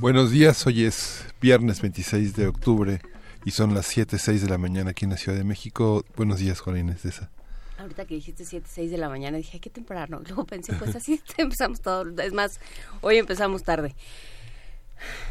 Buenos días, hoy es viernes 26 de octubre y son las 7.06 de la mañana aquí en la Ciudad de México. Buenos días, Juan Inés de esa. Ahorita que dijiste 7, 6 de la mañana, dije, qué temprano. Luego pensé, pues así empezamos todo. Es más, hoy empezamos tarde.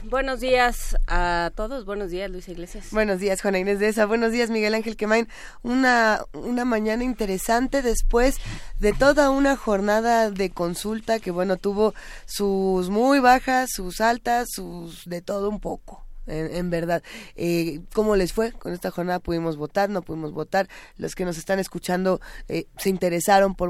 Buenos días a todos. Buenos días, Luis Iglesias. Buenos días, Juana Inés de esa. Buenos días, Miguel Ángel Quemain. Una, una mañana interesante después de toda una jornada de consulta que, bueno, tuvo sus muy bajas, sus altas, sus de todo un poco en, verdad. Eh, ¿Cómo les fue con esta jornada? ¿Pudimos votar? ¿No pudimos votar? Los que nos están escuchando eh, se interesaron por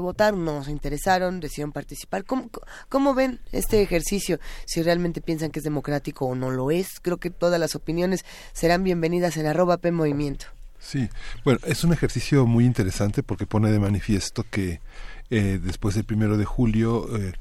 votar, no se interesaron, decidieron participar. ¿Cómo, ¿Cómo ven este ejercicio? Si realmente piensan que es democrático o no lo es. Creo que todas las opiniones serán bienvenidas en arroba P Movimiento. Sí, bueno, es un ejercicio muy interesante porque pone de manifiesto que eh, después del primero de julio eh,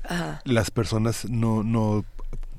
las personas no, no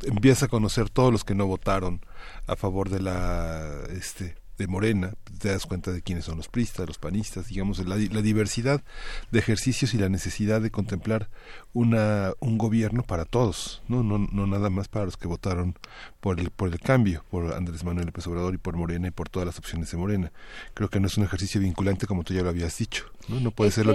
empieza a conocer todos los que no votaron a favor de la este de Morena, te das cuenta de quiénes son los pristas, los panistas, digamos, la, la, diversidad de ejercicios y la necesidad de contemplar una, un gobierno para todos, ¿no? No, no nada más para los que votaron por el, por el cambio, por Andrés Manuel López Obrador y por Morena y por todas las opciones de Morena. Creo que no es un ejercicio vinculante como tú ya lo habías dicho, ¿no? No puede serlo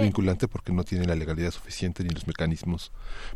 vinculante porque no tiene la legalidad suficiente ni los mecanismos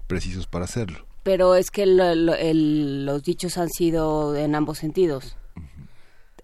precisos para hacerlo pero es que los dichos han sido en ambos sentidos.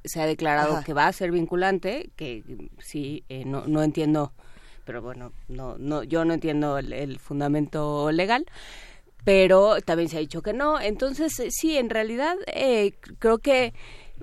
Se ha declarado que va a ser vinculante, que sí, eh, no, no entiendo, pero bueno, no, no, yo no entiendo el, fundamento legal, pero también se ha dicho que no. Entonces, eh, sí, en realidad eh, creo que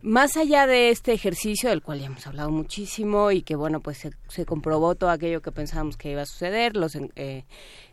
más allá de este ejercicio del cual ya hemos hablado muchísimo y que bueno pues se, comprobó todo aquello que pensábamos que iba a suceder los eh,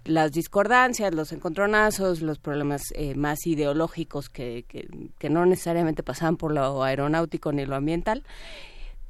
las discordancias los encontronazos los problemas eh, más ideológicos que, que, no necesariamente pasaban por lo aeronáutico ni lo ambiental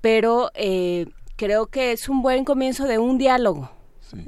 pero eh, creo que es un buen comienzo de un diálogo.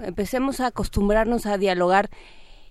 Empecemos a acostumbrarnos a dialogar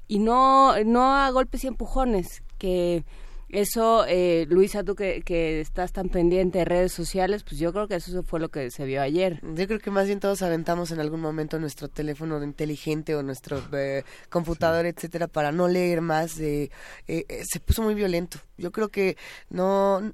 y no no a golpes y empujones que eso, eh, Luisa, tú que, que, estás tan pendiente de redes sociales, pues yo creo que eso fue lo que se vio ayer. Yo creo que más bien todos aventamos en algún momento nuestro teléfono inteligente o nuestro eh, computador, etcétera, para no leer más. Eh, eh, se puso muy violento. Yo creo que no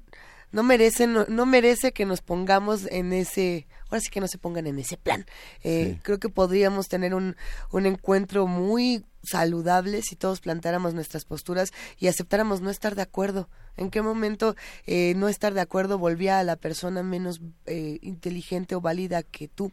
no merece no, no, merece que nos pongamos en ese ahora sí que no se pongan en ese plan eh, creo que podríamos tener un, un encuentro muy saludable si todos plantáramos nuestras posturas y aceptáramos no estar de acuerdo. ¿En qué momento eh, no estar de acuerdo volvía a la persona menos eh, inteligente o válida que tú?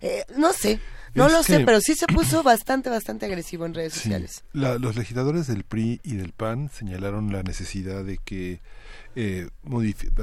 Eh, no sé, no lo sé, pero sí se puso bastante, bastante agresivo en redes sociales. los legisladores del PRI y del PAN señalaron la necesidad de que eh,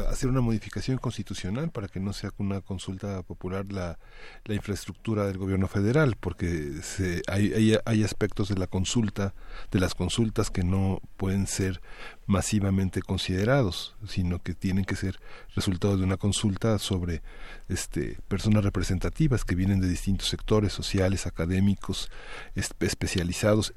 hacer una modificación constitucional para que no sea una consulta popular la, la infraestructura del gobierno federal, porque se, hay, hay, hay, aspectos de la consulta, de las consultas que no pueden ser masivamente considerados, sino que tienen que ser resultado de una consulta sobre este, personas representativas que vienen de distintos sectores sociales, académicos, especializados,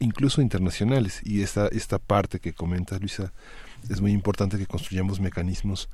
incluso internacionales. Y esta, esta parte que comenta Luisa es muy importante que construyamos mecanismos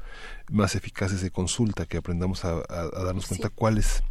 más eficaces de consulta, que aprendamos a, darnos cuenta cuáles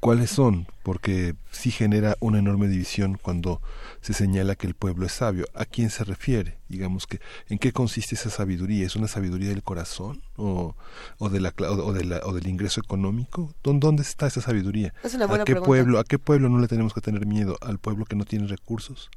cuáles son, porque sí genera una enorme división cuando se señala que el pueblo es sabio. ¿A quién se refiere? Digamos que, ¿en qué consiste esa sabiduría? ¿Es una sabiduría del corazón o, o, de, la, o, de la, o del ingreso económico? ¿Dónde está esa sabiduría? ¿A qué pueblo? ¿A qué pueblo no le tenemos que tener miedo? ¿Al pueblo que no tiene recursos?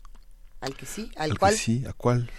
Al que sí, al, cual. sí, a cuál.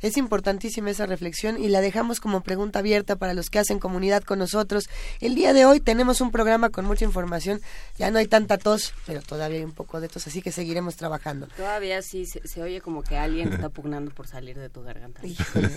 Es importantísima esa reflexión y la dejamos como pregunta abierta para los que hacen comunidad con nosotros. El día de hoy tenemos un programa con mucha información. Ya no hay tanta tos, pero todavía hay un poco de tos, así que seguiremos trabajando. Todavía sí se, oye como que alguien está pugnando por salir de tu garganta.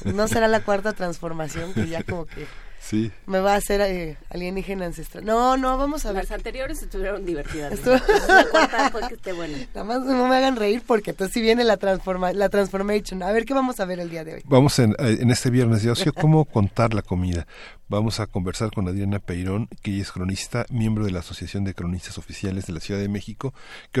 no será la cuarta transformación que ya como que Sí. Me va a hacer eh, alienígena ancestral. No, no, vamos a ver. Las anteriores estuvieron divertidas. la cuarta fue que esté buena. Nada más no me hagan reír porque entonces sí viene la, transforma la transformation. A ver, ¿qué vamos a ver el día de hoy? Vamos en, eh, en este viernes de ocio, ¿cómo contar la comida? Vamos a conversar con Adriana Peirón, que ella es cronista, miembro de la Asociación de Cronistas Oficiales de la Ciudad de México, que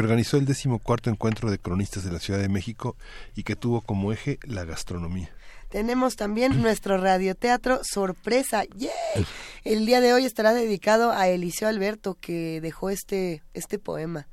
organizó el decimocuarto encuentro de cronistas de la Ciudad de México y que tuvo como eje la gastronomía. Tenemos también nuestro radioteatro sorpresa. ¡Yay! El día de hoy estará dedicado a Eliseo Alberto, que dejó este, este poema.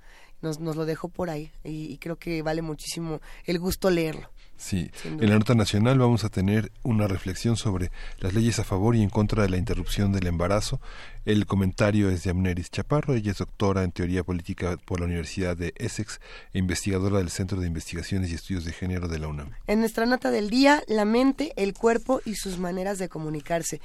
Nos, nos lo dejó por ahí y, y creo que vale muchísimo el gusto leerlo. Sí, en la nota nacional vamos a tener una reflexión sobre las leyes a favor y en contra de la interrupción del embarazo. El comentario es de Amneris Chaparro, ella es doctora en teoría política por la Universidad de Essex e investigadora del Centro de Investigaciones y Estudios de Género de la UNAM. En nuestra nota del día, la mente, el cuerpo y sus maneras de comunicarse.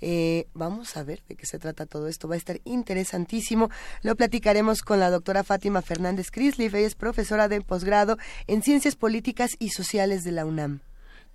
Eh, vamos a ver de qué se trata todo esto, va a estar interesantísimo. Lo platicaremos con la doctora Fátima Fernández Crisliff, ella es profesora de posgrado en Ciencias Políticas y Sociales de la UNAM.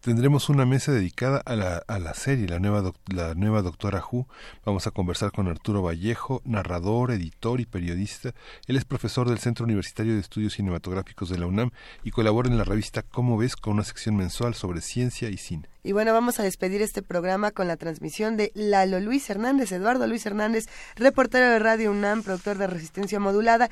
Tendremos una mesa dedicada a la, a la serie, la nueva, la nueva Doctora Who. Vamos a conversar con Arturo Vallejo, narrador, editor y periodista. Él es profesor del Centro Universitario de Estudios Cinematográficos de la UNAM y colabora en la revista Cómo ves con una sección mensual sobre ciencia y cine. Y bueno, vamos a despedir este programa con la transmisión de Lalo Luis Hernández, Eduardo Luis Hernández, reportero de Radio UNAM, productor de Resistencia Modulada,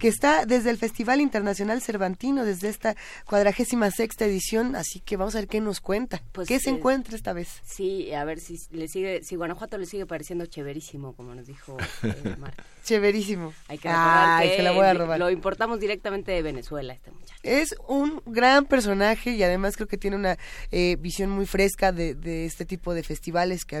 que está desde el Festival Internacional Cervantino, desde esta cuadragésima sexta edición, así que vamos a ver qué nos cuenta. Pues, ¿Qué se encuentra esta vez? Sí, a ver si le sigue, si Guanajuato le sigue pareciendo chéverísimo, como nos dijo eh, Marta. Chéverísimo. Hay que recordar Ay, que se la voy a robar. lo importamos directamente de Venezuela, este muchacho. Es un gran personaje y además creo que tiene una eh, visión muy fresca de, de, este tipo de festivales que a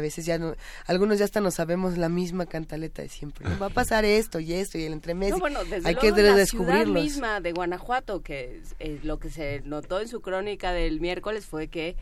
veces ya no, algunos ya hasta no sabemos la misma cantaleta de siempre. ¿no? Va a pasar esto y esto y el entremés. No, bueno, desde hay luego que la descubrirlos. ciudad misma de Guanajuato, que eh, lo que se notó en su crónica del miércoles fue que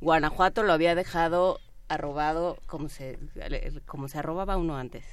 Guanajuato lo había dejado arrobado como se, como se arrobaba uno antes.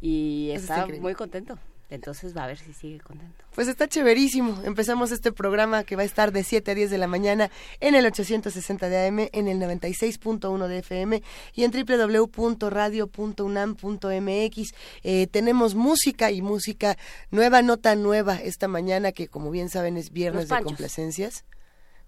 Y Eso está muy contento. Entonces va a ver si sigue contento. Pues está chéverísimo. Empezamos este programa que va a estar de 7 a 10 de la mañana en el 860 de AM, en el 96.1 de FM y en www.radio.unam.mx. Eh, tenemos música y música nueva, nota nueva esta mañana que como bien saben es viernes de complacencias.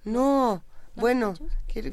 No, bueno,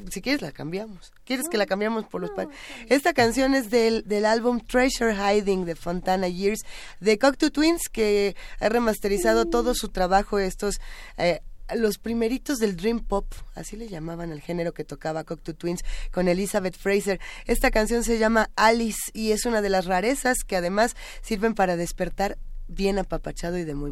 si quieres la cambiamos. ¿Quieres que la cambiamos por los panchos? Esta canción es del, del álbum Treasure Hiding de Fontana Years de Cocteau Twins que ha remasterizado todo su trabajo estos eh, los primeritos del Dream Pop, así le llamaban al género que tocaba Cocteau Twins con Elizabeth Fraser. Esta canción se llama Alice y es una de las rarezas que además sirven para despertar bien apapachado y de muy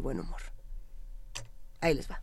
buen humor. Ahí les va.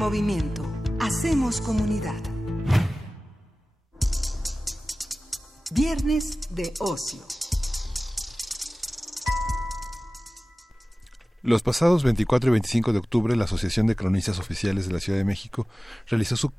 Movimiento. Hacemos comunidad. Viernes de ocio. Los pasados 24 y 25 de octubre, la Asociación de Cronistas Oficiales de la Ciudad de México realizó su,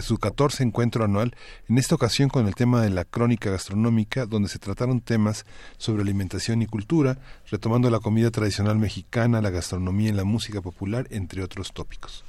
su 14 encuentro anual, en esta ocasión con el tema de la crónica gastronómica, donde se trataron temas sobre alimentación y cultura, retomando la comida tradicional mexicana, la gastronomía y la música popular, entre otros tópicos.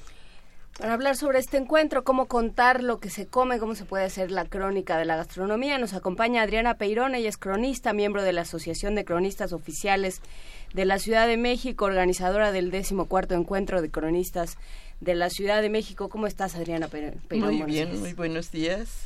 Para hablar sobre este encuentro, cómo contar lo que se come, cómo se puede hacer la crónica de la gastronomía, nos acompaña Adriana Peirón, ella es cronista, miembro de la Asociación de Cronistas Oficiales de la Ciudad de México, organizadora del cuarto encuentro de cronistas de la Ciudad de México. ¿Cómo estás, Adriana Peirón? Muy bien, muy buenos días.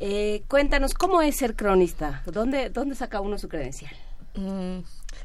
Eh, cuéntanos, ¿cómo es ser cronista? ¿Dónde, dónde saca uno su credencial? Mm,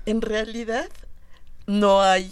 en realidad, no hay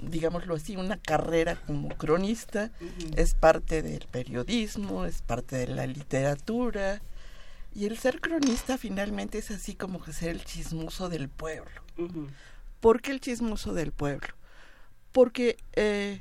digámoslo así, una carrera como cronista, es parte del periodismo, es parte de la literatura, y el ser cronista finalmente es así como que ser el chismoso del pueblo. ¿Por qué el chismoso del pueblo? Porque eh,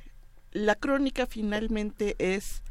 la crónica finalmente es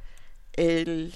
el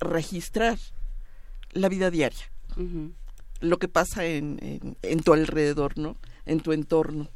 registrar la vida diaria, lo que pasa en, en tu alrededor, ¿no? En tu entorno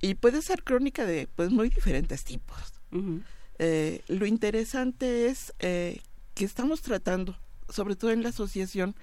y puede ser crónica de pues muy diferentes tipos. Eh, lo interesante es eh, que estamos tratando, sobre todo en la asociación,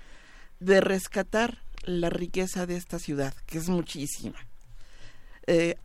de rescatar la riqueza de esta ciudad, que es muchísima. Eh,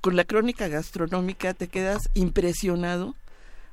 con la crónica gastronómica te quedas impresionado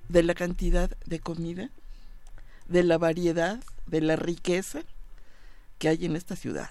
de la cantidad de comida, de la variedad, de la riqueza que hay en esta ciudad.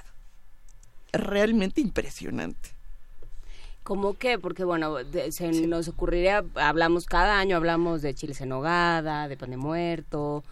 Realmente impresionante. ¿Cómo qué? Porque bueno, se nos ocurriría, hablamos cada año, hablamos de chiles en nogada, de pan de muerto,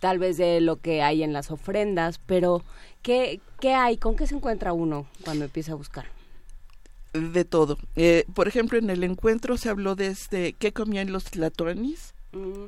tal vez de lo que hay en las ofrendas, pero ¿qué, qué hay? ¿Con qué se encuentra uno cuando empieza a buscar? De todo. Eh, por ejemplo, en el encuentro se habló de este, qué comían los tlatoanis, mm.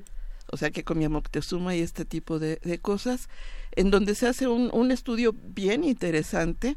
o sea, qué comía Moctezuma y este tipo de, cosas, en donde se hace un, un estudio bien interesante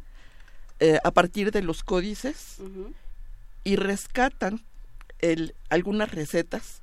eh, a partir de los códices y rescatan el, algunas recetas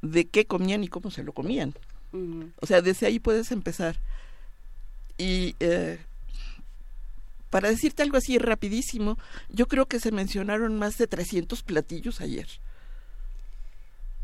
de qué comían y cómo se lo comían. O sea, desde ahí puedes empezar. Y eh, para decirte algo así rapidísimo, yo creo que se mencionaron más de 300 platillos ayer.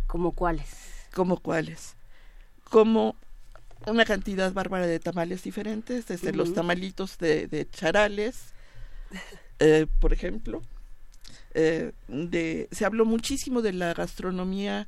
¿Como cuáles? ¿Como cuáles? Como una cantidad bárbara de tamales diferentes, desde los tamalitos de, charales, eh, por ejemplo, eh, de, se habló muchísimo de la gastronomía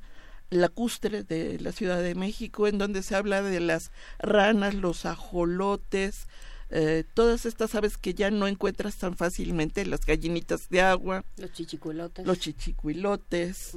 lacustre de la Ciudad de México, en donde se habla de las ranas, los ajolotes, eh, todas estas aves que ya no encuentras tan fácilmente, las gallinitas de agua, los chichicuilotes, los, chichicuilotes,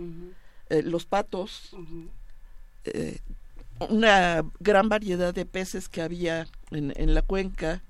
eh, los patos, eh, una gran variedad de peces que había en, en, la cuenca,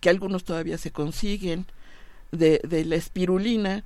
que algunos todavía se consiguen, de, de la espirulina,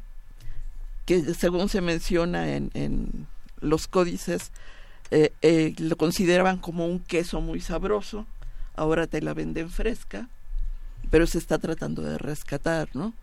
que según se menciona en, en los códices, lo consideraban como un queso muy sabroso, ahora te la venden fresca pero se está tratando de rescatar, ¿no?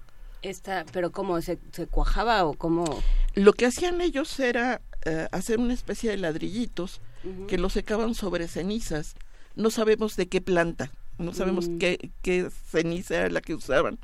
Esta, pero cómo se, se cuajaba o cómo lo que hacían ellos era eh, hacer una especie de ladrillitos que los secaban sobre cenizas no sabemos de qué planta no sabemos mm. qué, qué ceniza era la que usaban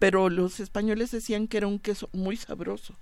pero los españoles decían que era un queso muy sabroso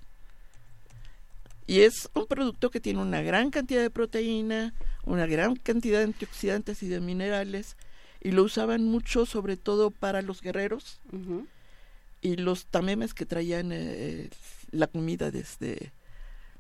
y es un producto que tiene una gran cantidad de proteína una gran cantidad de antioxidantes y de minerales y lo usaban mucho sobre todo para los guerreros y los tamemes que traían eh, la comida desde,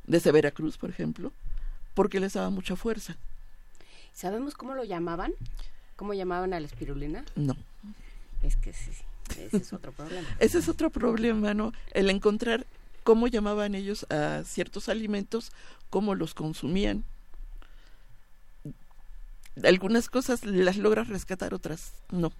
desde Veracruz, por ejemplo, porque les daba mucha fuerza. ¿Sabemos cómo lo llamaban? ¿Cómo llamaban a la espirulina? No. Es que sí, ese es otro problema. ese es otro problema, ¿no? El encontrar cómo llamaban ellos a ciertos alimentos, cómo los consumían algunas cosas las logras rescatar, otras no.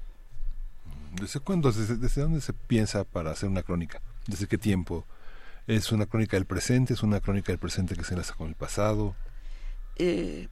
¿Desde cuándo, desde, dónde se piensa para hacer una crónica? ¿Desde qué tiempo? ¿Es una crónica del presente? ¿Es una crónica del presente que se enlaza con el pasado? Eh,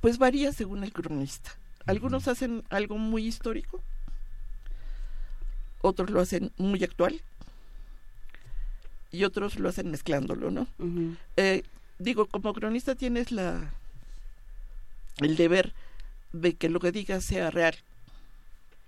pues varía según el cronista. Algunos hacen algo muy histórico, otros lo hacen muy actual y otros lo hacen mezclándolo, ¿no? Eh, digo, como cronista tienes la el deber de que lo que digas sea real,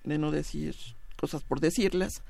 de no decir cosas por decirlas.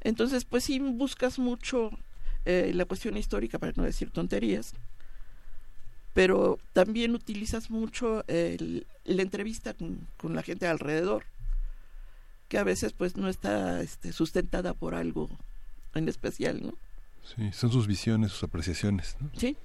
Entonces, pues sí buscas mucho eh, la cuestión histórica para no decir tonterías, pero también utilizas mucho la entrevista con, la gente alrededor, que a veces pues no está este, sustentada por algo en especial, ¿no? Sí, son sus visiones, sus apreciaciones, ¿no? Sí.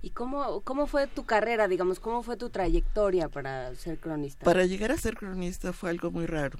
¿Y cómo, cómo fue tu carrera, digamos, cómo fue tu trayectoria para ser cronista? Para llegar a ser cronista fue algo muy raro.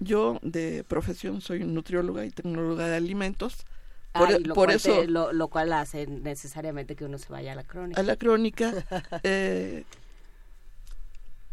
Yo de profesión soy nutrióloga y tecnóloga de alimentos. Por, lo, cual eso, lo, cual hace necesariamente que uno se vaya a la crónica. A la crónica. eh,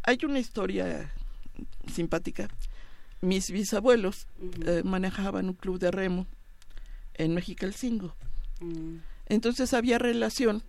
hay una historia simpática. Mis bisabuelos eh, manejaban un club de remo en Mexicalcingo. Mm. Entonces había relación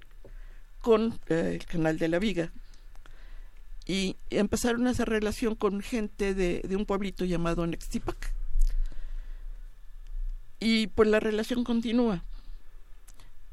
con eh, el canal de la Viga y empezaron a hacer relación con gente de, un pueblito llamado Nextipac. Y pues la relación continúa.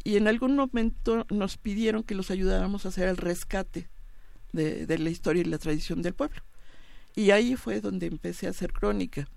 Y en algún momento nos pidieron que los ayudáramos a hacer el rescate de, la historia y la tradición del pueblo. Y ahí fue donde empecé a hacer crónica.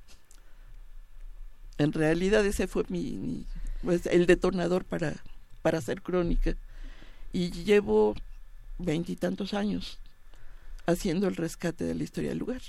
En realidad ese fue mi, pues, el detonador para, para hacer crónica y llevo veintitantos años haciendo el rescate de la historia del lugar.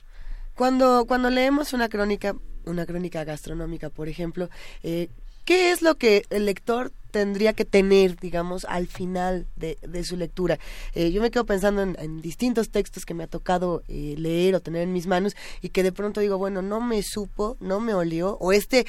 Cuando, cuando leemos una crónica, una crónica gastronómica, por ejemplo, eh, ¿Qué es lo que el lector tendría que tener, digamos, al final de, su lectura? Eh, yo me quedo pensando en, distintos textos que me ha tocado eh, leer o tener en mis manos y que de pronto digo, bueno, no me supo, no me olió, o este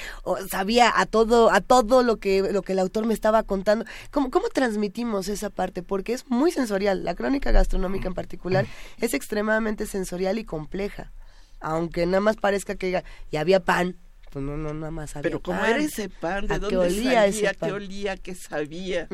sabía a todo, a todo lo que, lo que el autor me estaba contando. ¿Cómo, ¿Cómo transmitimos esa parte? Porque es muy sensorial. La crónica gastronómica en particular es extremadamente sensorial y compleja. Aunque nada más parezca que ya había pan, pues no, no, nada más Pero cómo era ese pan, de dónde olía salía, qué olía, qué sabía,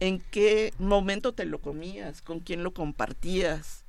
en qué momento te lo comías, con quién lo compartías.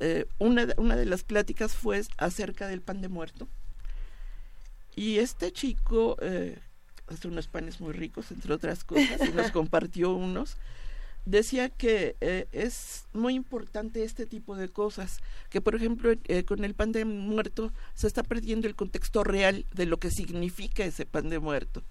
Eh, una, una de las pláticas fue acerca del pan de muerto. Y este chico eh, hace unos panes muy ricos, entre otras cosas, y nos compartió unos decía que eh, es muy importante este tipo de cosas, que por ejemplo eh, con el pan de muerto se está perdiendo el contexto real de lo que significa ese pan de muerto.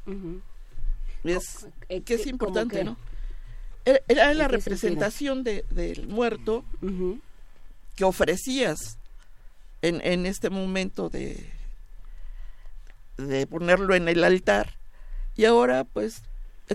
Es, eh, que es importante, ¿no? Era, la representación de, del muerto que ofrecías en, en este momento de, de ponerlo en el altar y ahora pues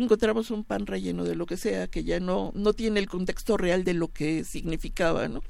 encontramos un pan relleno de lo que sea, que ya no, no tiene el contexto real de lo que significaba, ¿no?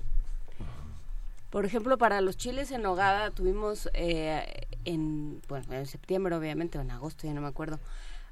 Por ejemplo, para los chiles en nogada tuvimos eh, en, bueno, en septiembre obviamente, o en agosto, ya no me acuerdo,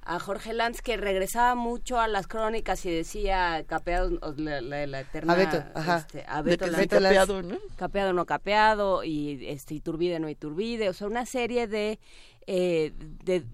a Jorge Lanz que regresaba mucho a las crónicas y decía capeado la, la, eterna Abeto, ajá. Este, Abeto de capeado, ¿no? Capeado no capeado y este Iturbide no Iturbide, o sea, una serie de eh, de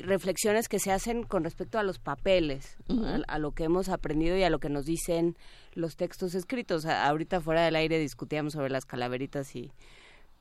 reflexiones que se hacen con respecto a los papeles, a, lo que hemos aprendido y a lo que nos dicen los textos escritos. ahorita fuera del aire discutíamos sobre las calaveritas y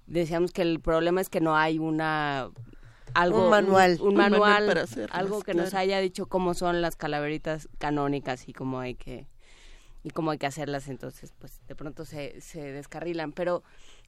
decíamos que el problema es que no hay una algo un manual, un, manual, algo que nos haya dicho cómo son las calaveritas canónicas y cómo hay que y cómo hay que hacerlas. Entonces pues de pronto se, se descarrilan. Pero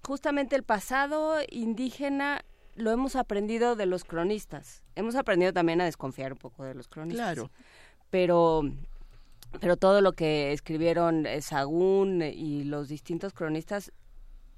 justamente el pasado indígena lo hemos aprendido de los cronistas. Hemos aprendido también a desconfiar un poco de los cronistas. Claro. Pero pero todo lo que escribieron Sagún y los distintos cronistas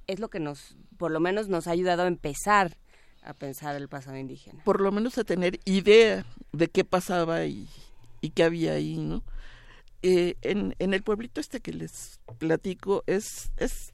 es lo que nos, por lo menos nos ha ayudado a empezar a pensar el pasado indígena. Por lo menos a tener idea de qué pasaba y, y qué había ahí, ¿no? Eh, en, en el pueblito este que les platico es, es,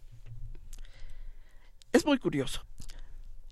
es muy curioso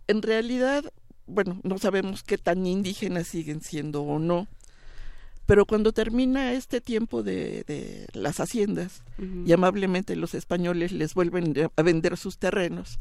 en realidad, bueno, no sabemos qué tan indígenas siguen siendo o no, pero cuando termina este tiempo de, las haciendas y amablemente los españoles les vuelven a vender sus terrenos,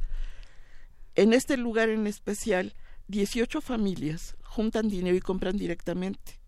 en este lugar en especial, 18 familias juntan dinero y compran directamente.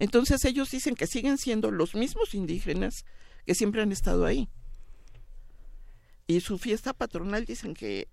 Entonces ellos dicen que siguen siendo los mismos indígenas que siempre han estado ahí. Y su fiesta patronal dicen que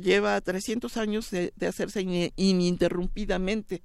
lleva 300 años de, hacerse ininterrumpidamente.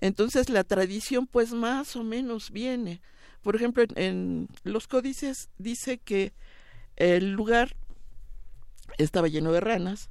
Entonces la tradición pues más o menos viene. Por ejemplo, en, los códices dice que el lugar estaba lleno de ranas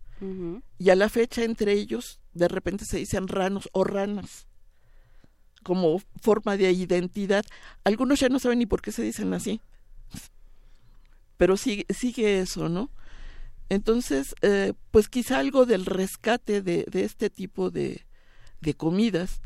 y a la fecha entre ellos de repente se dicen ranos o ranas como forma de identidad. Algunos ya no saben ni por qué se dicen así. Pero sigue, sigue eso, ¿no? Entonces, eh, pues quizá algo del rescate de, de este tipo de, de comidas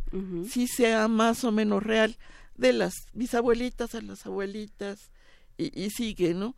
sí sea más o menos real de las bisabuelitas a las abuelitas y, y sigue, ¿no?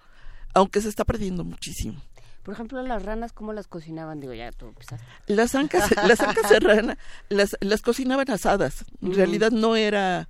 Aunque se está perdiendo muchísimo. Por ejemplo, las ranas, ¿cómo las cocinaban? Digo, ya tú empezaste. Las ancas, las ancas de rana las, las cocinaban asadas. En realidad no era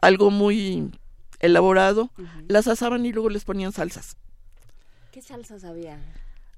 algo muy elaborado. Las asaban y luego les ponían salsas. ¿Qué salsas había?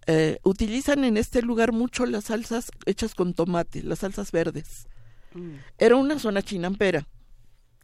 Eh, utilizan en este lugar mucho las salsas hechas con tomate, las salsas verdes. Mm. Era una zona chinampera,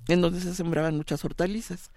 en donde se sembraban muchas hortalizas.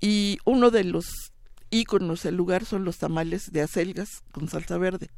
Y uno de los íconos del lugar son los tamales de acelgas con salsa verde,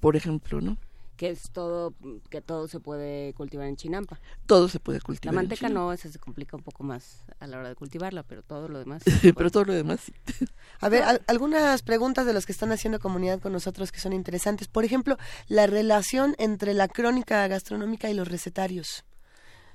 por ejemplo, ¿no? Que es todo que todo se puede cultivar en Chinampa. Todo se puede cultivar. La manteca no, esa se complica un poco más a la hora de cultivarla, pero todo lo demás. pero todo lo demás. Sí. A ver, algunas preguntas de los que están haciendo comunidad con nosotros que son interesantes. Por ejemplo, la relación entre la crónica gastronómica y los recetarios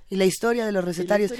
y la historia de los recetarios,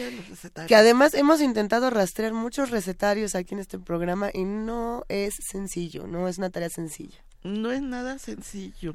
que además hemos intentado rastrear muchos recetarios aquí en este programa y no es sencillo, no es una tarea sencilla. No es nada sencillo.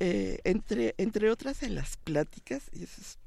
Eh, entre, entre otras en las pláticas, y eso,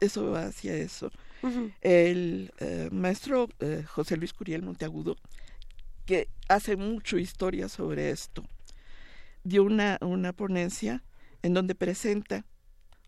eso va hacia eso, el eh, maestro eh, José Luis Curiel Monteagudo, que hace mucho historia sobre esto, dio una, una ponencia en donde presenta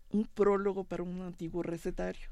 un prólogo para un antiguo recetario.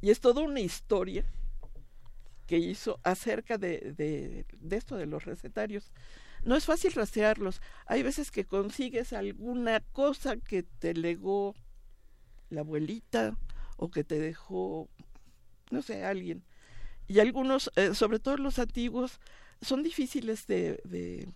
Y es toda una historia que hizo acerca de, de, de esto de los recetarios no es fácil rastrearlos. Hay veces que consigues alguna cosa que te legó la abuelita o que te dejó, no sé, alguien. Y algunos, eh, sobre todo los antiguos, son difíciles de, de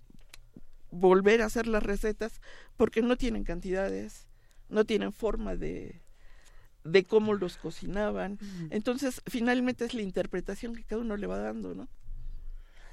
volver a hacer las recetas porque no tienen cantidades, no tienen forma de, de cómo los cocinaban. Entonces, finalmente es la interpretación que cada uno le va dando, ¿no?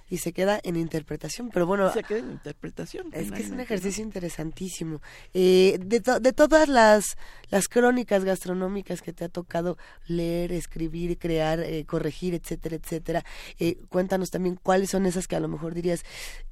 Y se queda en interpretación. Pero bueno, se queda en interpretación. Es que es un ejercicio interesantísimo. Eh, de, de todas las, las crónicas gastronómicas que te ha tocado leer, escribir, crear, eh, corregir, etcétera, etcétera, eh, cuéntanos también cuáles son esas que a lo mejor dirías,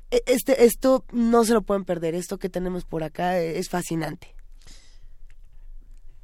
e, este, esto no se lo pueden perder, esto que tenemos por acá es fascinante.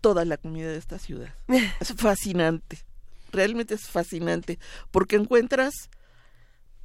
Toda la comida de esta ciudad. es fascinante. Realmente es fascinante porque encuentras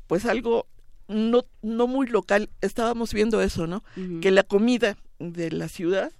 pues algo no, no muy local, estábamos viendo eso, ¿no? Que la comida de la ciudad,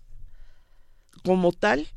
como tal,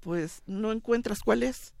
pues no encuentras cuál es.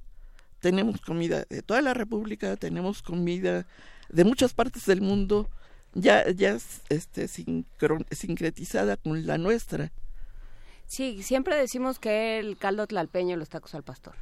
Tenemos comida de toda la República, tenemos comida de muchas partes del mundo, ya, ya este, sincretizada con la nuestra. Sí, siempre decimos que el caldo tlalpeño los tacos al pastor.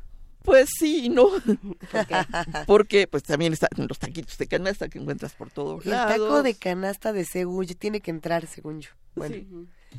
Pues sí, ¿no? Porque pues también están los taquitos de canasta que encuentras por todos lados. El taco de canasta de según tiene que entrar, según yo. Sí,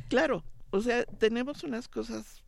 claro. O sea, tenemos unas cosas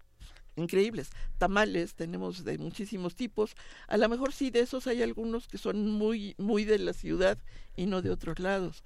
increíbles. Tamales tenemos de muchísimos tipos. A lo mejor sí de esos hay algunos que son muy muy de la ciudad y no de otros lados.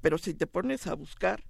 Pero si te pones a buscar,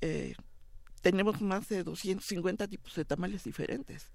eh, tenemos más de 250 tipos de tamales diferentes.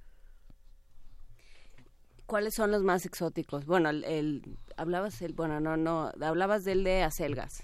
¿Cuáles son los más exóticos? Bueno, el, hablabas el, bueno, no, no, hablabas del de acelgas.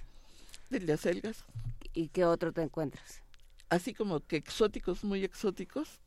Del de acelgas. ¿Y qué otro te encuentras? Así como que exóticos, muy exóticos.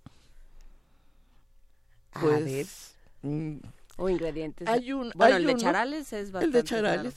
Pues. Mm, o ingredientes. Hay un, bueno, el de charales es bastante. El de charales.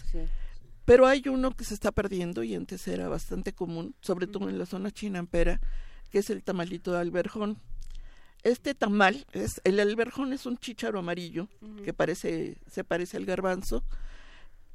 Pero hay uno que se está perdiendo y antes era bastante común, sobre todo en la zona chinampera, que es el tamalito de alberjón. Este tamal, es, el alberjón es un chícharo amarillo que parece, se parece al garbanzo,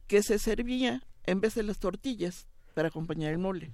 que se servía en vez de las tortillas para acompañar el mole.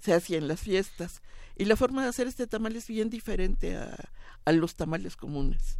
Se hacía en las fiestas. Y la forma de hacer este tamal es bien diferente a, a los tamales comunes.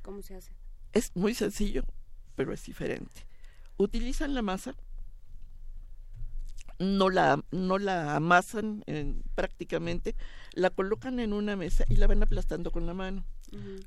¿Cómo se hace? Es muy sencillo, pero es diferente. Utilizan la masa, no la, no la amasan prácticamente, la colocan en una mesa y la van aplastando con la mano.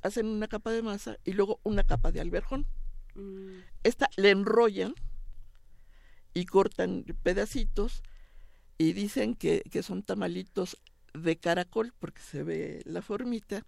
Hacen una capa de masa y luego una capa de alberjón. Mm. Esta la enrollan y cortan pedacitos y dicen que, que son tamalitos de caracol porque se ve la formita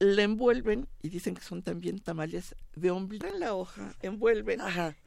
la envuelven y dicen que son también tamales de ombligo. En la hoja, envuelven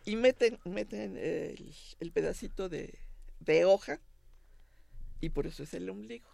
y meten, meten el, pedacito de, hoja y por eso es el ombligo.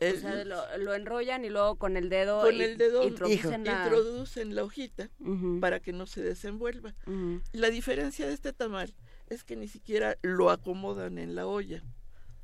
o sea, lo, enrollan y luego con el dedo, con el dedo introducen, la... hojita para que no se desenvuelva. La diferencia de este tamal es que ni siquiera lo acomodan en la olla.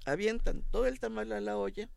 Avientan todo el tamal a la olla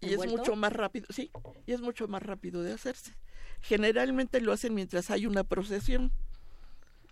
y es mucho más rápido, sí, y es mucho más rápido de hacerse. Generalmente lo hacen mientras hay una procesión.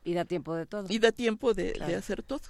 Y da tiempo de todo. Y da tiempo de, hacer todo.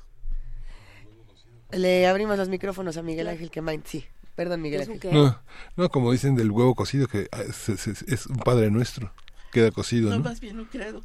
Le abrimos los micrófonos a Miguel Ángel Quemain, sí. Perdón, Miguel Ángel. No, no, como dicen del huevo cocido, que ah, es un padre nuestro queda cocido. No, más bien un credo.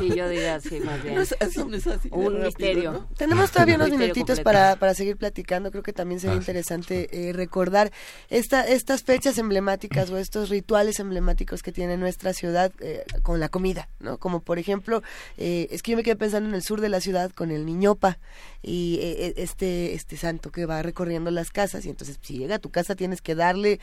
sí, yo diría así, más bien. No es así, no es así un misterio. Tenemos todavía unos minutitos para, para seguir platicando. Creo que también sería ah, interesante eh, recordar esta, estas fechas emblemáticas o estos rituales emblemáticos que tiene nuestra ciudad eh, con la comida, ¿no? Como por ejemplo, eh, es que yo me quedé pensando en el sur de la ciudad con el niñopa y este, este santo que va recorriendo las casas y entonces si llega a tu casa tienes que darle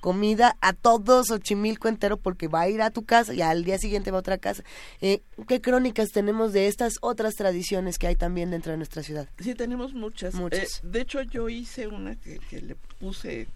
comida a todos Ochimilco entero porque va a ir a tu casa y al día siguiente va a otra casa. Eh, ¿Qué crónicas tenemos de estas otras tradiciones que hay también dentro de nuestra ciudad? Sí, tenemos muchas. muchas. Eh, de hecho, yo hice una que, le puse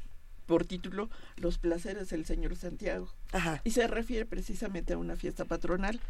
por título Los placeres del Señor Santiago. Y se refiere precisamente a una fiesta patronal.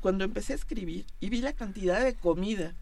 Cuando empecé a escribir y vi la cantidad de comida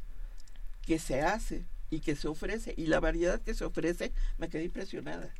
que se hace y que se ofrece y la variedad que se ofrece, me quedé impresionada.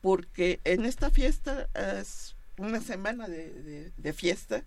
Porque en esta fiesta es una semana de, de, fiesta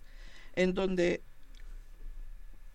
en donde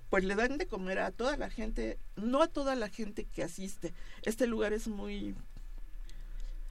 pues le dan de comer a toda la gente, no a toda la gente que asiste. Este lugar es muy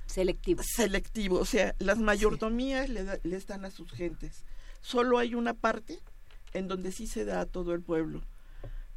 selectivo. Selectivo, o sea, las mayordomías le, le están a sus gentes. Solo hay una parte en donde sí se da a todo el pueblo.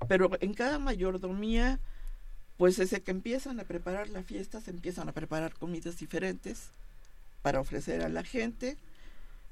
Pero en cada mayordomía, pues desde que empiezan a preparar la fiesta, se empiezan a preparar comidas diferentes para ofrecer a la gente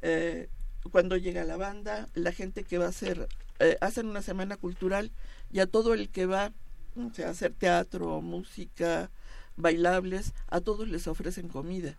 eh, cuando llega la banda, la gente que va a hacer, eh, hacen una semana cultural y a todo el que va a hacer teatro, música, bailables, a todos les ofrecen comida.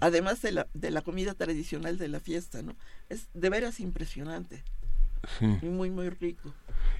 Además de la, de la comida tradicional de la fiesta, ¿no? Es de veras impresionante. Y muy, muy rico.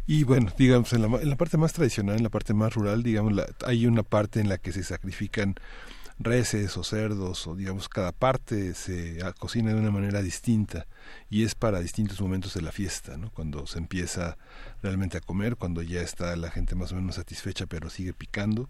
Y bueno, digamos, en la, en la, parte más tradicional, en la parte más rural, digamos, hay una parte en la que se sacrifican reses o cerdos o digamos cada parte se cocina de una manera distinta y es para distintos momentos de la fiesta, ¿no? Cuando se empieza realmente a comer, cuando ya está la gente más o menos satisfecha pero sigue picando,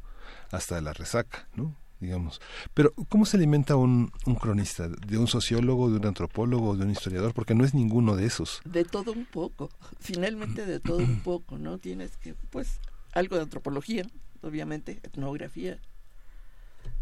hasta la resaca, ¿no? digamos. Pero, ¿cómo se alimenta un, un, cronista? ¿De un sociólogo, de un antropólogo, de un historiador? Porque no es ninguno de esos. De todo un poco, finalmente de todo un poco, ¿no? Tienes que, pues, algo de antropología, obviamente, etnografía,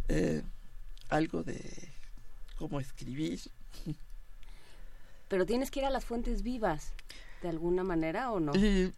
eh, algo de cómo escribir. Pero tienes que ir a las fuentes vivas, de alguna manera, ¿o no? Eh,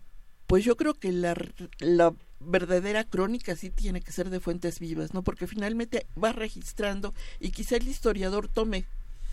pues yo creo que la, la verdadera crónica sí tiene que ser de fuentes vivas, ¿no? Porque finalmente va registrando y quizá el historiador tome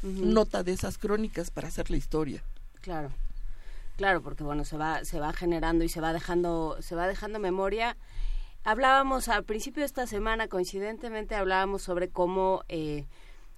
nota de esas crónicas para hacer la historia. Claro. Claro, porque bueno, se va se va generando y se va dejando se va dejando memoria hablábamos al principio de esta semana, coincidentemente hablábamos sobre cómo eh,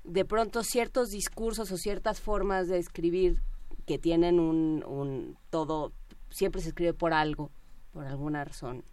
de pronto ciertos discursos o ciertas formas de escribir que tienen un, un todo, siempre se escribe por algo, por alguna razón,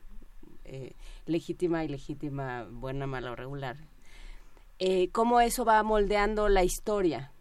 eh, legítima, ilegítima, buena, mala o regular. Eh, cómo eso va moldeando la historia.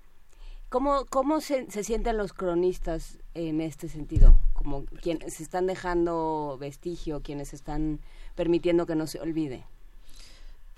¿Cómo, cómo se, se sienten los cronistas en este sentido? Como quienes están dejando vestigio, quienes están permitiendo que no se olvide.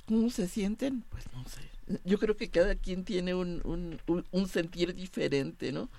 ¿Cómo se sienten? Pues no sé. Yo creo que cada quien tiene un, un, un, sentir diferente, ¿no?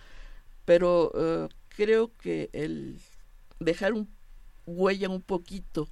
Pero uh, creo que el dejar un huella un poquito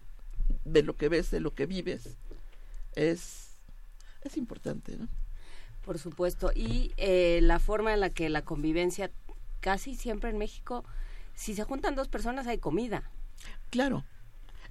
de lo que ves, de lo que vives, es, es importante, ¿no? Por supuesto. Y eh, la forma en la que la convivencia, casi siempre en México, si se juntan dos personas hay comida. Claro,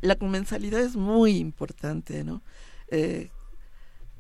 la comensalidad es muy importante, ¿no? Eh,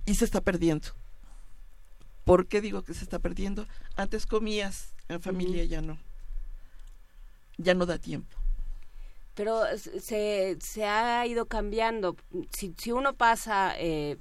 y se está perdiendo. ¿Por qué digo que se está perdiendo? Antes comías en familia, ya no. Ya no da tiempo. Pero se, se ha ido cambiando. Si, si uno pasa eh,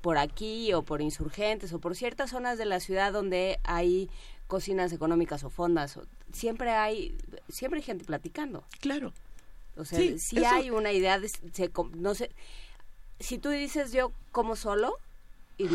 por aquí o por insurgentes o por ciertas zonas de la ciudad donde hay cocinas económicas o fondas, siempre hay, siempre hay gente platicando. Claro. O sea, si hay una idea de, no sé, si tú dices yo como solo y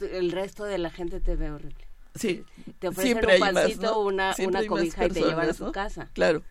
el resto de la gente te ve horrible. Sí. Te ofrecen un pancito, una, una cobija y te llevan a su casa. Claro.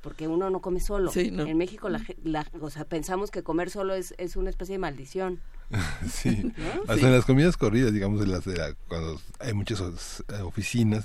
Porque uno no come solo. En México, la, la, o sea, pensamos que comer solo es, es una especie de maldición. sí. Hasta en las comidas corridas, digamos, en las de cuando hay muchas eh, oficinas,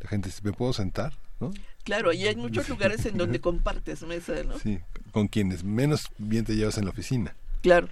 la gente dice, ¿me puedo sentar? ¿no? Claro, y hay muchos lugares en donde compartes mesa, ¿no? Sí, con quienes menos bien te llevas en la oficina. Claro.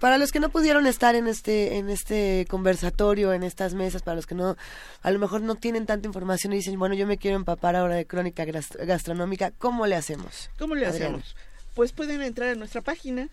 Para los que no pudieron estar en este en este conversatorio, en estas mesas, para los que no a lo mejor no tienen tanta información y dicen, bueno, yo me quiero empapar ahora de crónica gastronómica, ¿cómo le hacemos? ¿Cómo le hacemos? Pues pueden entrar a nuestra página.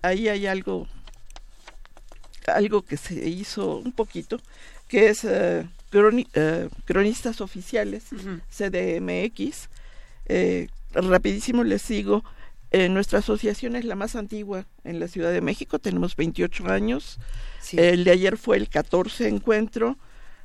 Ahí hay algo algo que se hizo un poquito, que es uh, cronistas oficiales, CDMX. Eh, rapidísimo les sigo. Eh, nuestra asociación es la más antigua en la Ciudad de México, tenemos 28 años. El de ayer fue el 14 encuentro.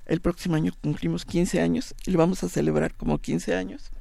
El próximo año cumplimos 15 años y lo vamos a celebrar como 15 años.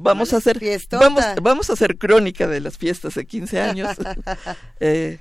Vamos a hacer vamos, vamos a hacer crónica de las fiestas de 15 años. eh,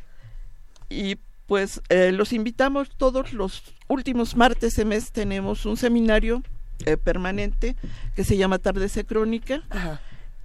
y pues eh, los invitamos todos los últimos martes de mes tenemos un seminario eh, permanente que se llama Tardes Crónica.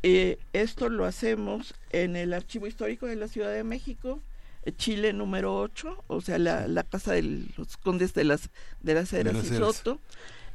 Eh, esto lo hacemos en el Archivo Histórico de la Ciudad de México, Chile número 8, o sea, la, la casa de los condes de las, de las Heras y Soto.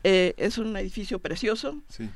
es un edificio precioso. Sí.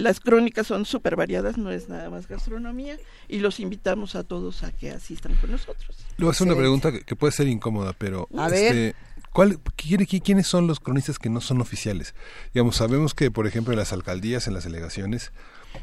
Las crónicas son súper variadas, no es nada más gastronomía, y los invitamos a todos a que asistan con nosotros. Le voy a hacer una pregunta que, puede ser incómoda, pero... A este, ¿cuál, ¿Quiénes son los cronistas que no son oficiales? Digamos, sabemos que, por ejemplo, en las alcaldías, en las delegaciones,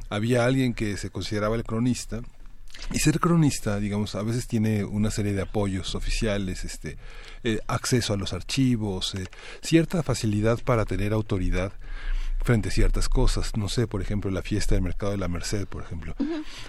había alguien que se consideraba el cronista, y ser cronista, digamos, a veces tiene una serie de apoyos oficiales, este, eh, acceso a los archivos, eh, cierta facilidad para tener autoridad frente a ciertas cosas. No sé, por ejemplo, la fiesta del mercado de la Merced, por ejemplo.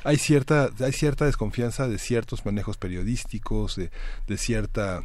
Hay cierta hay cierta desconfianza de ciertos manejos periodísticos, de, de cierta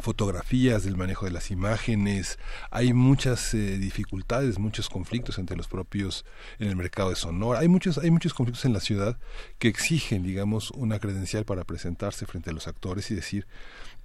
fotografías, del manejo de las imágenes. Hay muchas eh, dificultades, muchos conflictos entre los propios en el mercado de Sonora. Hay muchos, hay muchos conflictos en la ciudad que exigen, digamos, una credencial para presentarse frente a los actores y decir,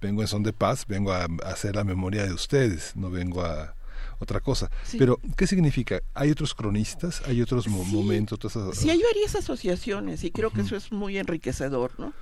vengo en son de paz, vengo a, hacer la memoria de ustedes, no vengo a otra cosa. Pero, ¿qué significa? ¿Hay otros cronistas? ¿Hay otros momentos? sí, hay varias asociaciones y creo que eso es muy enriquecedor, ¿no?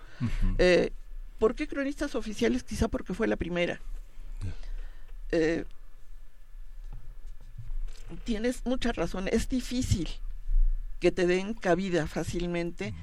¿Por qué cronistas oficiales? Quizá porque fue la primera. Eh, tienes mucha razón, es difícil que te den cabida fácilmente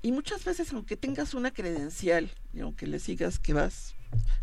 y muchas veces aunque tengas una credencial y aunque le sigas que vas,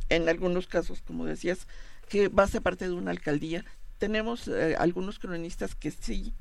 en algunos casos como decías, que vas a parte de una alcaldía, tenemos eh, algunos cronistas que sí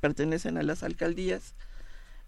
pertenecen a las alcaldías,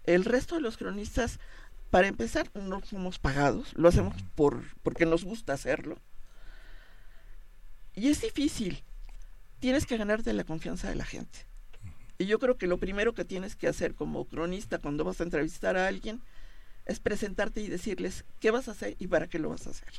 el resto de los cronistas para empezar, no somos pagados, lo hacemos por, porque nos gusta hacerlo. Y es difícil. Tienes que ganarte la confianza de la gente. Y yo creo que lo primero que tienes que hacer como cronista cuando vas a entrevistar a alguien es presentarte y decirles qué vas a hacer y para qué lo vas a hacer.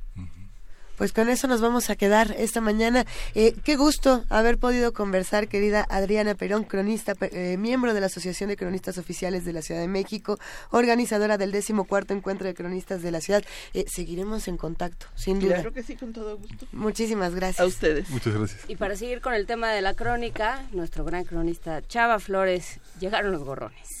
Pues con eso nos vamos a quedar esta mañana. Eh, qué gusto haber podido conversar, querida Adriana Perón, cronista, eh, miembro de la Asociación de Cronistas Oficiales de la Ciudad de México, organizadora del cuarto Encuentro de Cronistas de la Ciudad. Eh, seguiremos en contacto, sin duda. Claro que sí, con todo gusto. Muchísimas gracias. A ustedes. Muchas gracias. Y para seguir con el tema de la crónica, nuestro gran cronista Chava Flores, llegaron los gorrones.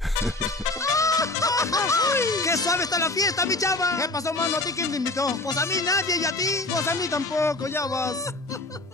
¡Qué suave está la fiesta, mi chava! ¿Qué pasó, mano? ¿A ti quién te invitó? Pues a mí nadie, ¿y a ti? Pues a mí tampoco, ya vas.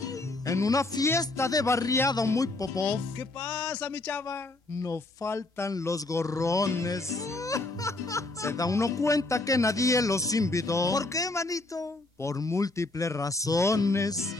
En una fiesta de barriada muy popov. ¿Qué pasa, mi chava? No faltan los gorrones. Se da uno cuenta que nadie los invitó. ¿Por qué, manito? Por múltiples razones.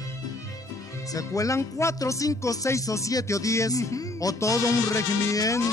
Se cuelan cuatro, cinco, seis o siete o diez, o todo un regimiento.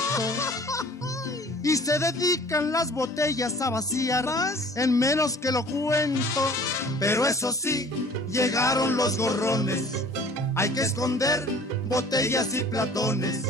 Y se dedican las botellas a vaciar en menos que lo cuento. Pero eso sí, llegaron los gorrones. Hay que esconder botellas y platones.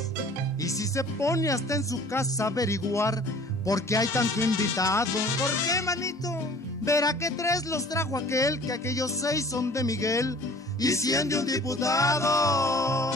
Y si se pone hasta en su casa a averiguar por qué hay tanto invitado. ¿Por qué, manito? Verá que tres los trajo aquel, que aquellos seis son de Miguel y cien de un diputado.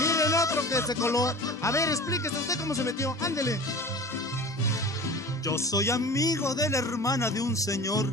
Miren otro que se coló. A ver, explíquese usted cómo se metió. Ándele. Yo soy amigo de la hermana de un señor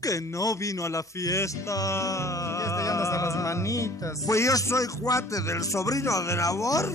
que no vino a la fiesta. Ya está hasta las manitas. Pues yo soy cuate del sobrino de labor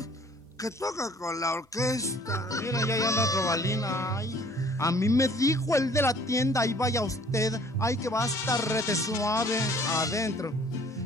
que toca con la orquesta. Mira, ya anda otro balina. Ay. A mí me dijo el de la tienda, ahí vaya usted, ay que va a estar rete suave adentro.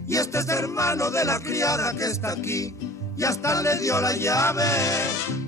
Y este es hermano de la criada que está aquí, y hasta le dio la llave.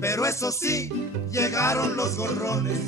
Pero eso sí, llegaron los gorrones.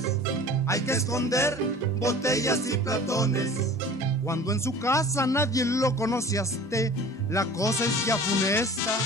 Hay que esconder botellas y platones. Cuando en su casa nadie lo conoce a usted, la cosa es ya funesta.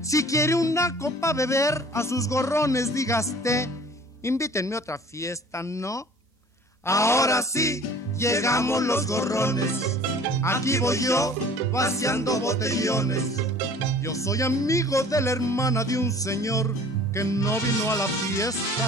Si quiere una copa beber, a sus gorrones digaste Invítenme a otra fiesta, ¿no? Ahora sí, llegamos los gorrones. Aquí voy yo, vaciando botellones. Yo soy amigo de la hermana de un señor que no vino a la fiesta.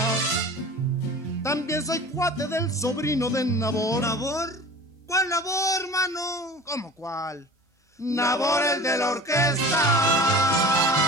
También soy cuate del sobrino de Nabor. ¿Nabor? ¿Cuál Nabor, hermano? ¿Cómo cuál? Nabor el de la orquesta.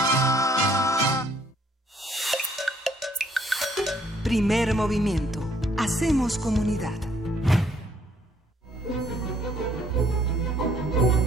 Primer movimiento. Hacemos comunidad.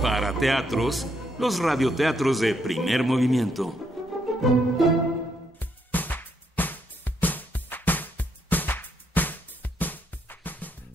Para teatros, los radioteatros de primer movimiento.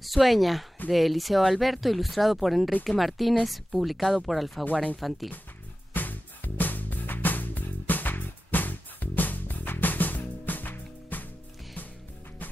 Sueña, de Eliseo Alberto, ilustrado por Enrique Martínez, publicado por Alfaguara Infantil.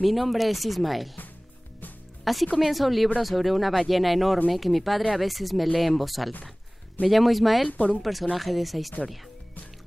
Mi nombre es Ismael. Así comienza un libro sobre una ballena enorme que mi padre a veces me lee en voz alta. Me llamo Ismael por un personaje de esa historia.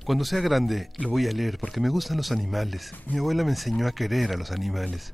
Cuando sea grande lo voy a leer porque me gustan los animales. Mi abuela me enseñó a querer a los animales.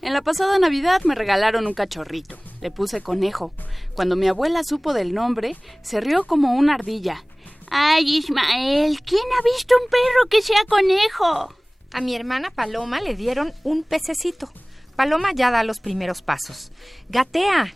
En la pasada Navidad me regalaron un cachorrito. Le puse conejo. Cuando mi abuela supo del nombre, se rió como una ardilla. Ay, Ismael, ¿quién ha visto un perro que sea conejo? A mi hermana Paloma le dieron un pececito. paloma ya da los primeros pasos. Gatea.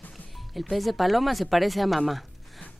El pez de paloma se parece a mamá.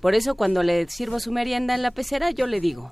Por eso cuando le sirvo su merienda en la pecera, yo le digo...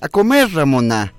A comer, Ramona.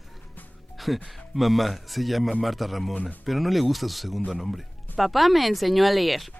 mamá se llama Marta Ramona, pero no le gusta su segundo nombre. Papá me enseñó a leer,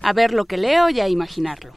a ver lo que leo y a imaginarlo.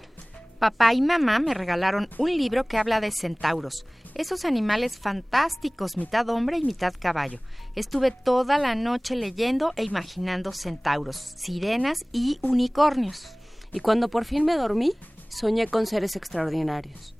Papá y mamá me regalaron un libro que habla de centauros, esos animales fantásticos, mitad hombre y mitad caballo. Estuve toda la noche leyendo e imaginando centauros, sirenas y unicornios. Y cuando por fin me dormí, soñé con seres extraordinarios.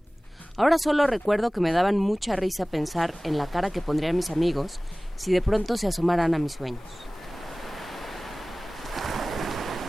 Ahora solo recuerdo que me daban mucha risa pensar en la cara que pondrían mis amigos si de pronto se asomaran a mis sueños.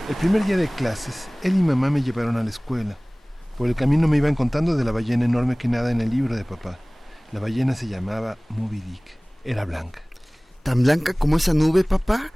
El primer día de clases, él y mamá me llevaron a la escuela. Por el camino me iban contando de la ballena enorme que nada en el libro de papá. La ballena se llamaba Moby Dick. Era blanca. ¿Tan blanca como esa nube, papá?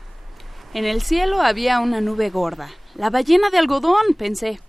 En el cielo había una nube gorda. La ballena de algodón, pensé.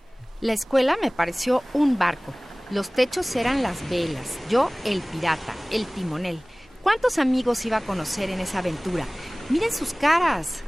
La escuela me pareció un barco. Los techos eran las velas, yo el pirata, el timonel. ¿Cuántos amigos iba a conocer en esa aventura? Miren sus caras.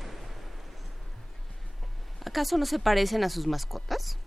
¿Acaso no se parecen a sus mascotas?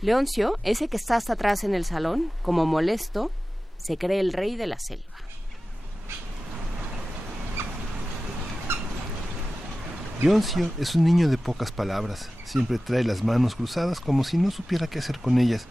Leoncio, ese que está hasta atrás en el salón, como molesto, se cree el rey de la selva. Leoncio es un niño de pocas palabras. Siempre trae las manos cruzadas como si no supiera qué hacer con ellas.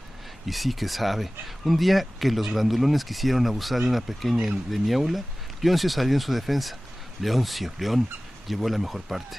Y sí que sabe. Un día que los grandulones quisieron abusar de una pequeña de mi aula, Leoncio salió en su defensa. Leoncio, León, llevó la mejor parte.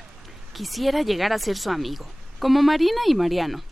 Quisiera llegar a ser su amigo, como Marina y Mariano.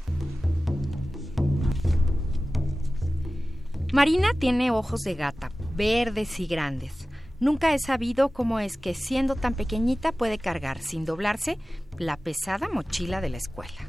Marina tiene ojos de gata, verdes y grandes. Nunca he sabido cómo es que siendo tan pequeñita puede cargar sin doblarse la pesada mochila de la escuela.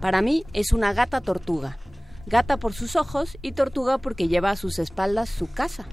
Para mí es una gata tortuga. Gata por sus ojos y tortuga porque lleva a sus espaldas su casa.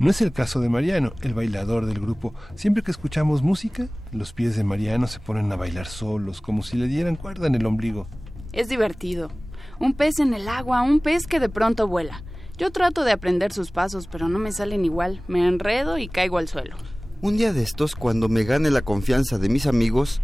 No es el caso de Mariano, el bailador del grupo. Siempre que escuchamos música, los pies de Mariano se ponen a bailar solos, como si le dieran cuerda en el ombligo. Es divertido. Un pez en el agua, un pez que de pronto vuela. Yo trato de aprender sus pasos, pero no me salen igual. Me enredo y caigo al suelo. Un día de estos, cuando me gane la confianza de mis amigos,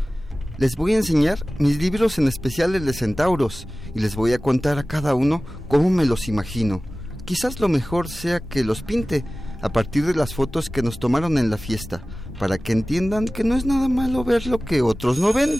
les voy a enseñar mis libros en especiales de centauros y les voy a contar a cada uno cómo me los imagino. Quizás lo mejor sea que los pinte a partir de las fotos que nos tomaron en la fiesta, para que entiendan que no es nada malo ver lo que otros no ven.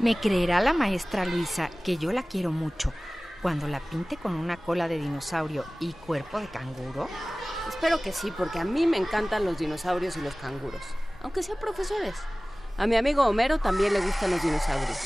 Me creerá la maestra Luisa que yo la quiero mucho cuando la pinte con una cola de dinosaurio y cuerpo de canguro. Espero que sí, porque a mí me encantan los dinosaurios y los canguros, aunque sean profesores. A mi amigo Homero también le gustan los dinosaurios.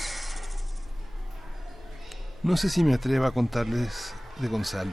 No sé si me atrevo a contarles de Gonzalo.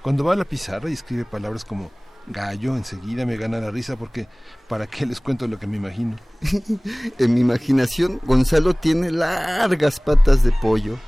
Cuando va a la pizarra y escribe palabras como gallo, enseguida me gana la risa porque ¿para qué les cuento lo que me imagino? en mi imaginación, Gonzalo tiene largas patas de pollo.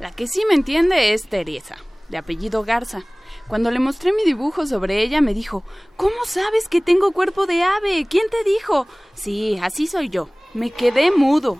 La que sí me entiende es Teresa, de apellido Garza. Cuando le mostré mi dibujo sobre ella, me dijo, ¿Cómo sabes que tengo cuerpo de ave? ¿Quién te dijo? Sí, así soy yo. Me quedé mudo.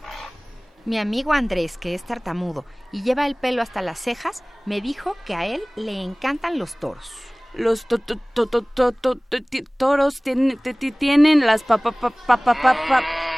Mi amigo Andrés, que es tartamudo y lleva el pelo hasta las cejas, me dijo que a él le encantan los toros. Los toros tienen las pa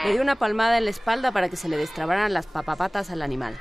Le di una palmada en la espalda para que se le destrabaran las papapatas al animal.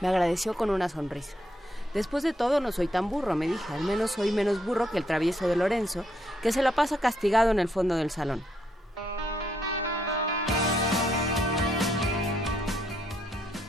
Me agradeció con una sonrisa. Después de todo, no soy tan burro, me dije. Al menos soy menos burro que el travieso de Lorenzo, que se la pasa castigado en el fondo del salón.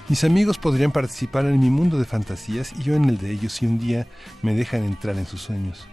Mis amigos podrían participar en mi mundo de fantasías y yo en el de ellos si un día me dejan entrar en sus sueños.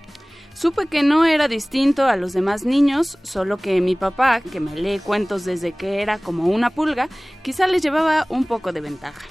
Supe que no era distinto a los demás niños, solo que mi papá, que me lee cuentos desde que era como una pulga, quizá les llevaba un poco de ventaja.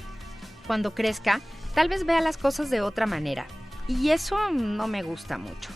Cuando crezca, tal vez vea las cosas de otra manera, y eso no me gusta mucho.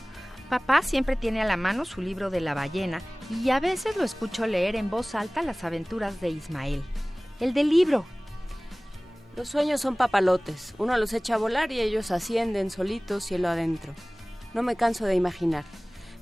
Papá siempre tiene a la mano su libro de la ballena y a veces lo escucho leer en voz alta las aventuras de Ismael. El del libro, los sueños son papalotes. Uno los echa a volar y ellos ascienden solitos cielo adentro. No me canso de imaginar.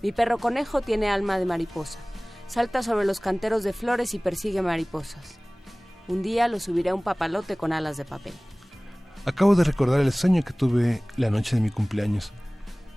Mi perro conejo tiene alma de mariposa. Salta sobre los canteros de flores y persigue mariposas. Un día lo subiré a un papalote con alas de papel. Acabo de recordar el sueño que tuve la noche de mi cumpleaños.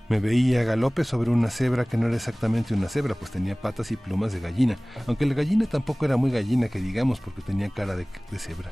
Me veía a galope sobre una cebra que no era exactamente una cebra, pues tenía patas y plumas de gallina, aunque la gallina tampoco era muy gallina que digamos porque tenía cara de, de cebra.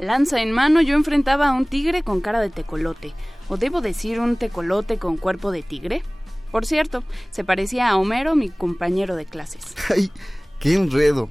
Lanza en mano yo enfrentaba a un tigre con cara de tecolote, o debo decir un tecolote con cuerpo de tigre. Por cierto, se parecía a Homero, mi compañero de clases. ¡Ay! ¡Qué enredo!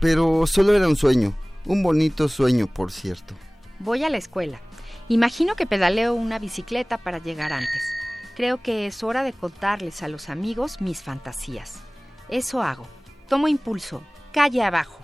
Pero solo era un sueño, un bonito sueño, por cierto. Voy a la escuela. Imagino que pedaleo una bicicleta para llegar antes. Creo que es hora de contarles a los amigos mis fantasías. Eso hago. Tomo impulso. Calle abajo.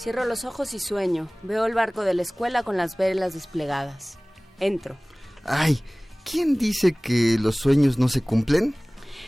Cierro los ojos y sueño. Veo el barco de la escuela con las velas desplegadas. Entro. Ay, ¿quién dice que los sueños no se cumplen?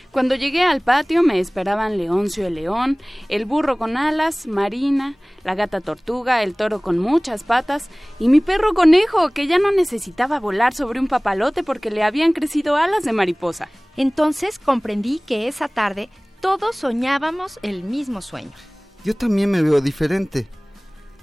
Cuando llegué al patio me esperaban Leoncio el león, el burro con alas, Marina, la gata tortuga, el toro con muchas patas y mi perro conejo, que ya no necesitaba volar sobre un papalote porque le habían crecido alas de mariposa. Entonces comprendí que esa tarde todos soñábamos el mismo sueño. Yo también me veo diferente.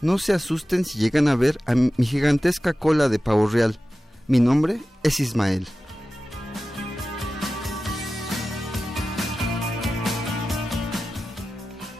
No se asusten si llegan a ver a mi gigantesca cola de pavo real. Mi nombre es Ismael.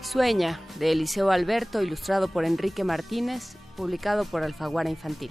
Sueña, de Eliseo Alberto, ilustrado por Enrique Martínez, publicado por Alfaguara Infantil.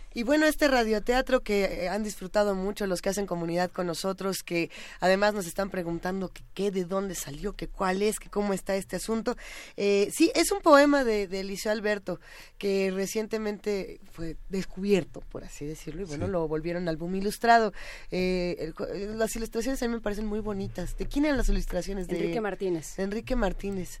Y bueno, este radioteatro que eh, han disfrutado mucho los que hacen comunidad con nosotros, que además nos están preguntando qué, de dónde salió, que cuál es, que cómo está este asunto. Eh, sí, es un poema de, de, Eliseo Alberto que recientemente fue descubierto, por así decirlo, y bueno, lo volvieron álbum ilustrado. Eh, el, las ilustraciones a mí me parecen muy bonitas. ¿De quién eran las ilustraciones? De Enrique Martínez. Enrique Martínez.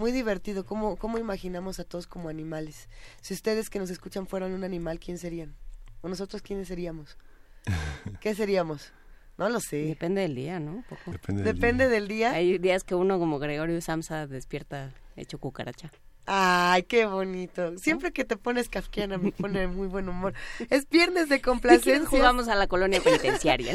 Muy divertido. ¿Cómo, ¿Cómo imaginamos a todos como animales? Si ustedes que nos escuchan fueran un animal, ¿quién serían? ¿O nosotros quiénes seríamos? ¿Qué seríamos? No lo sé. Depende del día, ¿no? Poco. Depende, Depende del, día. Hay días que uno como Gregorio Samsa despierta hecho cucaracha. Ay, qué bonito. Siempre que te pones kafkiana me pone muy buen humor. Es viernes de complacencias. Jugamos a la colonia penitenciaria.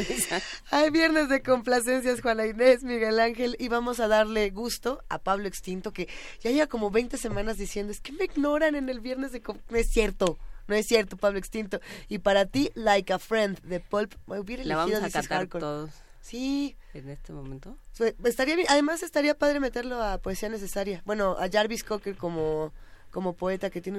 Ay, viernes de complacencias, Juana Inés, Miguel Ángel. Y vamos a darle gusto a Pablo Extinto, que ya lleva como 20 semanas diciendo, es que me ignoran en el viernes de... No es cierto. No es cierto, Pablo Extinto. Y para ti, Like a Friend de Pulp. Hubiera La vamos a cantar todos. Sí. En este momento. Estaría bien. Además, estaría padre meterlo a Poesía Necesaria. Bueno, a Jarvis Cocker como, como poeta, que tiene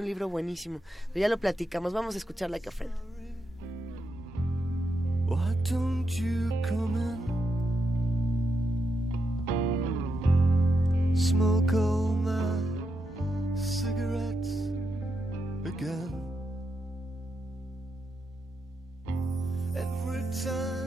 un libro buenísimo. Pero ya lo platicamos. Vamos a escuchar Like a Friend. Why don't you come in? Smoke all my cigarettes again. Every time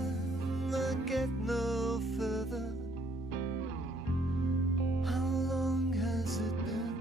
I get no further, how long has it been?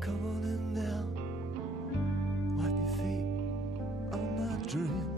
Come on in now, wipe your feet on my dreams.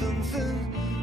Something,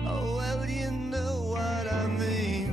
oh well, you know what I mean.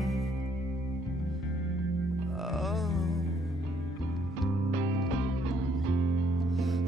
Oh,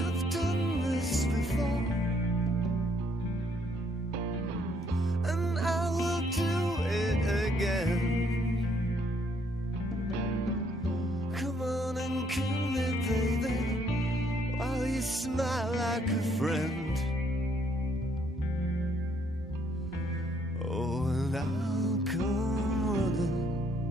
I've done this before, and I will do it again. Come on and kill me, baby, while you smile like a friend.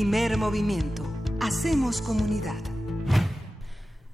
Primer movimiento. Hacemos comunidad.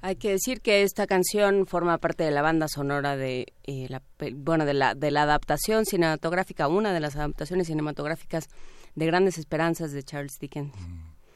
Hay que decir que esta canción forma parte de la banda sonora de eh, la, bueno de la de la adaptación cinematográfica, una de las adaptaciones cinematográficas de Grandes Esperanzas de Charles Dickens.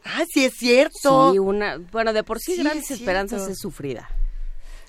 Ah, sí es cierto. Sí, una, bueno, de por sí, Sí, Grandes es Esperanzas es sufrida.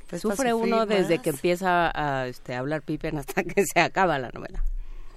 Pues Sufre uno desde que empieza a este, a hablar Pippen hasta que se acaba la novela.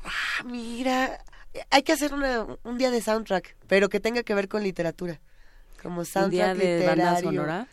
Ah, mira, hay que hacer una- un día de soundtrack, pero que tenga que ver con literatura. Como soundtrack día de banda literario. sonora?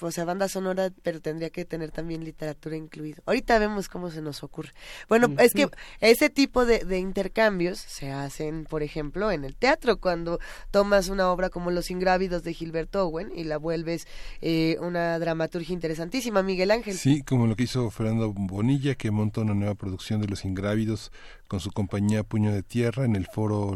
O sea, banda sonora, pero tendría que tener también literatura incluido. Ahorita vemos cómo se nos ocurre. Bueno, es que ese tipo de, de intercambios se hacen, por ejemplo, en el teatro, cuando tomas una obra como Los Ingrávidos de Gilbert Owen y la vuelves eh, una dramaturgia interesantísima, Miguel Ángel. Sí, como lo que hizo Fernando Bonilla, que monta una nueva producción de Los Ingrávidos con su compañía Puño de Tierra en el Foro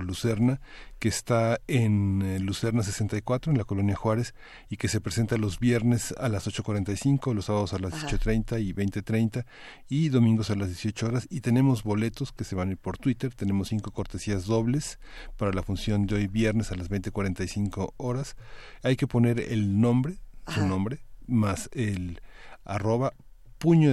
Lucerna, que está en eh, Lucerna 64, en la Colonia Juárez, y que se presenta los viernes a las 8.45, los sábados a las Ajá. 18.30 y 20.30, y domingos a las 18 horas. Y tenemos boletos que se van a ir por Twitter, tenemos cinco cortesías dobles para la función de hoy viernes a las 20.45 horas. Hay que poner el nombre, su nombre, más el arroba puño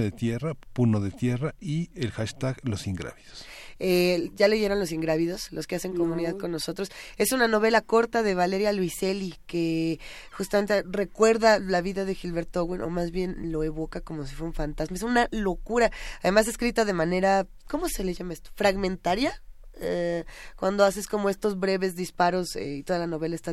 de tierra, puno de tierra y el hashtag los ingrávidos. Eh, ¿Ya leyeron Los Ingrávidos? Los que hacen comunidad con nosotros. Es una novela corta de Valeria Luiselli que justamente recuerda la vida de Gilbert Owen, o más bien lo evoca como si fuera un fantasma. Es una locura. Además, escrita de manera, ¿cómo se le llama esto? ¿Fragmentaria? Eh, cuando haces como estos breves disparos eh, y toda la novela está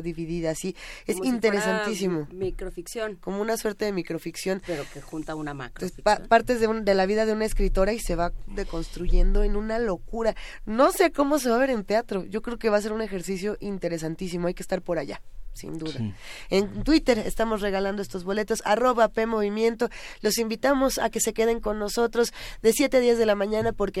dividida así. Es Como si fuera interesantísimo. microficción. Como una suerte de microficción. Pero que junta una macro. Pa- partes de, un- de la vida de una escritora y se va deconstruyendo en una locura. No sé cómo se va a ver en teatro. Yo creo que va a ser un ejercicio interesantísimo. Hay que estar por allá, sin duda. En Twitter estamos regalando estos boletos, arroba P Movimiento. Los invitamos a que se queden con nosotros de 7 a 10 de la mañana porque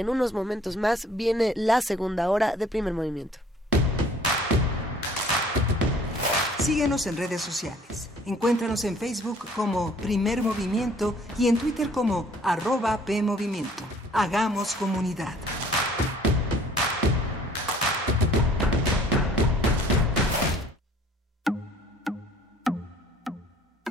en unos momentos más viene la segunda hora de primer movimiento. Síguenos en redes sociales. Encuéntranos en Facebook como Primer Movimiento y en Twitter como arroba PMovimiento. Hagamos comunidad.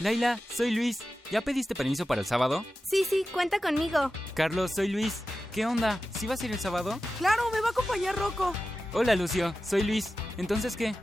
Laila, soy Luis. ¿Ya pediste permiso para el sábado? Sí, sí, cuenta conmigo. Carlos, soy Luis. ¿Qué onda? ¿Sí vas a ir el sábado? Claro, me va a acompañar Rocco. Hola, Lucio. Soy Luis. ¿Entonces qué?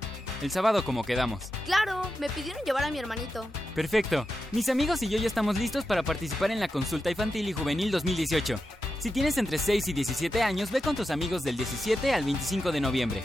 El sábado como quedamos. Claro, me pidieron llevar a mi hermanito. Perfecto. Mis amigos y yo ya estamos listos para participar en la consulta infantil y juvenil 2018. Si tienes entre 6 y 17 años, ve con tus amigos del 17 al 25 de noviembre.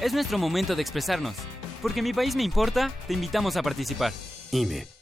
Es nuestro momento de expresarnos. Porque mi país me importa, te invitamos a participar. IME.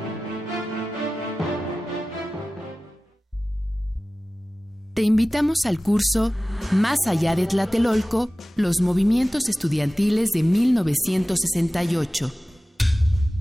Te invitamos al curso Más allá de Tlatelolco, los movimientos estudiantiles de 1968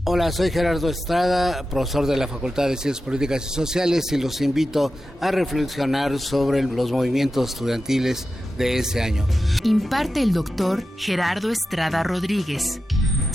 Hola, soy Gerardo Estrada, profesor de la Facultad de Ciencias Políticas y Sociales y los invito a reflexionar sobre los movimientos estudiantiles de ese año. Imparte el doctor Gerardo Estrada Rodríguez.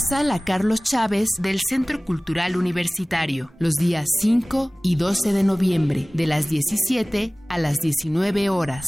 Sala Carlos Chávez del Centro Cultural Universitario, los días 5 y 12 de noviembre, de las 17 a las 19 horas.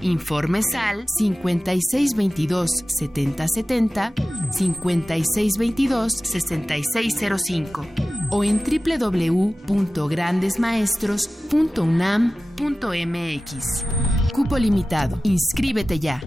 Informes al 5622 7070, 5622 6605 o en www.grandesmaestros.unam.mx. Cupo limitado. Inscríbete ya.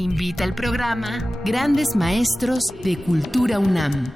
Invita al programa Grandes Maestros de Cultura UNAM.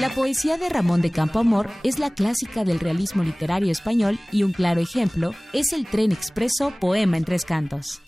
La poesía de Ramón de Campoamor es la clásica del realismo literario español y un claro ejemplo es el Tren Expreso Poema en Tres Cantos.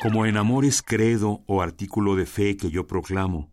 Como en amores credo o artículo de fe que yo proclamo,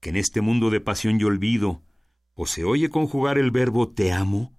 que en este mundo de pasión yo olvido, o se oye conjugar el verbo te amo,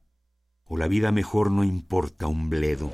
o la vida mejor no importa un bledo.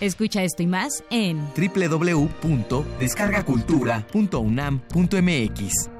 Escucha esto y más en www.descargacultura.unam.mx.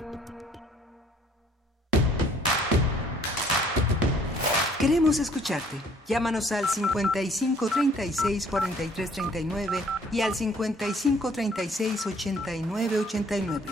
Queremos escucharte. Llámanos al 55 36 43 39 y al 55 36 89 89.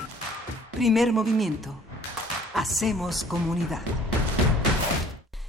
Primer movimiento. Hacemos comunidad.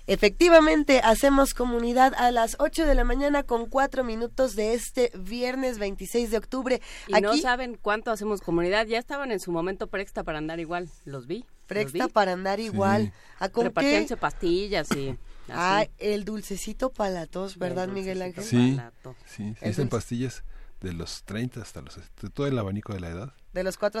Efectivamente, hacemos comunidad a las 8 de la mañana con 4 minutos de este viernes 26 de octubre. Y no saben cuánto hacemos comunidad. Ya estaban en su momento presta para andar igual. Los vi. Presta para andar igual. ¿A con Repartíanse pastillas y... Ah, el dulcecito palatos, ¿verdad, Miguel Ángel? Sí, sí, sí, es en pastillas de los 30 hasta los... de todo el abanico de la edad. De los 4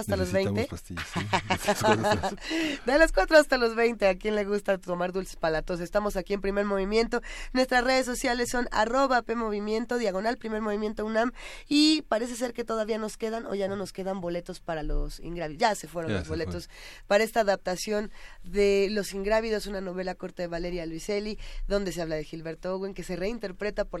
hasta los 20. Pastillas, sí. de los 4 hasta los 20. ¿A quién le gusta tomar dulces palatos? Estamos aquí en Primer Movimiento. Nuestras redes sociales son arroba PMovimiento, diagonal Primer Movimiento UNAM. Y parece ser que todavía nos quedan o ya no nos quedan boletos para los ingrávidos. Ya se fueron Ya los se boletos para esta adaptación de Los Ingrávidos, una novela corta de Valeria Luiselli, donde se habla de Gilberto Owen, que se reinterpreta por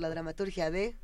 la dramaturgia de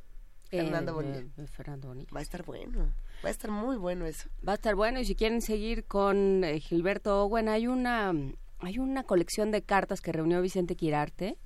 Fernando Eh, Bonilla. eh, Fernando Bonilla. Va a estar bueno. Va a estar muy bueno eso. Va a estar bueno y si quieren seguir con eh, Gilberto Owen, hay una hay una colección de cartas que reunió Vicente Quirarte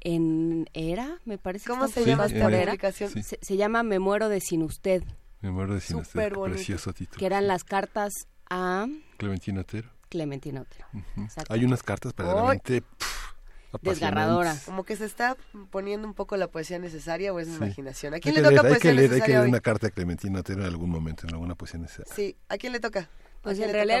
en Era, me parece. que ¿Cómo están se llama esta publicación? Sí. Se, se llama Me muero de sin usted, Me muero de sin Súper bonito. precioso título. que eran las cartas a Clementina Otero. Clementina Otero. Exacto. Hay unas cartas verdaderamente pff, apasionantes. Como que se está poniendo un poco la poesía necesaria o es mi Sí. imaginación. ¿A quién le toca leer, hay poesía que leer, hay que leer hoy? una carta de Clementina Otero en algún momento, en alguna poesía necesaria. Sí, ¿a quién le toca? Pues ¿A en le realidad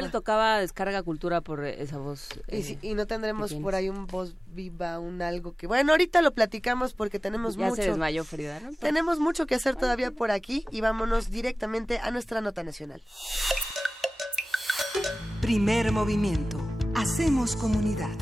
le tocaba? tocaba descarga cultura por esa voz. Y, eh, si- y no tendremos por ahí un voz viva, un algo que... Bueno, ahorita lo platicamos porque tenemos Ya mucho... se desmayó Frida, ¿no? Tenemos mucho que hacer todavía por aquí y vámonos directamente a nuestra nota nacional. Primer movimiento. Hacemos comunidad.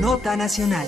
Nota nacional.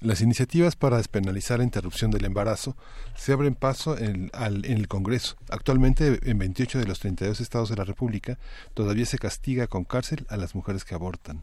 Las iniciativas para despenalizar la interrupción del embarazo se abren paso en, al- en el Congreso. Actualmente, en 28 de los 32 estados de la República, todavía se castiga con cárcel a las mujeres que abortan.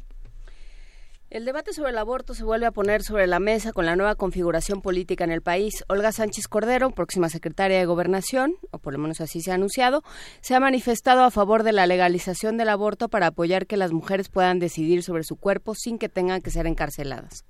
El debate sobre el aborto se vuelve a poner sobre la mesa con la nueva configuración política en el país. Olga Sánchez Cordero, próxima secretaria de Gobernación, o por lo menos así se ha anunciado, se ha manifestado a favor de la legalización del aborto para apoyar que las mujeres puedan decidir sobre su cuerpo sin que tengan que ser encarceladas.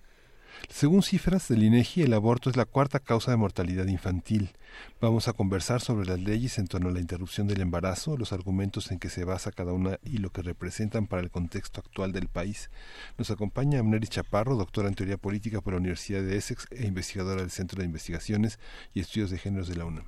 Según cifras del INEGI, el aborto es la cuarta causa de mortalidad infantil. Vamos a conversar sobre las leyes en torno a la interrupción del embarazo, los argumentos en que se basa cada una y lo que representan para el contexto actual del país. Nos acompaña Amneris Chaparro, doctora en teoría política por la Universidad de Essex e investigadora del Centro de Investigaciones y Estudios de Géneros de la UNAM.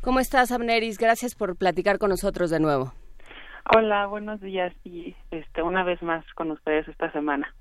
¿Cómo estás, Amneris? Gracias por platicar con nosotros de nuevo. Hola, buenos días y este una vez más con ustedes esta semana.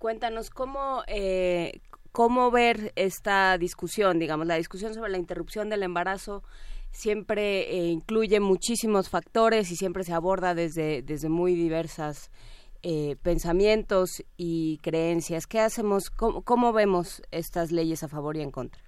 Cuéntanos cómo, eh, cómo ver esta discusión, digamos, la discusión sobre la interrupción del embarazo siempre eh, incluye muchísimos factores y siempre se aborda desde, desde muy diversas eh, pensamientos y creencias. ¿Qué hacemos? ¿Cómo, ¿Cómo vemos estas leyes a favor y en contra?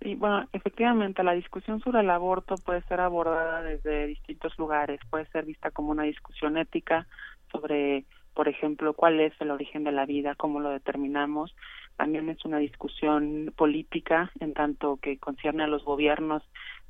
Y bueno, efectivamente la discusión sobre el aborto puede ser abordada desde distintos lugares, puede ser vista como una discusión ética sobre por ejemplo, cuál es el origen de la vida, cómo lo determinamos. También es una discusión política en tanto que concierne a los gobiernos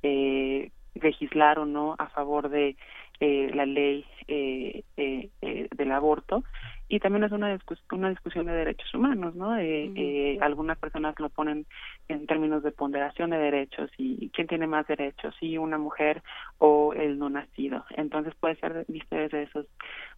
eh, legislar o no a favor de eh, la ley eh, eh, eh, del aborto y también es una, discus una discusión de derechos humanos, ¿no? Eh, eh, algunas personas lo ponen en términos de ponderación de derechos y quién tiene más derechos, si una mujer o el no nacido. Entonces puede ser visto desde esos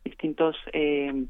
distintos eh,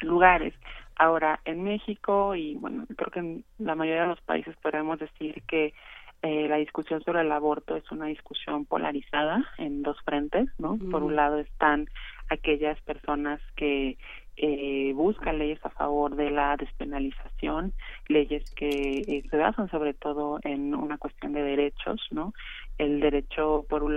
lugares. Ahora, en México y bueno, creo que en la mayoría de los países podemos decir que eh, la discusión sobre el aborto es una discusión polarizada en dos frentes, ¿no? Por un lado están aquellas personas que eh, buscan leyes a favor de la despenalización, leyes que eh, se basan sobre todo en una cuestión de derechos, ¿no? El derecho, por un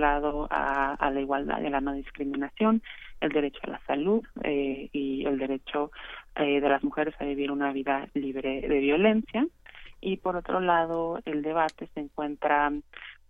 lado, a, a la igualdad y a la no discriminación, el derecho a la salud eh, y el derecho eh, de las mujeres a vivir una vida libre de violencia y por otro lado el debate se encuentra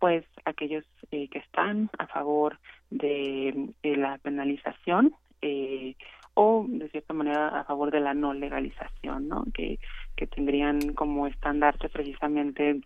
pues aquellos eh, que están a favor de, de la penalización eh, o de cierta manera a favor de la no legalización, ¿no? Que, que tendrían como estandarte precisamente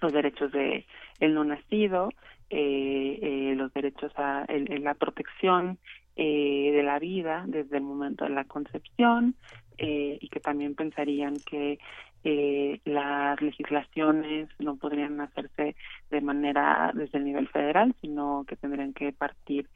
los derechos de el no nacido, eh, eh, los derechos a el- la protección eh, de la vida desde el momento de la concepción eh, y que también pensarían que eh, las legislaciones no podrían hacerse de manera desde el nivel federal, sino que tendrían que partir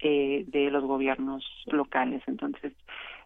eh, de los gobiernos locales. Entonces,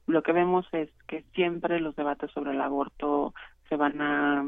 lo que vemos es que siempre los debates sobre el aborto se van a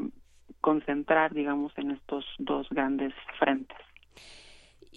concentrar, digamos, en estos dos grandes frentes.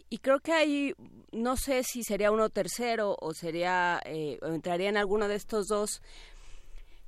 Y creo que hay, no sé si sería uno tercero o sería, eh, entraría en alguno de estos dos,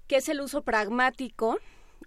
que es el uso pragmático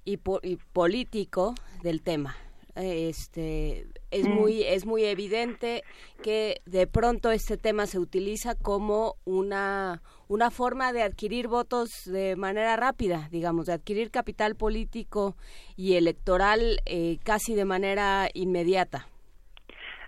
y, po- y político del tema. Este es Mm. muy es muy evidente que de pronto este tema se utiliza como una una forma de adquirir votos de manera rápida, digamos, de adquirir capital político y electoral eh, casi de manera inmediata.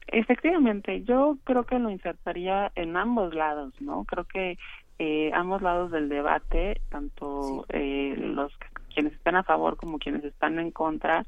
Efectivamente, yo creo que lo insertaría en ambos lados, ¿no? Creo que eh, ambos lados del debate, tanto eh, los que- quienes están a favor como quienes están en contra,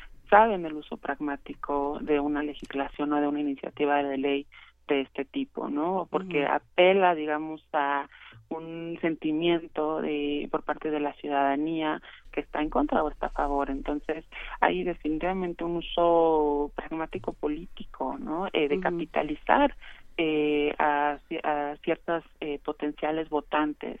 saben el uso pragmático de una legislación o de una iniciativa de ley de este tipo, ¿no? Porque apela, digamos, a un sentimiento de por parte de la ciudadanía que está en contra o está a favor. Entonces, hay definitivamente un uso pragmático político, ¿no? Eh, de capitalizar eh, a, a ciertos eh, potenciales votantes,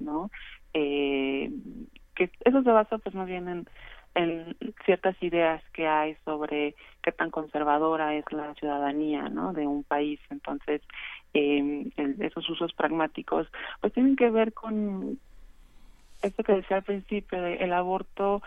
¿no? Eh, que eso se basa, pues, más bien en ciertas ideas que hay sobre qué tan conservadora es la ciudadanía no de un país entonces eh, el- esos usos pragmáticos pues tienen que ver con esto que decía al principio el aborto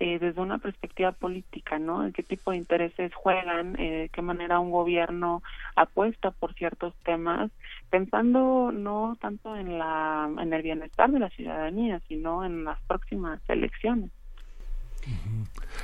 eh, desde una perspectiva política, ¿no? ¿En qué tipo de intereses juegan? Eh, ¿De qué manera un gobierno apuesta por ciertos temas? Pensando no tanto en la en el bienestar de la ciudadanía, sino en las próximas elecciones.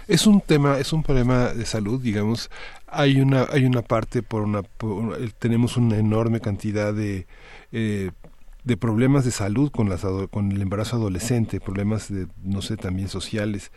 Es un tema, es un problema de salud, digamos. Hay una, hay una parte por una, eh, tenemos una enorme cantidad de eh, de problemas de salud con las con el embarazo adolescente, problemas de no sé también sociales.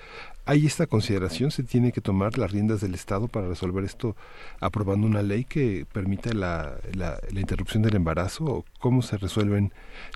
¿Hay esta consideración? ¿Se tiene que tomar las riendas del Estado para resolver esto aprobando una ley que permita la, la, la interrupción del embarazo? ¿O ¿Cómo se resuelven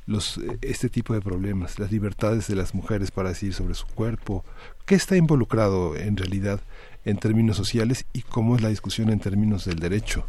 los, este tipo de problemas? Las libertades de las mujeres para decidir sobre su cuerpo. ¿Qué está involucrado en realidad en términos sociales y cómo es la discusión en términos del derecho?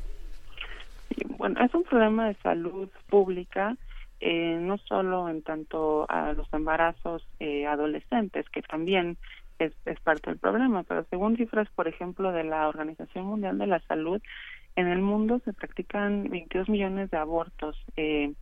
Bueno, es un problema de salud pública, eh, no solo en tanto a los embarazos eh, adolescentes, que también es, es parte del problema, pero según cifras, por ejemplo, de la Organización Mundial de la Salud, en el mundo se practican 22 millones de abortos eh,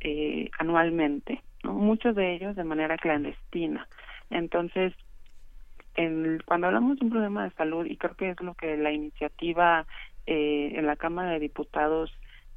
eh, anualmente, muchos de ellos de manera clandestina. Entonces, en- cuando hablamos de un problema de salud, y creo que es lo que la iniciativa eh, en la Cámara de Diputados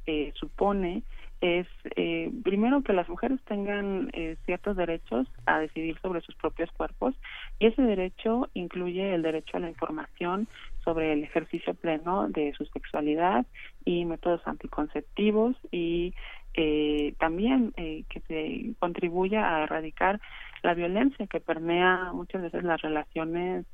eh, supone, es eh, primero que las mujeres tengan eh, ciertos derechos a decidir sobre sus propios cuerpos y ese derecho incluye el derecho a la información sobre el ejercicio pleno de su sexualidad y métodos anticonceptivos y eh, también eh, que se contribuya a erradicar la violencia que permea muchas veces las relaciones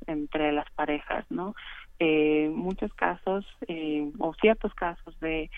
entre las parejas, ¿no? Eh, muchos casos eh, o ciertos casos de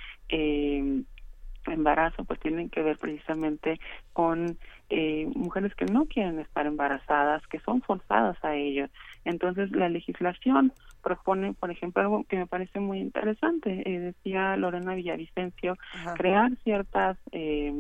embarazo pues tienen que ver precisamente con eh, mujeres que no quieren estar embarazadas, que son forzadas a ello. Entonces la legislación propone, por ejemplo, algo que me parece muy interesante, eh, decía Lorena Villavicencio, crear ciertas eh,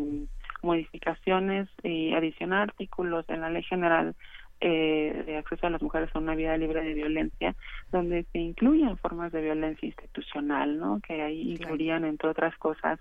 modificaciones y adicionar artículos en la Ley General eh, de acceso a las mujeres a una vida libre de violencia, donde se incluyan formas de violencia institucional, ¿no? Que ahí incluirían, entre otras cosas,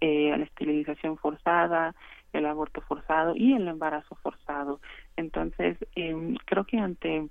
eh, la esterilización forzada, el aborto forzado y el embarazo forzado. Entonces, eh, creo que ante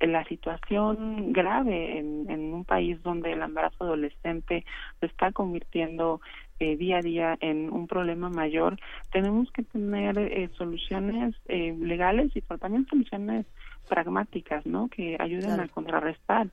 la situación grave en, en un país donde el embarazo adolescente se está convirtiendo eh, día a día en un problema mayor, tenemos que tener eh, soluciones eh, legales y también soluciones pragmáticas, ¿no? Que ayuden a contrarrestar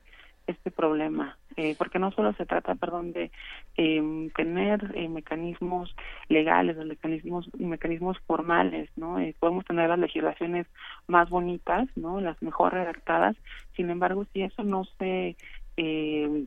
este problema, eh, porque no solo se trata, perdón, de eh, tener eh, mecanismos legales, de mecanismos mecanismos formales, ¿no? Eh, podemos tener las legislaciones más bonitas, ¿no? Las mejor redactadas, sin embargo, si eso no se eh,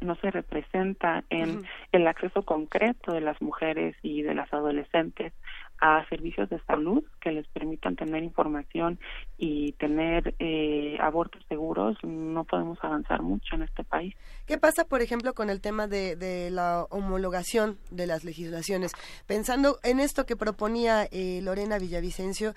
no se representa en el acceso concreto de las mujeres y de las adolescentes a servicios de salud que les permitan tener información y tener eh, abortos seguros, no podemos avanzar mucho en este país. ¿Qué pasa, por ejemplo, con el tema de, de la homologación de las legislaciones? Pensando en esto que proponía eh, Lorena Villavicencio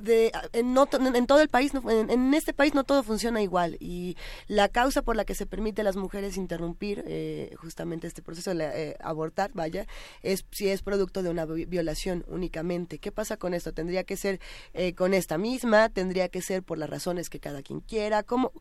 de en, no, en todo el país en, en, este país no todo funciona igual. Y la causa por la que se permite a las mujeres interrumpir eh, justamente este proceso de eh, abortar vaya es si es producto de una violación únicamente. Qué pasa con esto tendría que ser eh, con esta misma tendría que ser por las razones que cada quien quiera cómo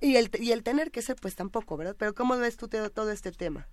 y el y el tener que ser pues tampoco verdad pero cómo ves tú todo este tema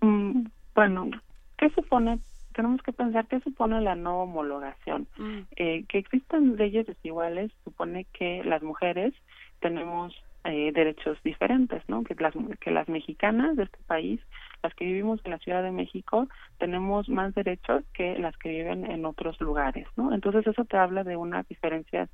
mm, bueno qué supone tenemos que pensar qué supone la no homologación. Mm. Eh, que existan leyes desiguales supone que las mujeres tenemos eh, derechos diferentes, ¿no? Que las, que las mexicanas de este país, las que vivimos en la Ciudad de México, tenemos más derechos que las que viven en otros lugares, ¿no? Entonces eso te habla de unas diferencias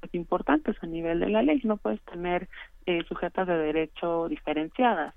pues, importantes a nivel de la ley. No puedes tener eh, sujetas de derecho diferenciadas.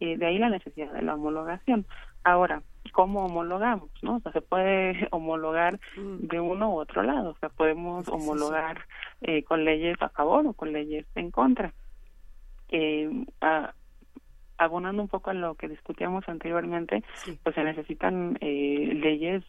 Eh, de ahí la necesidad de la homologación. Ahora, ¿cómo homologamos? ¿no? O sea, se puede homologar de uno u otro lado. O sea, podemos homologar eh, con leyes a favor o con leyes en contra. Eh, a, abonando un poco a lo que discutíamos anteriormente, pues se necesitan eh, leyes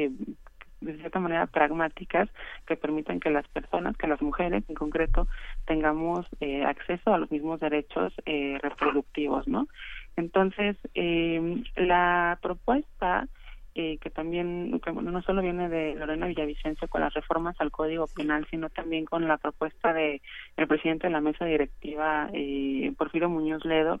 de cierta manera pragmáticas que permitan que las personas, que las mujeres en concreto, tengamos eh, acceso a los mismos derechos eh, reproductivos, ¿no? Entonces, eh, la propuesta eh, que también que, bueno, no solo viene de Lorena Villavicencio con las reformas al Código Penal, sino también con la propuesta de el presidente de la mesa directiva, eh, Porfirio Muñoz Ledo,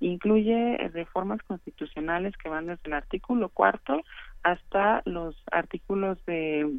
incluye reformas constitucionales que van desde el artículo cuarto hasta los artículos de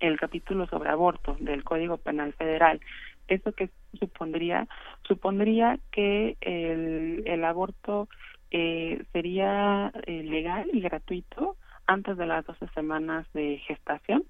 el capítulo sobre aborto del Código Penal Federal. ¿Eso que supondría? Supondría que el, el aborto eh, sería eh, legal y gratuito antes de las 12 semanas de gestación.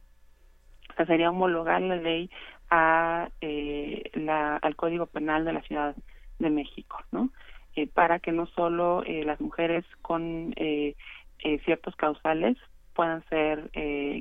O sea, sería homologar la ley a, eh, la, al Código Penal de la Ciudad de México, ¿no? Eh, para que no solo eh, las mujeres con eh, eh, ciertos causales puedan ser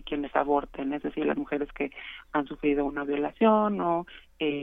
quienes aborten, es decir, las mujeres que han sufrido una violación o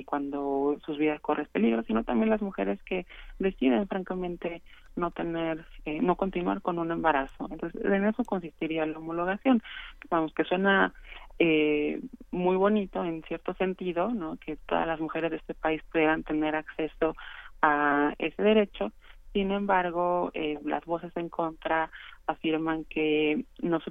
cuando sus vidas corren peligro, sino también las mujeres que deciden francamente no tener, eh, no continuar con un embarazo. Entonces, en eso consistiría la homologación. Vamos, que suena eh, muy bonito en cierto sentido, ¿no? Que todas las mujeres de este país puedan tener acceso a ese derecho. Sin embargo, eh, las voces en contra afirman que no se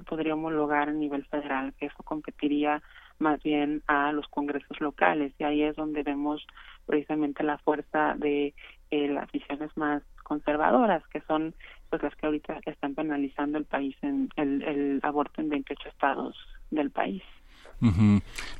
podría homologar a nivel federal, que eso competiría más bien a los congresos locales y ahí es donde vemos precisamente la fuerza de eh, las visiones más conservadoras que son pues las que ahorita están penalizando el país en el, aborto en 28 estados del país.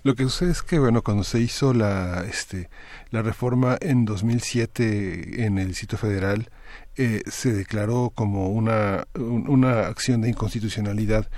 Lo que sucede es que, bueno, cuando se hizo la, este, la reforma en 2007 en el sitio federal, eh, se declaró como una, una acción de inconstitucionalidad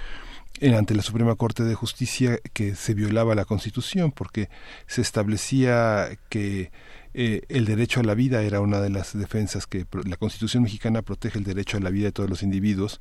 ante la Suprema Corte de Justicia que se violaba la Constitución porque se establecía que eh, el derecho a la vida era una de las defensas que la Constitución mexicana protege el derecho a la vida de todos los individuos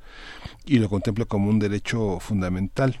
y lo contempla como un derecho fundamental.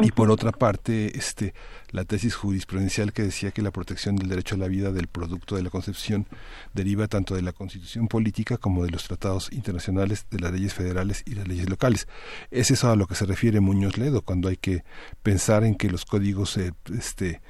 Y por otra parte este la tesis jurisprudencial que decía que la protección del derecho a la vida del producto de la concepción deriva tanto de la constitución política como de los tratados internacionales de las leyes federales y las leyes locales. Es eso a lo que se refiere Muñoz Ledo cuando hay que pensar en que los códigos eh, este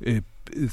eh,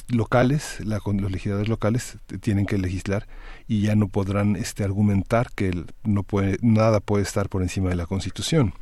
locales, la, los legisladores locales tienen que legislar y ya no podrán este argumentar que no puede nada puede estar por encima de la Constitución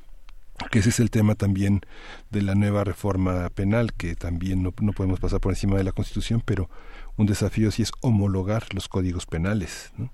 que ese es el tema también de la nueva reforma penal, que también no, no, podemos pasar por encima de la Constitución, pero un desafío sí es homologar los códigos penales. ¿no?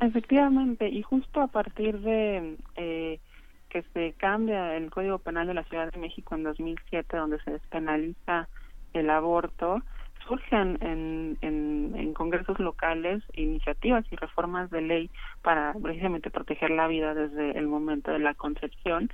efectivamente, y justo a partir de eh, que se cambia el Código Penal de la Ciudad de México en 2007, donde se despenaliza el aborto, surgen en, en, congresos locales iniciativas y reformas de ley para precisamente proteger la vida desde el momento de la concepción.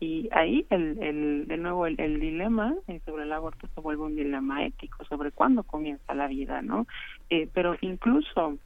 Y ahí el, el de nuevo el, el dilema eh, sobre el aborto se vuelve un dilema ético sobre cuándo comienza la vida no eh, pero incluso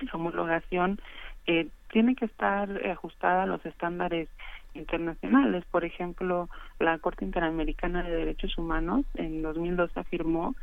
la homologación eh, tiene que estar ajustada a los estándares internacionales. Por ejemplo la Corte Interamericana de Derechos Humanos en 2002 afirmó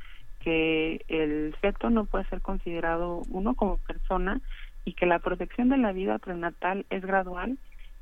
que el feto no puede ser considerado uno como persona y que la protección de la vida prenatal es gradual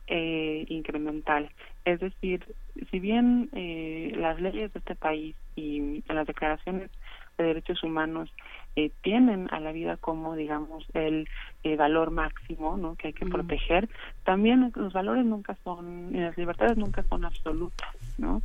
eh, incremental. Es decir, si bien eh, las leyes de este país y las declaraciones de derechos humanos eh, tienen a la vida como, digamos, el eh, valor máximo ¿no? que hay que proteger, también los valores nunca son, y las libertades nunca son absolutas. ¿no?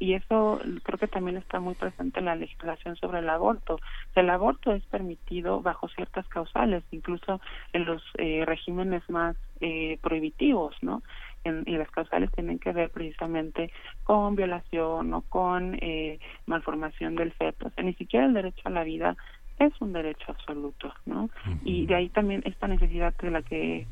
y eso creo que también está muy presente en la legislación sobre el aborto. El aborto es permitido bajo ciertas causales, incluso en los eh, regímenes más eh, prohibitivos, ¿no? Y las causales tienen que ver precisamente con violación o con eh, malformación del feto. O sea, ni siquiera el derecho a la vida es un derecho absoluto, ¿no? Y de ahí también esta necesidad de la que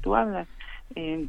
tú hablas, eh,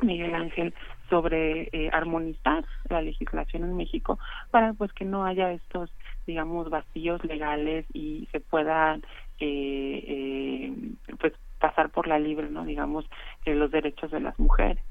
Miguel Ángel, sobre eh, armonizar la legislación en México para pues que no haya estos digamos vacíos legales y se puedan eh, eh, pues pasar por la libre no digamos eh, los derechos de las mujeres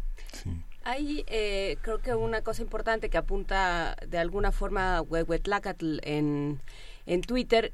Hay, eh, creo que una cosa importante que apunta de alguna forma Huehuetlacatl en, en Twitter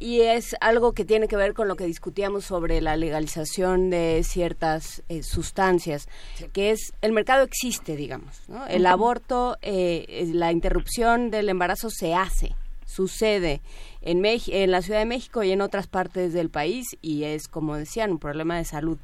y es algo que tiene que ver con lo que discutíamos sobre la legalización de ciertas eh, sustancias, que es el mercado existe, digamos, ¿no? El aborto, eh, la interrupción del embarazo se hace, sucede en, en la Ciudad de México y en otras partes del país y es, como decían, un problema de salud.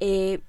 Eh,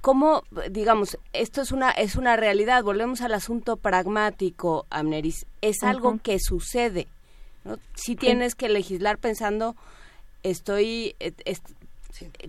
¿Cómo, digamos, esto es una, es una realidad? Volvemos al asunto pragmático, Amneris. Es algo que sucede si tienes que legislar pensando, estoy, eh,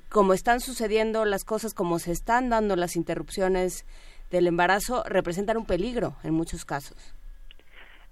como están sucediendo las cosas, como se están dando las interrupciones del embarazo, representan un peligro en muchos casos.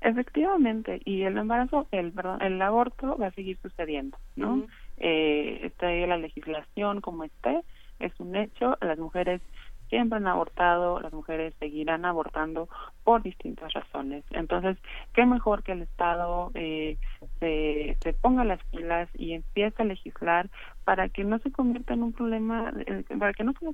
Efectivamente, y el embarazo, el perdón, el aborto va a seguir sucediendo, ¿no? eh, está la legislación como esté, es un hecho, las mujeres siempre han abortado, las mujeres seguirán abortando por distintas razones. Entonces, qué mejor que el Estado eh, se, se, ponga las pilas y empiece a legislar para que no se convierta en un problema, eh, para que no se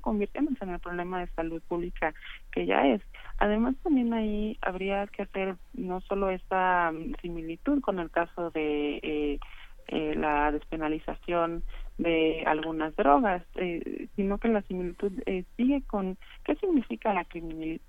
convirtamos en el problema de salud pública que ya es. Además, también ahí habría que hacer no solo esta mm, similitud con el caso de eh, eh, la despenalización de algunas drogas, eh, sino que la similitud eh, sigue con qué significa la,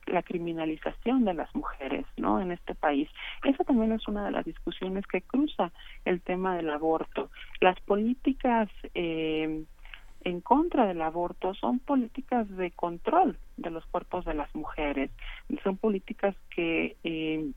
la criminalización de las mujeres, ¿no? En este país. Esa también es una de las discusiones que cruza el tema del aborto. Las políticas eh, en contra del aborto son políticas de control de los cuerpos de las mujeres, son políticas que eh,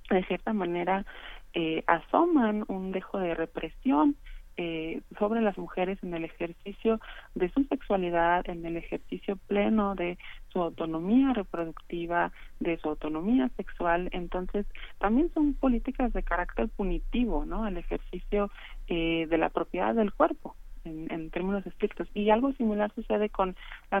de cierta manera eh, asoman un dejo de represión eh, sobre las mujeres en el ejercicio de su sexualidad, en el ejercicio pleno de su autonomía reproductiva, de su autonomía sexual. Entonces, también son políticas de carácter punitivo, ¿no? El ejercicio eh, de la propiedad del cuerpo en, términos estrictos. Y algo similar sucede con la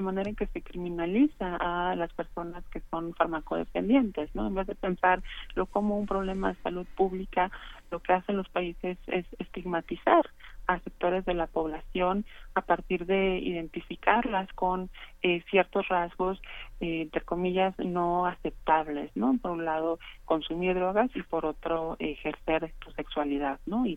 manera en que se criminaliza a las personas que son farmacodependientes, ¿no? En vez de pensarlo como un problema de salud pública, lo que hacen los países es estigmatizar a sectores de la población a partir de identificarlas con eh, ciertos rasgos, eh, entre comillas, no aceptables, ¿no? Por un lado, consumir drogas y por otro, ejercer tu sexualidad, ¿no? Y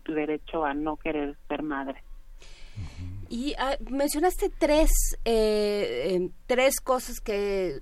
tu derecho a no querer ser madre. Y ah, mencionaste tres, eh, eh, tres cosas que,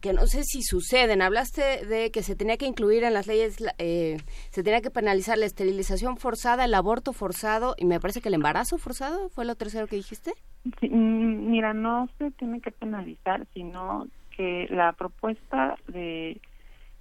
que no sé si suceden. Hablaste de que se tenía que incluir en las leyes, eh, se tenía que penalizar la esterilización forzada, el aborto forzado y me parece que el embarazo forzado fue lo tercero que dijiste. Mm, mira, no se tiene que penalizar, sino que la propuesta de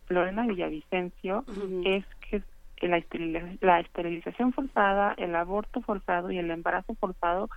Lorena Villavicencio es que la, esterilización forzada, el aborto forzado y el embarazo forzado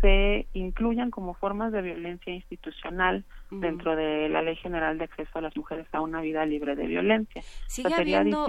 se incluyan como formas de violencia institucional dentro de la Ley General de Acceso a las Mujeres a una Vida Libre de Violencia. Sigue habiendo,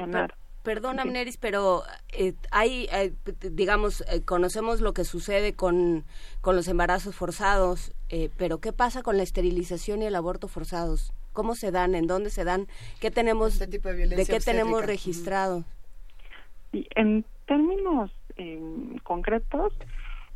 perdona, pero eh, hay, eh, digamos, eh, conocemos lo que sucede con, con los embarazos forzados, pero ¿qué pasa con la esterilización y el aborto forzados? ¿Cómo se dan? ¿En dónde se dan? ¿Qué tenemos, este de, qué tenemos registrado? En términos em, concretos,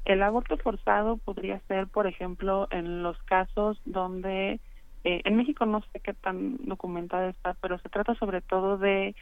el aborto forzado podría ser, por ejemplo, en los casos donde eh, en México no sé qué tan documentada está, pero se trata sobre todo de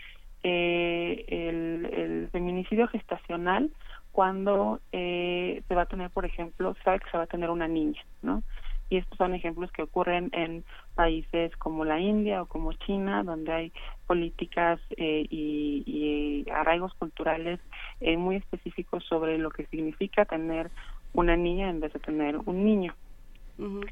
eh, el, el, feminicidio gestacional cuando eh, se va a tener, por ejemplo, se sabe que se va a tener una niña, ¿no? y estos son ejemplos que ocurren en países como la India o como China, donde hay políticas eh, y, arraigos culturales eh, muy específicos sobre lo que significa tener una niña en vez de tener un niño.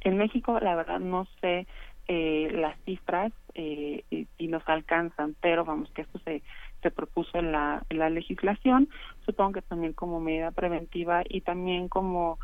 En México, la verdad, no sé eh, las cifras eh, y, nos alcanzan, pero vamos que esto se se propuso en la, en la legislación, supongo que también como medida preventiva y también como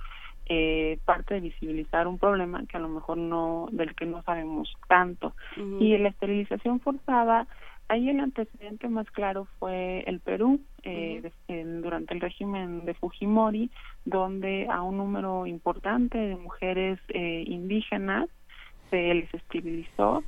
eh, parte de visibilizar un problema que a lo mejor no del que no sabemos tanto. Y la esterilización forzada ahí el antecedente más claro fue el Perú eh, durante el régimen de Fujimori donde a un número importante de mujeres eh, indígenas se les esterilizó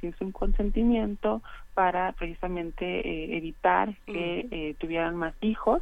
sin su consentimiento para precisamente evitar que tuvieran más hijos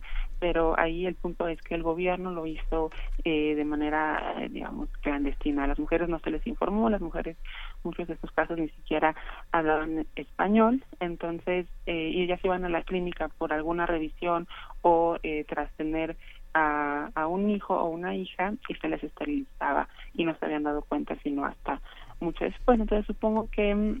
pero ahí el punto es que el gobierno lo hizo eh, de manera, eh, digamos, clandestina. A las mujeres no se les informó, las mujeres, muchos de estos casos ni siquiera hablaban español, entonces eh, ellas iban a la clínica por alguna revisión o eh, tras tener a, a un hijo o una hija y se les esterilizaba y no se habían dado cuenta sino hasta mucho después. Entonces supongo que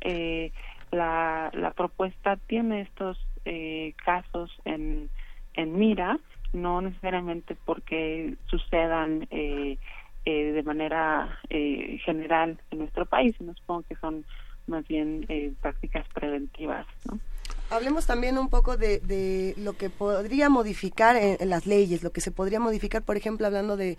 eh, la, la propuesta tiene estos eh, casos en en mira, no necesariamente porque sucedan eh, eh, de manera eh, general en nuestro país, sino supongo que son más bien prácticas preventivas. ¿no? Hablemos también un poco de, de lo que podría modificar en, las leyes, lo que se podría modificar, por ejemplo, hablando de,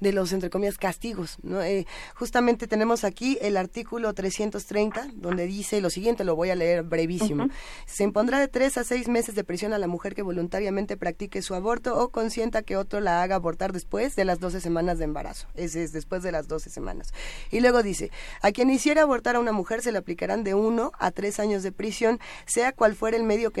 de los, entre comillas, castigos. ¿no? Eh, justamente tenemos aquí el artículo 330, donde dice lo siguiente, lo voy a leer brevísimo. Se impondrá de tres a seis meses de prisión a la mujer que voluntariamente practique su aborto o consienta que otro la haga abortar después de las 12 semanas de embarazo. Ese es después de las 12 semanas. Y luego dice, a quien hiciera abortar a una mujer se le aplicarán de uno a tres años de prisión, sea cual fuera el medio que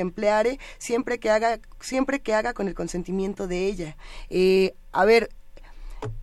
empleare siempre que haga siempre que haga con el consentimiento de ella eh, a ver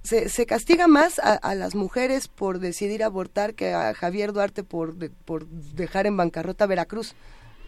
se, se, castiga más a, las mujeres por decidir abortar que a Javier Duarte por, por dejar en bancarrota Veracruz.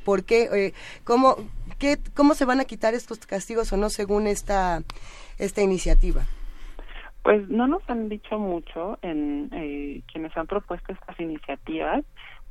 ¿Por qué? Eh, ¿cómo, qué, ¿Cómo se van a quitar estos castigos o no según esta, esta iniciativa? Pues no nos han dicho mucho en eh, quienes han propuesto estas iniciativas.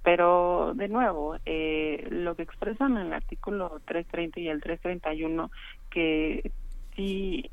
Pero, de nuevo, eh, lo que expresan en el artículo 330 y el 331, que si,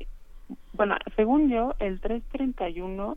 bueno, según yo, el 331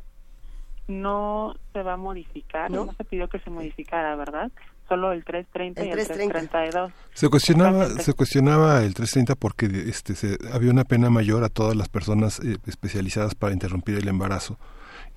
no se va a modificar, no, se pidió que se modificara, ¿verdad? solo el 330 y el 332. Se cuestionaba, se cuestionaba el 330 porque este, se, había una pena mayor a todas las personas eh, especializadas para interrumpir el embarazo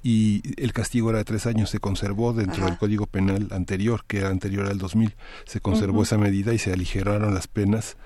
y el castigo era de tres años. Se conservó dentro del Código Penal anterior, que era anterior al 2000. Se conservó esa medida y se aligeraron las penas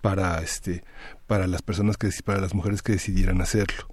para, este, para las personas que, para las mujeres que decidieran hacerlo.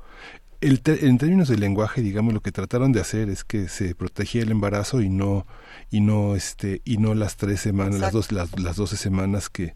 El en términos de lenguaje, digamos, lo que trataron de hacer es que se protegía el embarazo y no y no este y no las tres semanas, las dos las, las doce semanas que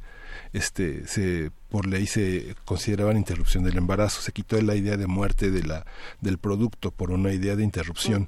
este se por ley se consideraban interrupción del embarazo. Se quitó la idea de muerte de la del producto por una idea de interrupción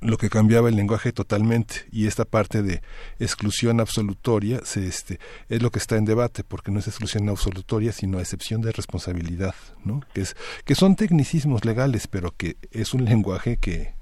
lo que cambiaba el lenguaje totalmente. Y esta parte de exclusión absolutoria se este es lo que está en debate porque no es exclusión absolutoria sino excepción de responsabilidad no que es que son tecnicismos legales pero que es un lenguaje que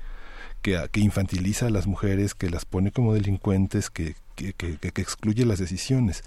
que, que infantiliza a las mujeres que las pone como delincuentes que que, que, que excluye las decisiones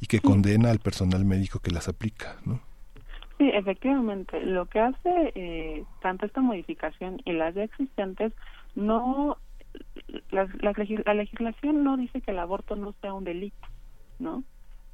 y que condena al personal médico que las aplica no Sí, efectivamente. Lo que hace eh, tanto esta modificación y las ya existentes no la, la, legislación no dice que el aborto no sea un delito, ¿no?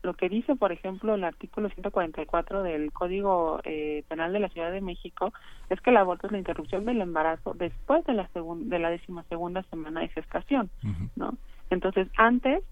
Lo que dice, por ejemplo, el artículo 144 del Código eh, Penal de la Ciudad de México es que el aborto es la interrupción del embarazo después de la de la decimosegunda semana de gestación, ¿no? Entonces, antes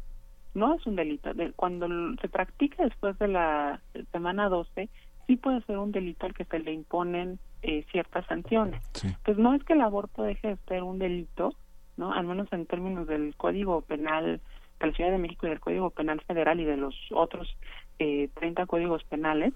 no es un delito. cuando se practica después de la semana 12, sí puede ser un delito al que se le imponen eh, ciertas sanciones. Pues no es que el aborto deje de ser un delito, ¿no? Al menos en términos del Código Penal de la Ciudad de México y del Código Penal Federal y de los otros eh, 30 códigos penales,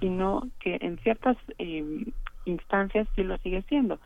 sino que en ciertas eh, instancias sí lo sigue siendo.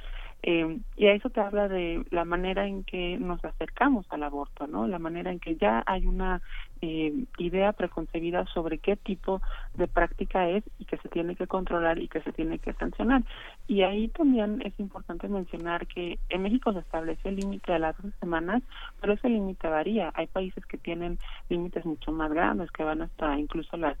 Eh, y a eso te habla de la manera en que nos acercamos al aborto, ¿no? La manera en que ya hay una eh, idea preconcebida sobre qué tipo de práctica es y que se tiene que controlar y que se tiene que sancionar. Y ahí también es importante mencionar que en México se establece el límite de las dos semanas, pero ese límite varía. Hay países que tienen límites mucho más grandes, que van hasta incluso las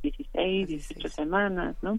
16, 18 semanas, ¿no?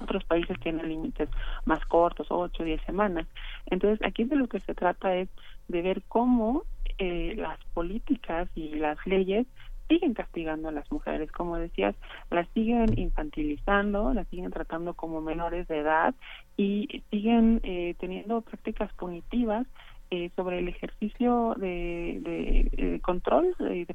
Otros países tienen límites más cortos, 8, 10 semanas. Entonces, aquí de lo que se trata es de ver cómo eh, las políticas y las leyes siguen castigando a las mujeres, como decías, las siguen infantilizando, las siguen tratando como menores de edad y siguen eh, teniendo prácticas punitivas eh, sobre el ejercicio de, de, control de, de,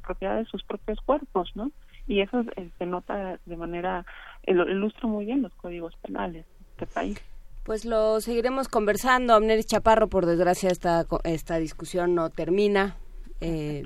propiedad de sus propios cuerpos, ¿no? Y eso se nota de manera ilustra muy bien los códigos penales de este país. Pues lo seguiremos conversando. Amneris Chaparro, por desgracia, esta, esta discusión no termina. Eh,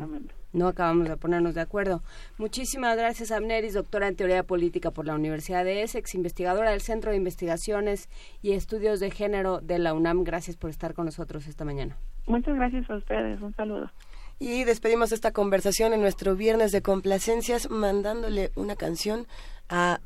no acabamos de ponernos de acuerdo. Muchísimas gracias, Amneris, doctora en Teoría Política por la Universidad de Essex, investigadora del Centro de Investigaciones y Estudios de Género de la UNAM. Gracias por estar con nosotros esta mañana. Muchas gracias a ustedes. Un saludo. Y despedimos esta conversación en nuestro viernes de complacencias mandándole una canción a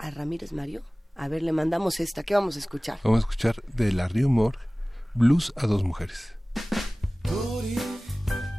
a Ramírez Mario. A ver, le mandamos esta. ¿Qué vamos a escuchar? Vamos a escuchar de la Rio Morg, Blues a dos mujeres.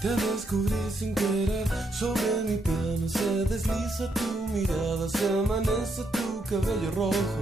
te descubrí sin querer. Sobre mi piano se desliza tu mirada, se amanece tu cabello rojo.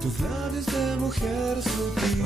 Tus labios de mujer sutil.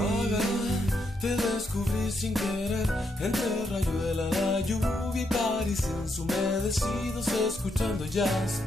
te descubrí sin querer. Entre rayuela, la lluvia y París ensumedecidos escuchando jazz.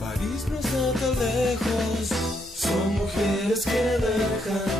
París no está tan lejos. Son mujeres que dejan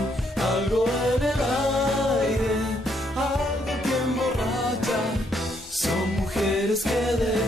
algo en el aire, algo que emborracha. Son mujeres que dejan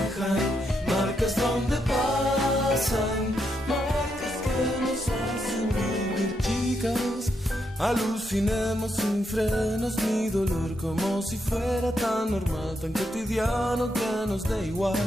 Alucinemos sin frenos ni dolor como si fuera tan normal, tan cotidiano que nos da igual.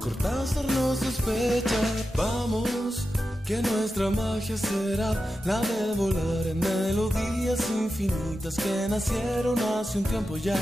Cortázar nos sospecha, vamos, que nuestra magia será la de volar en melodías infinitas que nacieron hace un tiempo ya.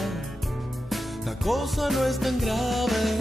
La cosa no es tan grave,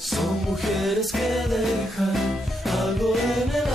son mujeres que dejan algo en el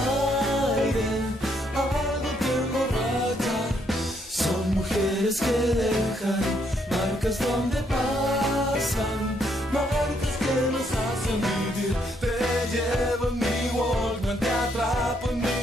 aire, mujeres que dejan marcas donde pasan, marcas que nos hacen vivir. Te llevo en mi Walkman, te atrapo en mi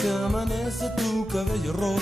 se amanece tu cabello rojo,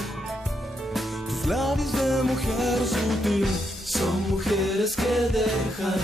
tus labios de mujer sutil. Son mujeres que dejan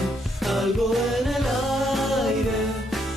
algo en el aire,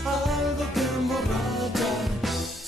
algo que emborracha.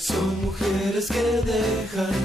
Son mujeres que dejan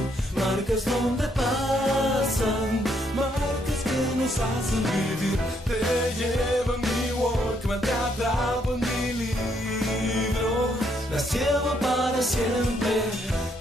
marcas donde pasan, marcas que nos hacen vivir. Te llevan mi Walkman, te atrapan mi libro, las llevo para siempre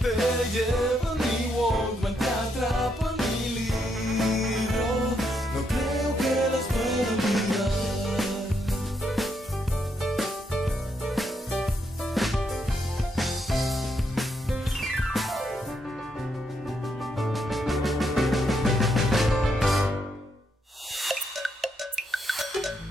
te llevo en mi Walkman, te atrapo en mi libro, no creo que las pueda olvidar.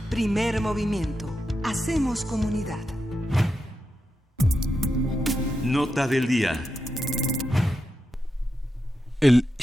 Primer movimiento. Hacemos comunidad. Nota del día.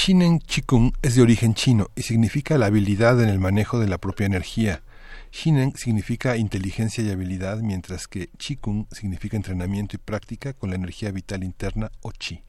Shinen Chikung es de origen chino y significa la habilidad en el manejo de la propia energía. Shinen significa inteligencia y habilidad, mientras que Chikung significa entrenamiento y práctica con la energía vital interna o chi.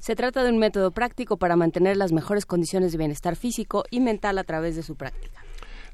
Se trata de un método práctico para mantener las mejores condiciones de bienestar físico y mental a través de su práctica.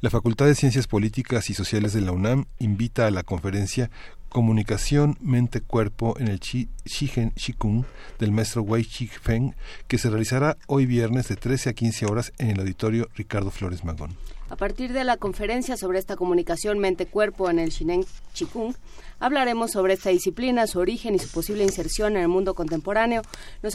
La Facultad de Ciencias Políticas y Sociales de la UNAM invita a la conferencia Comunicación Mente-Cuerpo en el Shigen Shikung del maestro Wei Chi Feng, que se realizará hoy viernes de 13 a 15 horas en el auditorio Ricardo Flores Magón. A partir de la conferencia sobre esta comunicación mente-cuerpo en el Shinen Chikung, hablaremos sobre esta disciplina, su origen y su posible inserción en el mundo contemporáneo. Nos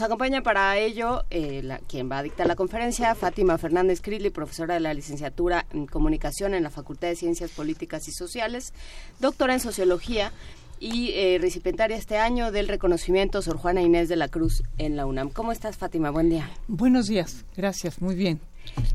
acompaña para ello eh, la- quien va a dictar la conferencia, Fátima Fernández Crilly, profesora de la licenciatura en comunicación en la Facultad de Ciencias Políticas y Sociales, doctora en sociología y eh, recipientaria este año del reconocimiento Sor Juana Inés de la Cruz en la UNAM. ¿Cómo estás, Fátima? Buen día. Buenos días, gracias, muy bien.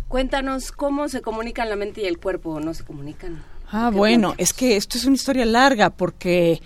Cuéntanos cómo se comunican la mente y el cuerpo, ¿o no se comunican? Ah, ¿Qué bueno, es que esto es una historia larga porque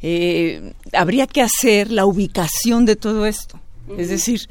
eh, habría que hacer la ubicación de todo esto. Es decir,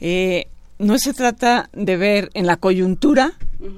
eh, no se trata de ver en la coyuntura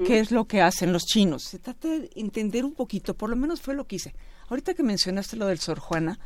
qué es lo que hacen los chinos. Se trata de entender un poquito, por lo menos fue lo que hice. Ahorita que mencionaste lo del Sor Juana,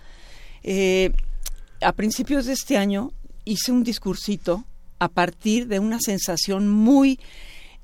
eh, a principios de este año hice un discursito a partir de una sensación muy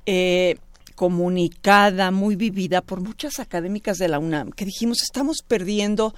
eh, comunicada, muy vivida por muchas académicas de la UNAM, que dijimos, estamos perdiendo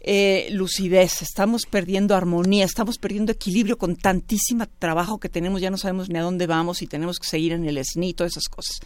eh, lucidez, estamos perdiendo armonía, estamos perdiendo equilibrio con tantísimo trabajo que tenemos, ya no sabemos ni a dónde vamos y tenemos que seguir en el SNI, todas esas cosas.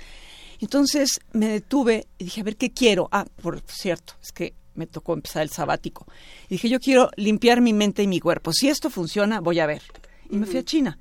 Entonces me detuve y dije, a ver, ¿qué quiero? Ah, por cierto, es que me tocó empezar el sabático. Y dije, yo quiero limpiar mi mente y mi cuerpo. Si esto funciona, voy a ver. Y me fui a China.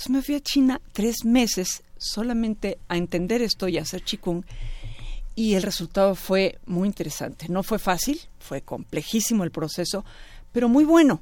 Entonces me fui a China tres meses solamente a entender esto y a hacer chikung. Y el resultado fue muy interesante. No fue fácil, fue complejísimo el proceso, pero muy bueno.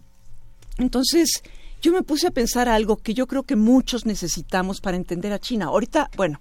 Entonces, yo me puse a pensar algo que yo creo que muchos necesitamos para entender a China. Ahorita, bueno,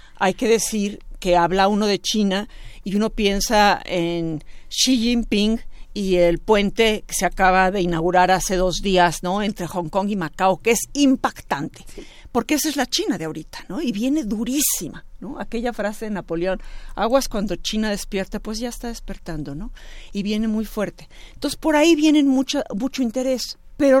hay que decir que habla uno de China y uno piensa en Xi Jinping y el puente que se acaba de inaugurar hace dos días, ¿no? Entre Hong Kong y Macao, que es impactante, porque esa es la China de ahorita, ¿no? Y viene durísima, ¿no? Aquella frase de Napoleón, aguas cuando China despierta, pues ya está despertando, ¿no? Y viene muy fuerte. Entonces por ahí viene mucho, mucho interés, pero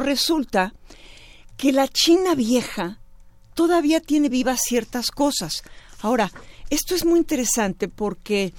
resulta que la China vieja todavía tiene vivas ciertas cosas. Ahora, esto es muy interesante porque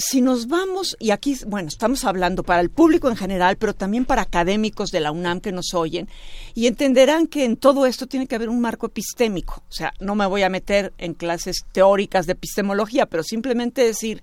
si nos vamos, y aquí, bueno, estamos hablando para el público en general, pero también para académicos de la UNAM que nos oyen, y entenderán que en todo esto tiene que haber un marco epistémico. O sea, no me voy a meter en clases teóricas de epistemología, pero simplemente decir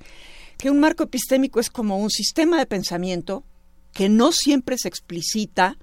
que un marco epistémico es como un sistema de pensamiento que no siempre se explicita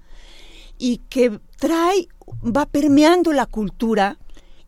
y que trae, va permeando la cultura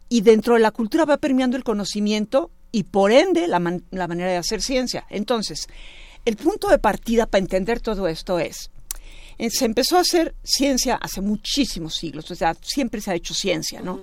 y dentro de la cultura va permeando el conocimiento y por ende la, man- la manera de hacer ciencia. Entonces, el punto de partida para entender todo esto es, eh, se empezó a hacer ciencia hace muchísimos siglos, o sea, siempre se ha hecho ciencia, ¿no?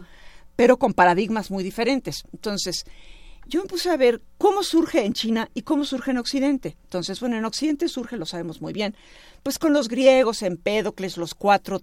Pero con paradigmas muy diferentes. Entonces, yo me puse a ver cómo surge en China y cómo surge en Occidente. Entonces, bueno, en Occidente surge, lo sabemos muy bien, pues con los griegos, Empédocles, los cuatro,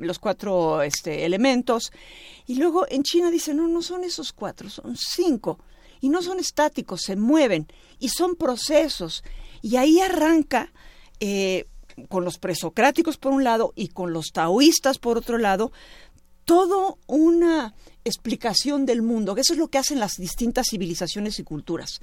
los cuatro este, elementos. Y luego en China dicen, no, no son esos cuatro, son cinco. Y no son estáticos, se mueven y son procesos. Y ahí arranca eh, con los presocráticos por un lado y con los taoístas por otro lado, todo una explicación del mundo, que eso es lo que hacen las distintas civilizaciones y culturas.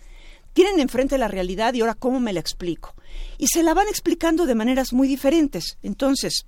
Tienen enfrente la realidad y ahora cómo me la explico. Y se la van explicando de maneras muy diferentes. Entonces,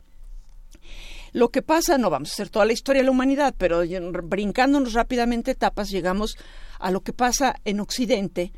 lo que pasa, no vamos a hacer toda la historia de la humanidad, pero brincándonos rápidamente etapas, llegamos a lo que pasa en Occidente,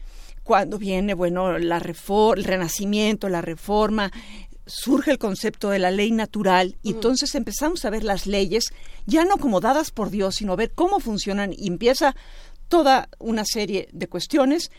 cuando viene, bueno, la el renacimiento, la reforma, surge el concepto de la ley natural y entonces empezamos a ver las leyes ya no como dadas por Dios, sino a ver cómo funcionan y empieza toda una serie de cuestiones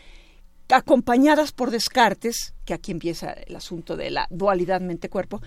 acompañadas por Descartes, que aquí empieza el asunto de la dualidad mente-cuerpo,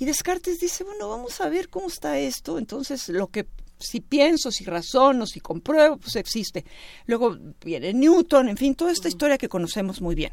y Descartes dice, bueno, vamos a ver cómo está esto, entonces lo que si pienso, si razono, si compruebo, pues existe. Luego viene Newton, en fin, toda esta historia que conocemos muy bien.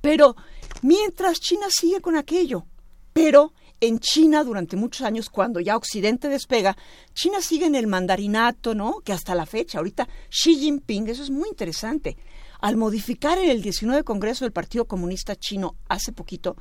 Pero mientras China sigue con aquello, pero en China durante muchos años, cuando ya Occidente despega, China sigue en el mandarinato, ¿no? Que hasta la fecha, ahorita Xi Jinping, eso es muy interesante. Al modificar en el 19 Congreso del Partido Comunista Chino hace poquito,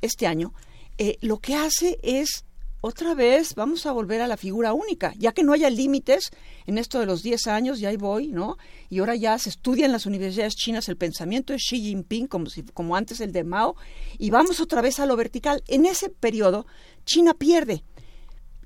este año, eh, lo que hace es otra vez vamos a volver a la figura única, ya que no haya límites en esto de los 10 años, ya ahí voy, ¿no? Y ahora ya se estudia en las universidades chinas el pensamiento de Xi Jinping, como, si, como antes el de Mao, y vamos otra vez a lo vertical. En ese periodo, China pierde.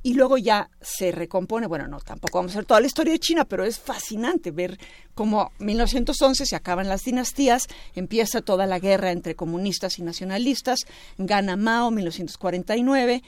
Y luego ya se recompone, bueno, no, tampoco vamos a ver toda la historia de China, pero es fascinante ver cómo 1911 se acaban las dinastías, empieza toda la guerra entre comunistas y nacionalistas, gana Mao 1949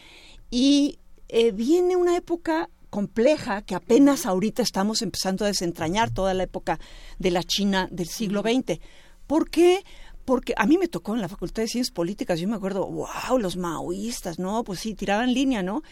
y eh, viene una época compleja que apenas ahorita estamos empezando a desentrañar toda la época de la China del siglo XX. ¿Por qué? Porque a mí me tocó en la Facultad de Ciencias Políticas, yo me acuerdo, wow, los maoístas, ¿no? Pues sí, tiraban línea, ¿no?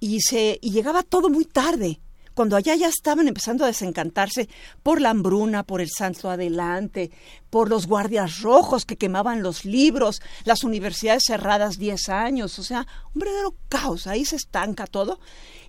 Y, se, y llegaba todo muy tarde cuando allá ya estaban empezando a desencantarse por la hambruna, por el santo adelante, por los guardias rojos que quemaban los libros, las universidades cerradas 10 años, o sea, un verdadero caos, ahí se estanca todo.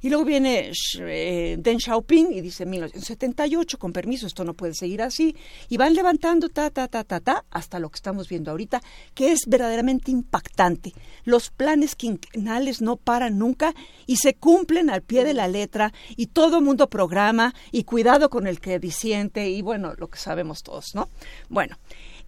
Y luego viene eh, Deng Xiaoping y dice 1978, con permiso, esto no puede seguir así. Y van levantando ta, ta, ta, ta, ta, hasta lo que estamos viendo ahorita, que es verdaderamente impactante. Los planes quinquenales no paran nunca y se cumplen al pie de la letra y todo el mundo programa y cuidado con el que disiente y bueno, lo que sabemos todos, ¿no? Bueno,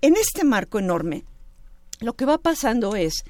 en este marco enorme, lo que va pasando es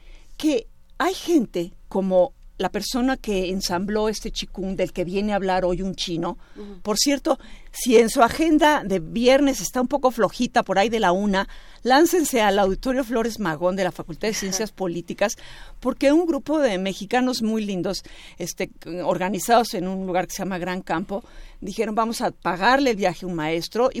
que hay gente como la persona que ensambló este chikung del que viene a hablar hoy un chino. Por cierto, si en su agenda de viernes está un poco flojita por ahí de la una, láncense al Auditorio Flores Magón de la Facultad de Ciencias Políticas, porque un grupo de mexicanos muy lindos, este, organizados en un lugar que se llama Gran Campo, dijeron vamos a pagarle el viaje a un maestro y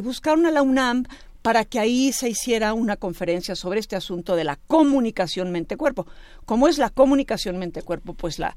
buscaron a la UNAM para que ahí se hiciera una conferencia sobre este asunto de la comunicación mente-cuerpo. ¿Cómo es la comunicación mente-cuerpo? Pues la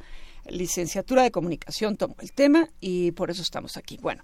licenciatura de comunicación tomó el tema y por eso estamos aquí. Bueno,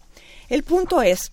el punto es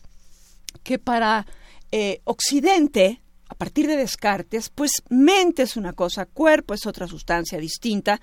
que para eh, Occidente, a partir de Descartes, pues mente es una cosa, cuerpo es otra sustancia distinta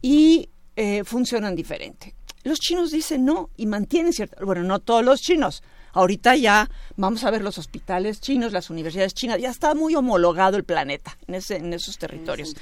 y eh, funcionan diferente. Los chinos dicen no y mantienen cierta, bueno, no todos los chinos, Ahorita ya vamos a ver los hospitales chinos, las universidades chinas, ya está muy homologado el planeta en, ese, en esos territorios.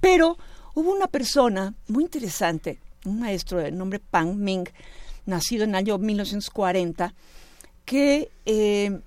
Pero hubo una persona muy interesante, un maestro de nombre Pang Ming, nacido en el año 1940, que eh,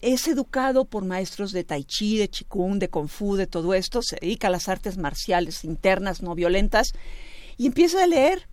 es educado por maestros de tai chi, de qigong, de kung fu, de todo esto, se dedica a las artes marciales internas, no violentas, y empieza a leer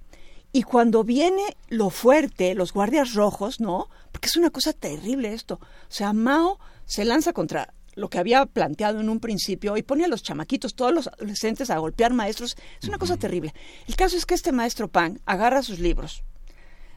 y cuando viene lo fuerte, los guardias rojos, ¿no? Porque es una cosa terrible esto. O sea, Mao se lanza contra lo que había planteado en un principio y pone a los chamaquitos, todos los adolescentes, a golpear maestros. Es una cosa terrible. El caso es que este maestro Pan agarra sus libros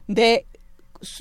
de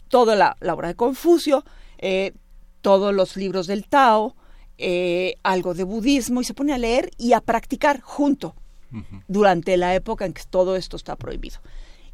toda la, obra de Confucio, eh, todos los libros del Tao, eh, algo de budismo, y se pone a leer y a practicar junto durante la época en que todo esto está prohibido.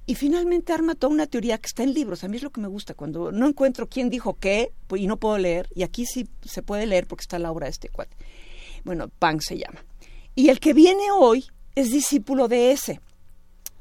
Y finalmente arma toda una teoría que está en libros. A mí es lo que me gusta, cuando no encuentro quién dijo qué pues, y no puedo leer, y aquí sí se puede leer porque está la obra de este cuate. Bueno, Pang se llama. Y el que viene hoy es discípulo de ese.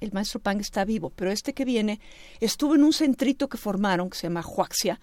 El maestro Pang está vivo, pero este que viene estuvo en un centrito que formaron, que se llama Huaxia,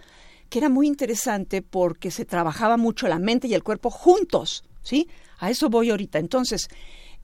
que era muy interesante porque se trabajaba mucho la mente y el cuerpo juntos, ¿sí? A eso voy ahorita. Entonces,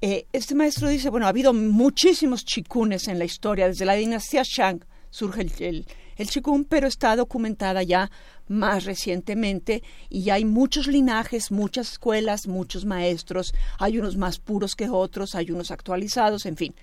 eh, este maestro dice, bueno, ha habido muchísimos chikunes en la historia, desde la dinastía Shang surge el, el Qigong, pero está documentada ya más recientemente y hay muchos linajes, muchas escuelas, muchos maestros, hay unos más puros que otros, hay unos actualizados, en fin.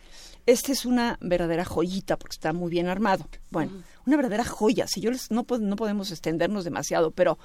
Este es una verdadera joyita porque está muy bien armado. Bueno, una verdadera joya. Si yo les, no, no podemos extendernos demasiado, pero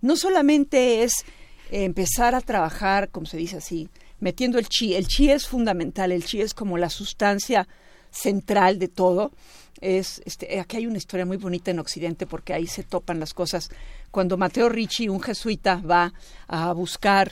no solamente es empezar a trabajar, como se dice así, metiendo el chi. El chi es fundamental, el chi es como la sustancia central de todo. Es, este, aquí hay una historia muy bonita en Occidente porque ahí se topan las cosas. Cuando Mateo Ricci, un jesuita, va a buscar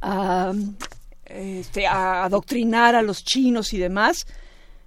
a, este, a adoctrinar a los chinos y demás,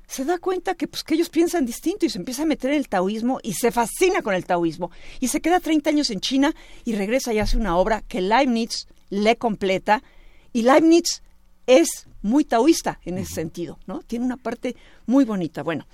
se da cuenta que, pues, que ellos piensan distinto y se empieza a meter en el taoísmo y se fascina con el taoísmo. Y se queda 30 años en China y regresa y hace una obra que Leibniz le completa. Y Leibniz es muy taoísta en ese sentido, ¿no? Tiene una parte muy bonita. Bueno,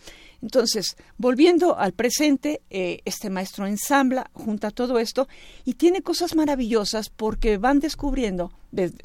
entonces, volviendo al presente, eh, este maestro ensambla, junta todo esto y tiene cosas maravillosas porque van descubriendo,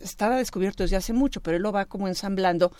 estaba descubierto desde hace mucho, pero él lo va como ensamblando,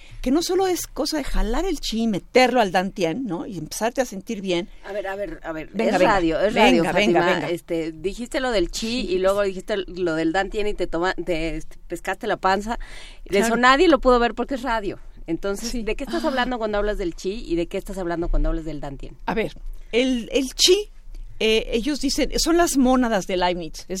que no solo es cosa de jalar el chi y meterlo al dantien, ¿no? Y empezarte a sentir bien. A ver, a ver, a ver, es radio, es radio, venga, Venga, venga. Este, dijiste lo del chi y luego dijiste lo del dantien y te, toma, te este, pescaste la panza. De eso nadie lo pudo ver porque es radio. Entonces, ¿de qué estás hablando cuando hablas del chi y de qué estás hablando cuando hablas del dantien? A ver, el, el chi eh, ellos dicen, son las mónadas de Leibniz, es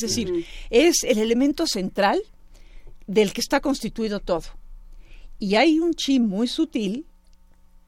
decir, es el elemento central del que está constituido todo. Y hay un chi muy sutil,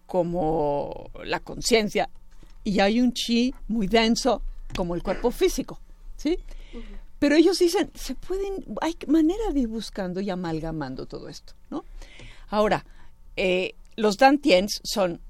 como la conciencia, y hay un chi muy denso, como el cuerpo físico, ¿sí? Pero ellos dicen, se pueden, hay manera de ir buscando y amalgamando todo esto, ¿no? Ahora, eh, los dantiens son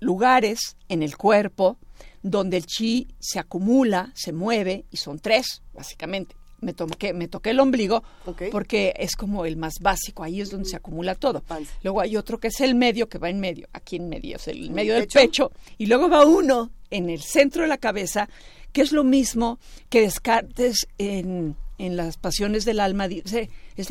lugares en el cuerpo donde el chi se acumula, se mueve, y son tres, básicamente me toqué, me toqué el ombligo porque es como el más básico, ahí es donde se acumula todo. Luego hay otro que es el medio, que va en medio, aquí en medio, es el medio del pecho, y luego va uno en el centro de la cabeza, que es lo mismo que Descartes en, en las pasiones del alma dice, es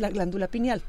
la glándula pineal.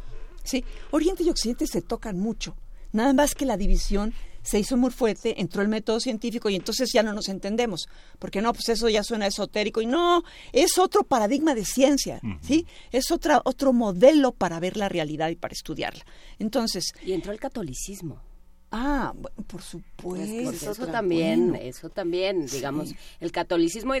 ¿Sí? Oriente y Occidente se tocan mucho, nada más que la división se hizo muy fuerte, entró el método científico y entonces ya no nos entendemos, porque no, pues eso ya suena esotérico y no, es otro paradigma de ciencia, ¿sí? Es otra, otro modelo para ver la realidad y para estudiarla. Entonces... Y entró el catolicismo. Ah, por supuesto. eso también, eso también, digamos, el catolicismo y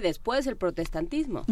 después el protestantismo.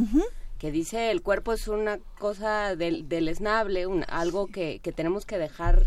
que dice el cuerpo es una cosa del, esnable, un, algo que, que tenemos que dejar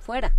fuera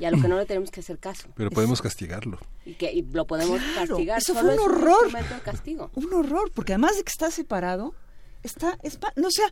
y a lo que no le tenemos que hacer caso. Pero podemos castigarlo. Y que lo podemos castigar. Eso fue un horror. Un, castigo. un horror, porque además de que está separado, está, no sea,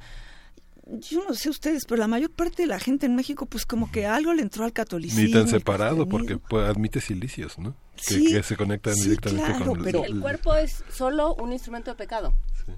yo no sé ustedes, pero la mayor parte de la gente en México, pues como que algo le entró al catolicismo. Ni tan separado, porque admite silicios, ¿no? Que, se conectan directamente con pero el, el cuerpo es solo un instrumento de pecado. Sí,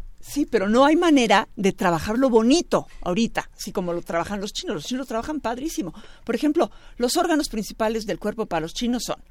pero no hay manera de trabajarlo bonito ahorita, así como lo trabajan los chinos. Los chinos lo trabajan padrísimo. Por ejemplo, los órganos principales del cuerpo para los chinos son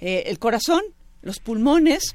eh, el corazón, los pulmones,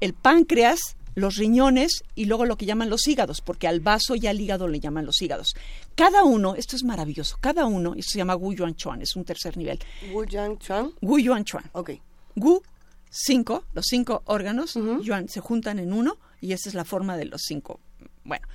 el páncreas, los riñones y luego lo que llaman los hígados, porque al vaso y al hígado le llaman los hígados. Cada uno, esto es maravilloso, cada uno, esto se llama Gu Yuan Chuan, es un tercer nivel. Gu Yuan Chuan. Gu Yuan Chuan. Ok. Gu, cinco, los cinco órganos, Yuan se juntan en uno y esa es la forma de los cinco. Bueno,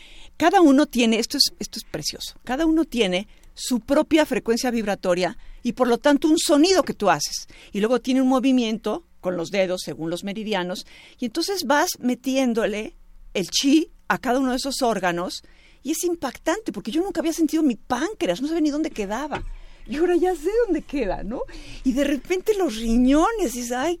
cada uno tiene, esto es, esto es precioso, cada uno tiene su propia frecuencia vibratoria y por lo tanto un sonido que tú haces. Y luego tiene un movimiento con los dedos según los meridianos y entonces vas metiéndole el chi a cada uno de esos órganos y es impactante porque yo nunca había sentido mi páncreas, no sabía ni dónde quedaba. Y ahora ya sé dónde queda, ¿no? Y de repente los riñones, y, ay,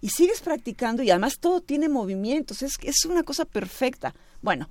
y sigues practicando y además todo tiene movimientos, es, es una cosa perfecta. Bueno,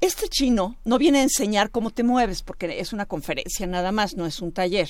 este chino no viene a enseñar cómo te mueves, porque es una conferencia nada más, no es un taller,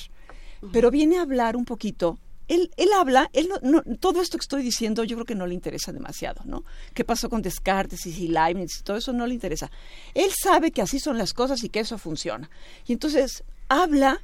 pero viene a hablar un poquito. Él, él habla, él no, todo esto que estoy diciendo yo creo que no le interesa demasiado, ¿no? ¿Qué pasó con Descartes y Leibniz? Todo eso no le interesa. Él sabe que así son las cosas y que eso funciona. Y entonces habla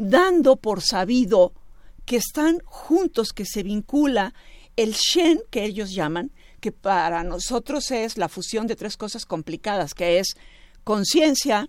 dando por sabido que están juntos, que se vincula el Shen, que ellos llaman, que para nosotros es la fusión de tres cosas complicadas, que es conciencia,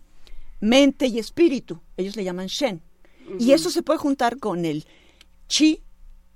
mente y espíritu. Ellos le llaman Shen. Y eso se puede juntar con el Chi,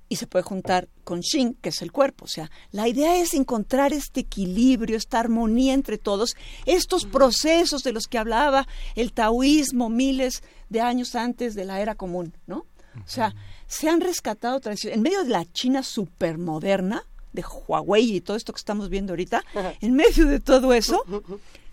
y se puede juntar con Shin, que es el cuerpo. O sea, la idea es encontrar este equilibrio, esta armonía entre todos, estos procesos de los que hablaba el taoísmo miles de años antes de la era común, ¿no? O sea, se han rescatado tradiciones. En medio de la China supermoderna, de Huawei y todo esto que estamos viendo ahorita, en medio de todo eso,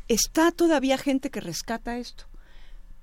está todavía gente que rescata esto.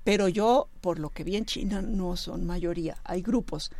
Pero yo, por lo que vi en China, no son mayoría. Hay grupos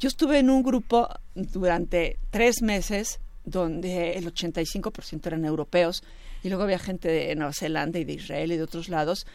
yo estuve en un grupo durante tres meses donde el 85% eran europeos y luego había gente de Nueva Zelanda y de Israel y de otros lados,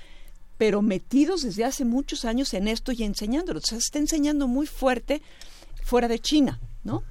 pero metidos desde hace muchos años en esto y enseñándolo. O sea, se está enseñando muy fuerte fuera de China, ¿no?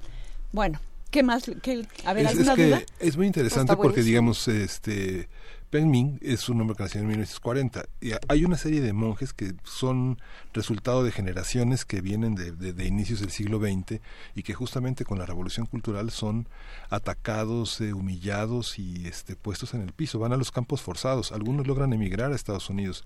Bueno, ¿qué más? ¿Qué, a ver, es, ¿alguna que duda? es muy interesante porque, digamos, este Peng Ming es un hombre que nació en 1940 y hay una serie de monjes que son resultado de generaciones que vienen de, de, inicios del siglo XX y que justamente con la revolución cultural son atacados, eh, humillados y este, puestos en el piso. Van a los campos forzados. Algunos logran emigrar a Estados Unidos.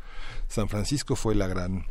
San Francisco fue la gran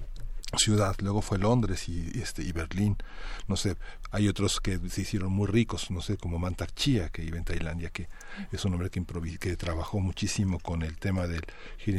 ciudad, luego fue Londres y, este y Berlín, no sé, hay otros que se hicieron muy ricos, no sé, como Mantak Chia, que vive en Tailandia, que es un hombre que, que trabajó muchísimo con el tema del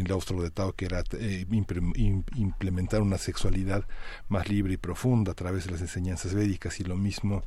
Laustro de Tao, que era eh, implementar una sexualidad más libre y profunda a través de las enseñanzas védicas. Y lo mismo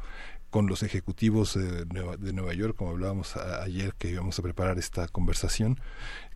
con los ejecutivos de Nueva, de Nueva York, como hablábamos ayer que íbamos a preparar esta conversación,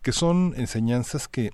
que son enseñanzas que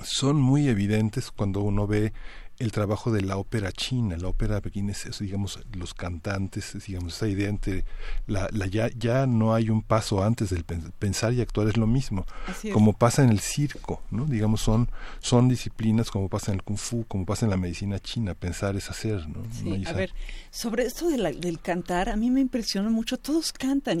son muy evidentes cuando uno ve el trabajo de la ópera china, la ópera pequeña es, digamos, los cantantes, digamos, esa idea entre la, la ya, ya no hay un paso antes del pensar y actuar es lo mismo, como pasa en el circo, ¿no? Digamos, son, son disciplinas como pasa en el kung fu, como pasa en la medicina china, pensar es hacer, ¿no? a ver, sobre esto del cantar, a mí me impresiona mucho, todos cantan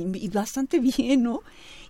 y, y bastante bien, ¿no?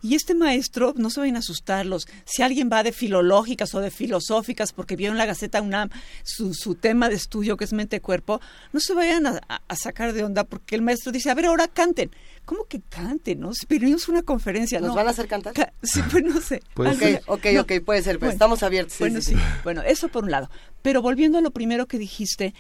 Y este maestro, no se vayan a asustarlos, si alguien va de filológicas o de filosóficas porque vio en la Gaceta UNAM su, su tema de estudio que es mente-cuerpo, no se vayan a, sacar de onda porque el maestro dice, a ver, ahora canten. ¿Cómo que canten? No? Pero es una conferencia. ¿Nos van a hacer cantar? sí, pues no sé. ok, ok, ok, puede ser, pero estamos abiertos. bueno, sí, Bueno, eso por un lado. Pero volviendo a lo primero que dijiste,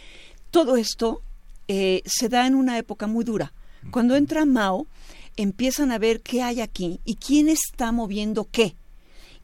todo esto eh, se da en una época muy dura. Cuando entra Mao, empiezan a ver qué hay aquí y quién está moviendo qué.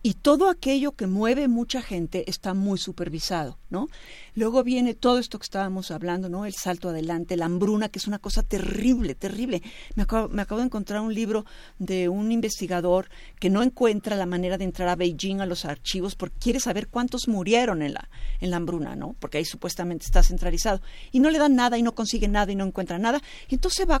Y todo aquello que mueve mucha gente está muy supervisado, ¿no? Luego viene todo esto que estábamos hablando, ¿no? El salto adelante, la hambruna, que es una cosa terrible, terrible. Me acabo, me acabo de encontrar un libro de un investigador que no encuentra la manera de entrar a Beijing a los archivos porque quiere saber cuántos murieron en la, en la hambruna, ¿no? Porque ahí supuestamente está centralizado. Y no le dan nada y no consigue nada y no encuentra nada. Y entonces va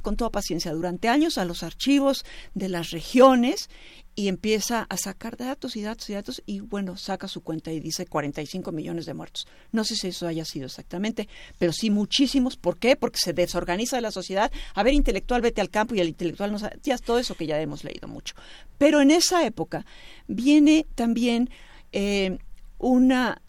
con toda paciencia durante años a los archivos de las regiones y empieza a sacar datos y datos y datos y bueno, saca su cuenta y dice 45 millones de muertos. No sé si eso haya sido exactamente, pero sí muchísimos. ¿Por qué? Porque se desorganiza la sociedad. A ver, intelectual, vete al campo y el intelectual no sabe, todo eso que ya hemos leído mucho. Pero en esa época viene también eh, una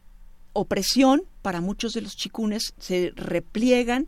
opresión para muchos de los chicunes, se repliegan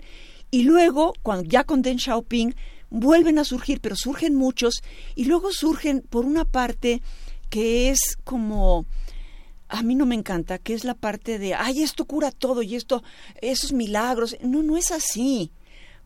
y luego, cuando ya con Deng Xiaoping, vuelven a surgir, pero surgen muchos y luego surgen por una parte que es como a mí no me encanta, que es la parte de, ay, esto cura todo y esto, esos milagros. No, no es así.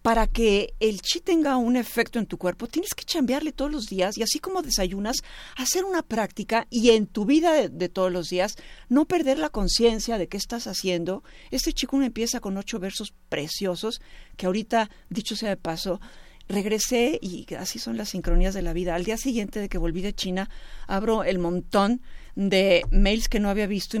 Para que el chi tenga un efecto en tu cuerpo, tienes que chambearle todos los días y así como desayunas, hacer una práctica y en tu vida de, todos los días no perder la conciencia de qué estás haciendo. Este chico empieza con ocho versos preciosos que ahorita, dicho sea de paso, regresé y así son las sincronías de la vida. Al día siguiente de que volví de China, abro el montón de mails que no había visto y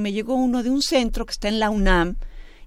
me llegó uno de un centro que está en la UNAM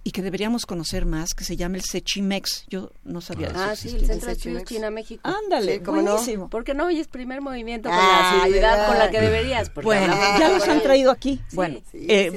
y que deberíamos conocer más, que se llama el Sechimex. Yo no sabía ah, sí, el Centro de Estudios China-México. Ándale, buenísimo. No? Porque no oyes primer movimiento con la seguridad con la que deberías. Bueno, ya los han traído aquí. bueno, eh,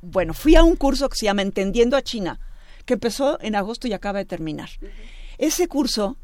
bueno, fui a un curso que se llama Entendiendo a China, que empezó en agosto y acaba de terminar. Ese curso,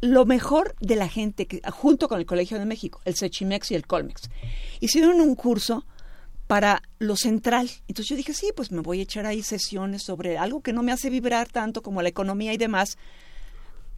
lo mejor de la gente, que, junto con el Colegio de México, el Sechimex y el Colmex, hicieron un curso para lo central. Entonces yo dije, sí, pues me voy a echar ahí sesiones sobre algo que no me hace vibrar tanto como la economía y demás,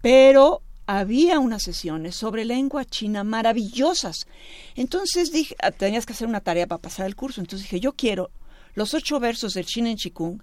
pero había unas sesiones sobre lengua china maravillosas. Entonces dije, ah, tenías que hacer una tarea para pasar el curso. Entonces dije, yo quiero los ocho versos del China en Chikung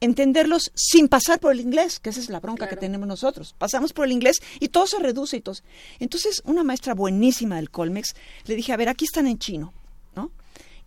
entenderlos sin pasar por el inglés, que esa es la bronca que tenemos nosotros. Pasamos por el inglés y todo se reduce y todo. Entonces, una maestra buenísima del Colmex, le dije, a ver, aquí están en chino, ¿no?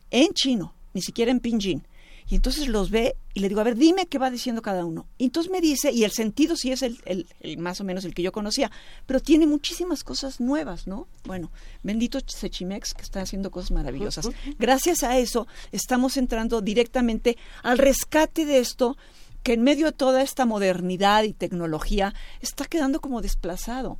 En chino, ni siquiera en pinyin. Y entonces los ve y le digo, a ver, dime qué va diciendo cada uno. Y entonces me dice, y el sentido sí es el, el, más o menos el que yo conocía, pero tiene muchísimas cosas nuevas, ¿no? Bueno, bendito Sechimex que está haciendo cosas maravillosas. Gracias a eso estamos entrando directamente al rescate de esto que en medio de toda esta modernidad y tecnología está quedando como desplazado.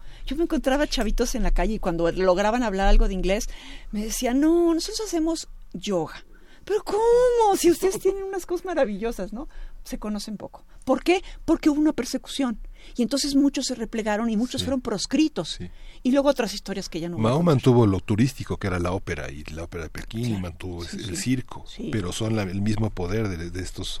Yo me encontraba chavitos en la calle y cuando lograban hablar algo de inglés me decían, no, nosotros hacemos yoga pero ¿cómo? Si ustedes tienen unas cosas maravillosas, ¿no? Se conocen poco. ¿Por qué? Porque hubo una persecución. Y entonces muchos se replegaron y muchos fueron proscritos. Y luego otras historias que ya no. Mao mantuvo lo turístico, que era la ópera y la ópera de Pekín, y mantuvo el circo. Pero son el mismo poder de, de, estos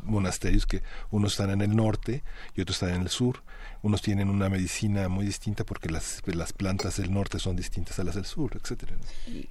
monasterios que unos están en el norte y otros están en el sur unos tienen una medicina muy distinta porque las, las plantas del norte son distintas a las del sur, etcétera.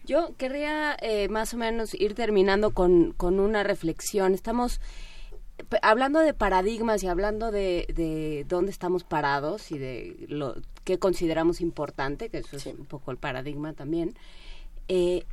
Yo querría eh, más o menos ir terminando con, con una reflexión. Estamos hablando de paradigmas y hablando de, de, dónde estamos parados y de lo que consideramos importante, que eso es un poco el paradigma también. Eh,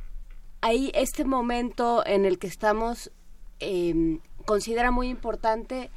hay este momento en el que estamos eh, considera muy importante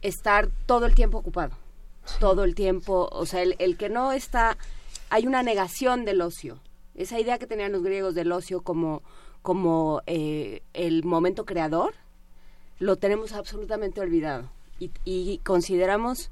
estar todo el tiempo ocupado todo el tiempo, o sea, el, que no está, hay una negación del ocio. Esa idea que tenían los griegos del ocio como, como eh, el momento creador, lo tenemos absolutamente olvidado y, y consideramos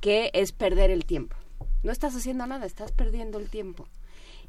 que es perder el tiempo. No estás haciendo nada, estás perdiendo el tiempo.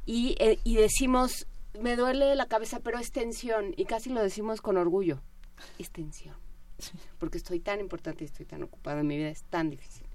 Y, eh, y decimos, me duele la cabeza, pero es tensión, y casi lo decimos con orgullo, es tensión. Porque estoy tan importante y estoy tan ocupada en mi vida, es tan difícil.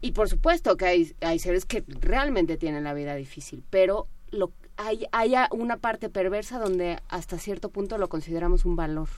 Y por supuesto que hay, hay seres que realmente tienen la vida difícil, pero lo, hay, hay una parte perversa donde hasta cierto punto lo consideramos un valor.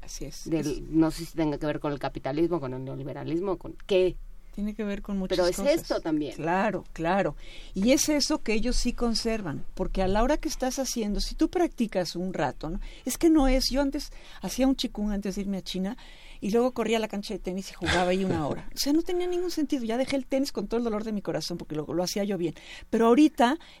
Así es. no sé si tenga que ver con el capitalismo, con el neoliberalismo, con qué. Tiene que ver con muchas Pero es esto también. Claro, claro. Y es eso que ellos sí conservan, porque a la hora que estás haciendo, si tú practicas un rato, ¿no? es que no es, yo antes hacía un chikung antes de irme a China y luego corría a la cancha de tenis y jugaba ahí una hora. O sea, no tenía ningún sentido. Ya dejé el tenis con todo el dolor de mi corazón porque lo, lo hacía yo bien. Pero ahorita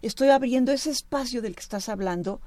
estoy abriendo ese espacio del que estás hablando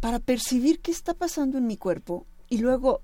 para percibir qué está pasando en mi cuerpo y luego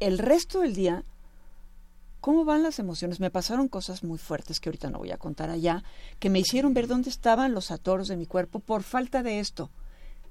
el resto del día ¿Cómo van las emociones? Me pasaron cosas muy fuertes que ahorita no voy a contar allá, que me hicieron ver dónde estaban los atoros de mi cuerpo por falta de esto,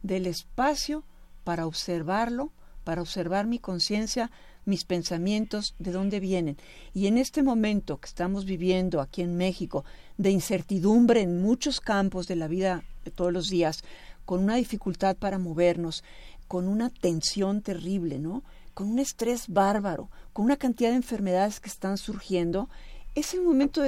del espacio para observarlo, para observar mi conciencia, mis pensamientos, de dónde vienen. Y en este momento que estamos viviendo aquí en México, de incertidumbre en muchos campos de la vida todos los días, con una dificultad para movernos, con una tensión terrible, ¿no? Con un estrés bárbaro, con una cantidad de enfermedades que están surgiendo, es el momento de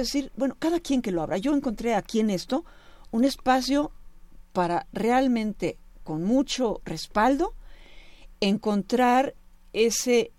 decir, bueno, cada quien que lo abra. Yo encontré aquí en esto un espacio para realmente, con mucho respaldo, encontrar ese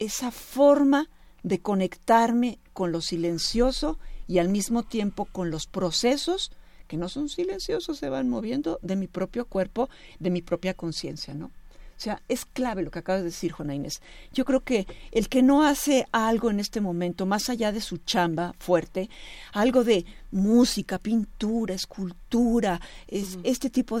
esa forma de conectarme con lo silencioso y al mismo tiempo con los procesos que no son silenciosos, se van moviendo de mi propio cuerpo, de mi propia conciencia, ¿no? O sea, es clave lo que acabas de decir, Juana Inés. Yo creo que el que no hace algo en este momento, más allá de su chamba fuerte, algo de música, pintura, escultura, es, este tipo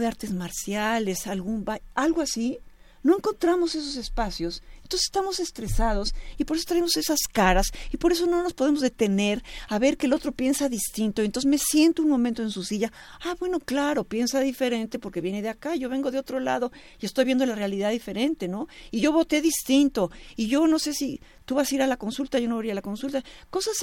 de artes marciales, algún algo así, no encontramos esos espacios, entonces estamos estresados y por eso tenemos esas caras y por eso no nos podemos detener a ver que el otro piensa distinto. Entonces me siento un momento en su silla, ah, bueno, claro, piensa diferente porque viene de acá, yo vengo de otro lado y estoy viendo la realidad diferente, ¿no? Y yo voté distinto y yo no sé si tú vas a ir a la consulta, yo no voy a la consulta. Cosas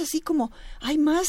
así como, hay más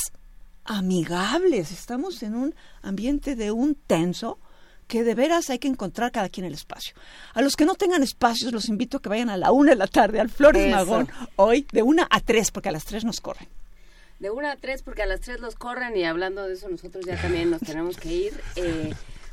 amigables, estamos en un ambiente de un tenso que de veras hay que encontrar cada quien el espacio. A los que no tengan espacios, los invito a que vayan a la una de la tarde al Flores Magón, hoy de una a tres, porque a las tres nos corren. De una a tres, porque a las tres nos corren, y hablando de eso, nosotros ya también nos tenemos que ir. Eh,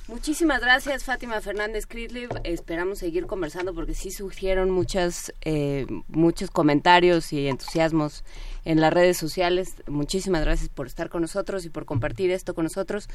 muchísimas gracias, Fátima Fernández Critlib. Esperamos seguir conversando porque sí surgieron muchas, eh, muchos comentarios y entusiasmos en las redes sociales. Muchísimas gracias por estar con nosotros y por compartir esto con nosotros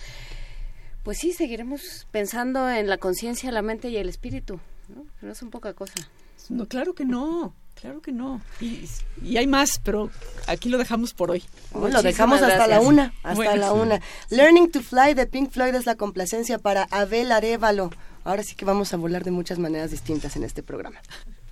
pues sí, seguiremos pensando en la conciencia, la mente y el espíritu, ¿no? No es un poca cosa. No, claro que no. Claro que no. Y, y, hay más, pero aquí lo dejamos por hoy. lo dejamos hasta la una, hasta la una. Learning to Fly de Pink Floyd es la complacencia para Abel Arevalo. Ahora sí que vamos a volar de muchas maneras distintas en este programa.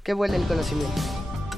Que vuele el conocimiento.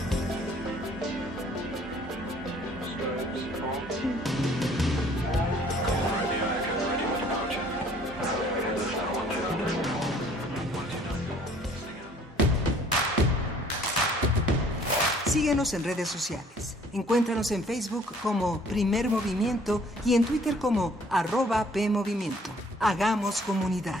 En redes sociales. Encuéntranos en Facebook como Primer Movimiento y en Twitter como arroba PMovimiento. Hagamos comunidad.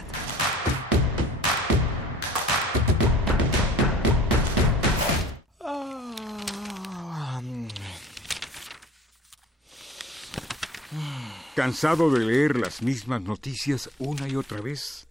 ¿Cansado de leer las mismas noticias una y otra vez?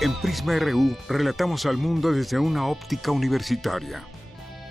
En Prisma RU relatamos al mundo desde una óptica universitaria.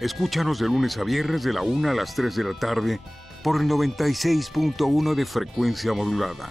Escúchanos de lunes a viernes de la 1 a las 3 de la tarde por el 96.1 de frecuencia modulada.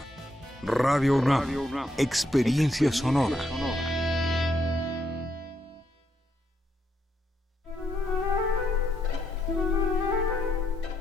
Radio UNAM, experiencia sonora.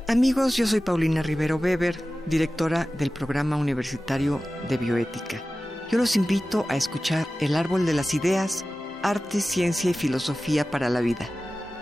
Amigos, yo soy Paulina Rivero Weber, directora del programa universitario de bioética. Yo los invito a escuchar El Árbol de las Ideas, Arte, Ciencia y Filosofía para la Vida.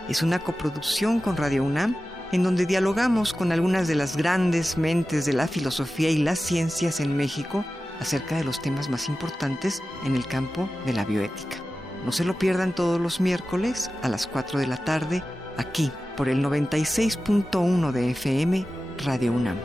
Es una coproducción con Radio UNAM en donde dialogamos con algunas de las grandes mentes de la filosofía y las ciencias en México acerca de los temas más importantes en el campo de la bioética. No se lo pierdan todos los miércoles a las 4 de la tarde aquí por el 96.1 de FM Radio UNAM.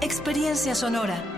Experiencia sonora.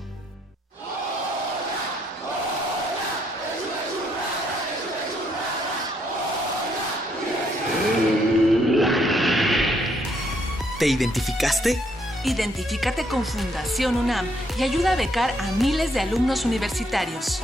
¿Te identificaste? Identifícate con Fundación UNAM y ayuda a becar a miles de alumnos universitarios.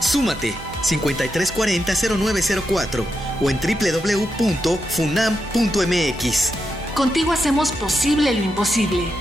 Súmate 5340-0904 o en www.funam.mx. Contigo hacemos posible lo imposible.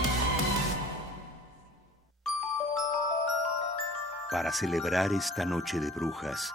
Para celebrar esta noche de brujas,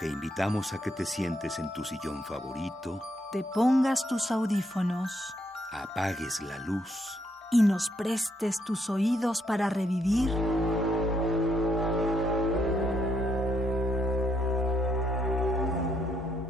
te invitamos a que te sientes en tu sillón favorito, Te pongas tus audífonos apagues la luz y nos prestes tus oídos para revivir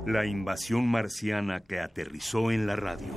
la invasión marciana que aterrizó en la radio.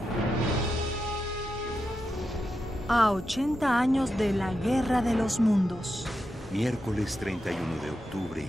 a 80 años de la Guerra de los Mundos. Miércoles 31 de octubre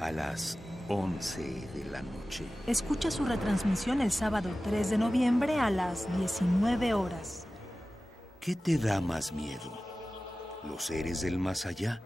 a las 11 de la noche. Escucha su retransmisión el sábado 3 de noviembre a las 19 horas. ¿Qué te da más miedo? ¿Los seres del más allá?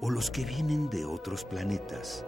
¿O los que vienen de otros planetas?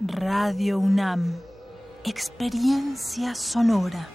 Radio UNAM. Experiencia sonora.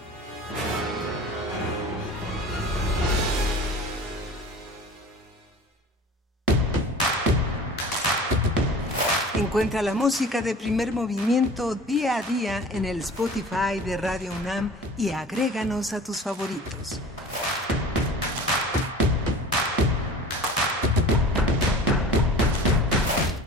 Encuentra la música de primer movimiento día a día en el Spotify de Radio UNAM y agréganos a tus favoritos.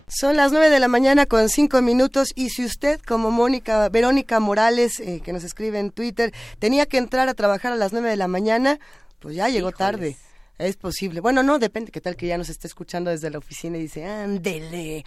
Son las 9 de la mañana con 5 minutos y si usted, como Mónica, Verónica Morales, eh, que nos escribe en Twitter, tenía que entrar a trabajar a las 9 de la mañana, pues ya llegó tarde. Es posible. Bueno, no, depende. ¿Qué tal que ya nos esté escuchando desde la oficina y dice, ándele? Eh,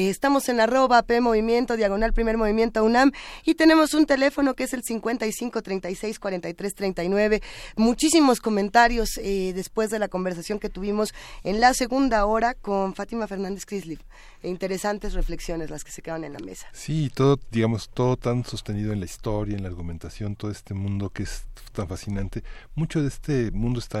estamos en arroba P Movimiento, diagonal Primer Movimiento UNAM y tenemos un teléfono que es el 55 36 43 39. Muchísimos comentarios eh, después de la conversación que tuvimos en la segunda hora con Fátima Fernández Crislip. E interesantes reflexiones las que se quedan en la mesa. Sí, todo, digamos, todo tan sostenido en la historia, en la argumentación, todo este mundo que es tan fascinante. Mucho de este mundo está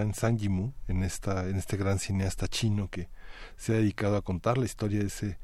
en Zhang Yimou, en esta, en este gran cineasta chino que se ha dedicado a contar la historia de ese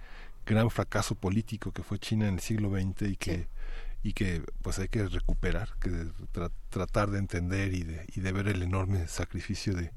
gran fracaso político que fue China en el siglo XX y que y que pues hay que recuperar, que tra- tratar de entender y de, y de ver el enorme sacrificio de,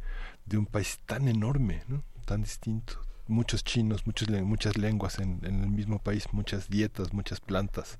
de un país tan enorme, ¿no? tan distinto. Muchos chinos, muchos, muchas lenguas en, en el mismo país, muchas dietas, muchas plantas.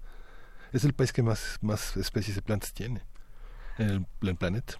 Es el país que más, más especies de plantas tiene en el, en el planeta.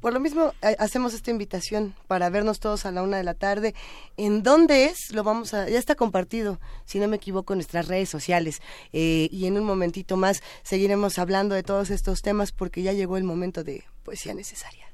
Por lo mismo, hacemos esta invitación para vernos todos a la una de la tarde. ¿En dónde es? Lo vamos a, ya está compartido, si no me equivoco, en nuestras redes sociales. Eh, y en un momentito más seguiremos hablando de todos estos temas porque ya llegó el momento de poesía necesaria.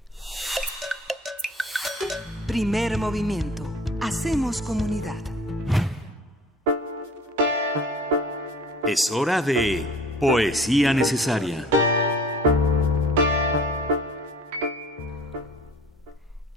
Primer movimiento. Hacemos comunidad. Es hora de poesía necesaria.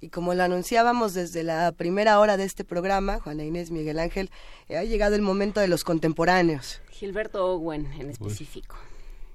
Y como lo anunciábamos desde la primera hora de este programa, Juana Inés Miguel Ángel, eh, ha llegado el momento de los contemporáneos. Gilberto Owen en específico.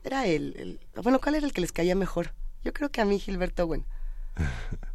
Era el, el- bueno, ¿cuál era el que les caía mejor? Yo creo que a mí Gilberto Owen.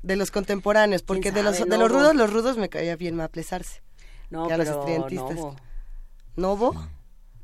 De los contemporáneos, porque de los, de los rudos, los rudos me caía bien Maplesarse. No, a los estudiantistas. Novo. ¿Novo?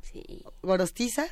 Sí. ¿Gorostiza?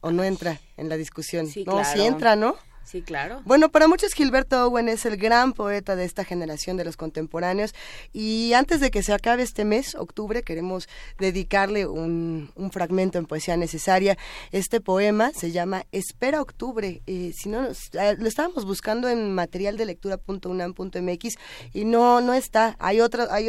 ¿O no entra en la discusión? Sí, no, sí claro. entra, ¿no? Sí, claro. Bueno, para muchos Gilberto Owen es el gran poeta de esta generación de los contemporáneos y antes de que se acabe este mes, octubre, queremos dedicarle un, fragmento en poesía necesaria. Este poema se llama Espera Octubre. Eh, si no, eh, lo estábamos buscando en material de lectura.unam.mx y no, no está. Hay otros, hay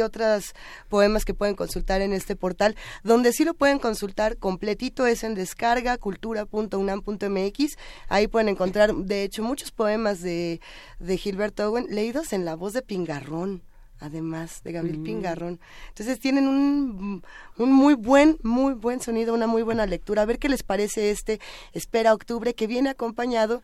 otros poemas que pueden consultar en este portal, donde sí lo pueden consultar completito es en descarga cultura.unam.mx. Ahí pueden encontrar, de hecho, muchos poemas de, de Gilberto Owen leídos en la voz de Pingarrón además de Gabriel Mm. Pingarrón. Entonces tienen un, un muy buen, muy buen sonido, una muy buena lectura. A ver qué les parece este Espera Octubre, que viene acompañado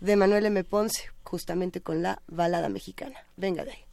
de Manuel M. Ponce, justamente con la balada mexicana. Venga de ahí.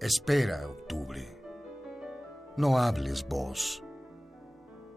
Espera, octubre. No hables vos.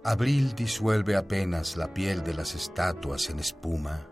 Abril disuelve apenas la piel de las estatuas en espuma.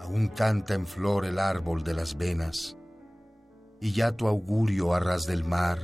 Aún canta en flor el árbol de las venas, y ya tu augurio a ras del mar,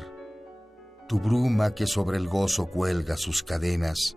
tu bruma que sobre el gozo cuelga sus cadenas,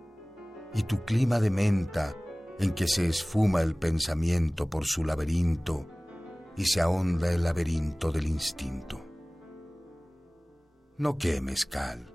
y tu clima de menta en que se esfuma el pensamiento por su laberinto y se ahonda el laberinto del instinto. No quemes cal,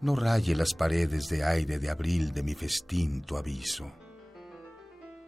no raye las paredes de aire de abril de mi festín tu aviso.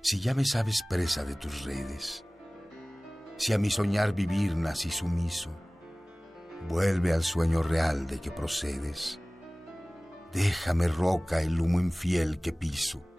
Si ya me sabes presa de tus redes, si a mi soñar vivir nací sumiso, vuelve al sueño real de que procedes. Déjame roca el humo infiel que piso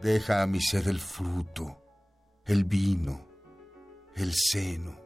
Deja a mi sed el fruto, el vino, el seno,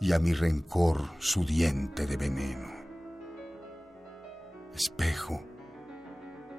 y a mi rencor su diente de veneno. Espejo,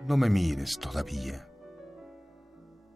no me mires todavía.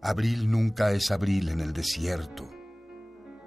Abril nunca es abril en el desierto,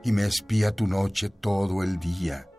y me espía tu noche todo el día,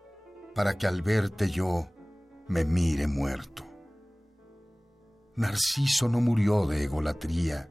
para que al verte yo me mire muerto. Narciso no murió de egolatría,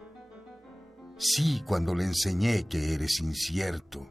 Sí, cuando le enseñé que eres incierto,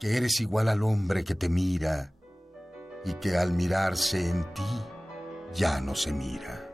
que eres igual al hombre que te mira y que al mirarse en ti ya no se mira.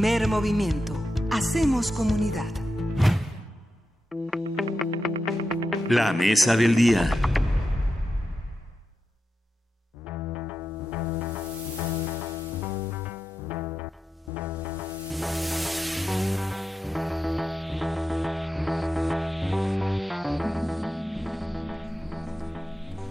Primer movimiento. Hacemos comunidad. La mesa del día.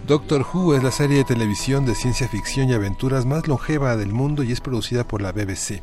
Doctor Who es la serie de televisión de ciencia ficción y aventuras más longeva del mundo y es producida por la BBC.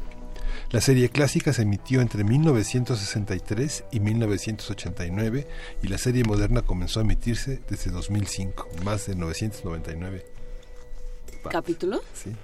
La serie clásica se emitió entre 1963 y 1989 y la serie moderna comenzó a emitirse desde 2005, más de 999 ¿Capítulo? Sí.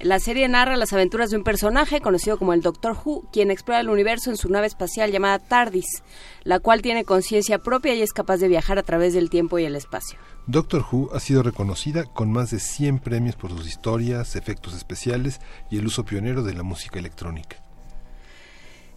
La serie narra las aventuras de un personaje conocido como el Doctor Who, quien explora el universo en su nave espacial llamada TARDIS, la cual tiene conciencia propia y es capaz de viajar a través del tiempo y el espacio. Doctor Who ha sido reconocida con más de 100 premios por sus historias, efectos especiales y el uso pionero de la música electrónica.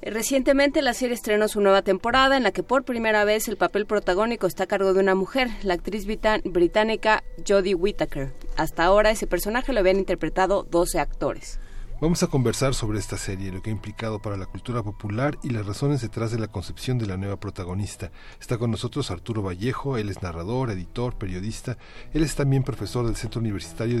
Recientemente la serie estrenó su nueva temporada en la que por primera vez el papel protagónico está a cargo de una mujer, la actriz británica Jodie Whittaker. Hasta ahora ese personaje lo habían interpretado 12 actores. Vamos a conversar sobre esta serie, lo que ha implicado para la cultura popular y las razones detrás de la concepción de la nueva protagonista. Está con nosotros Arturo Vallejo, él es narrador, editor, periodista. Él es también profesor del Centro Universitario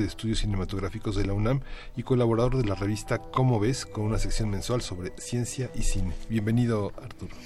de Estudios Cinematográficos de la UNAM y colaborador de la revista Cómo ves, con una sección mensual sobre ciencia y cine. Bienvenido, Arturo.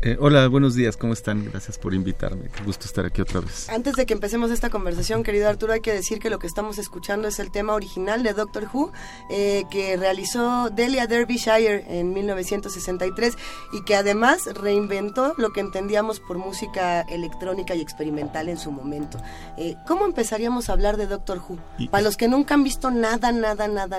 Eh, hola, buenos días, ¿cómo están? Gracias por invitarme. Qué gusto estar aquí otra vez. Antes de que empecemos esta conversación, querido Arturo, hay que decir que lo que estamos escuchando es el tema original de Doctor Who eh, que realizó Delia Derbyshire en 1963 y que además reinventó lo que entendíamos por música electrónica y experimental en su momento. Eh, ¿Cómo empezaríamos a hablar de Doctor Who? Y- Para los que nunca han visto nada, nada, nada,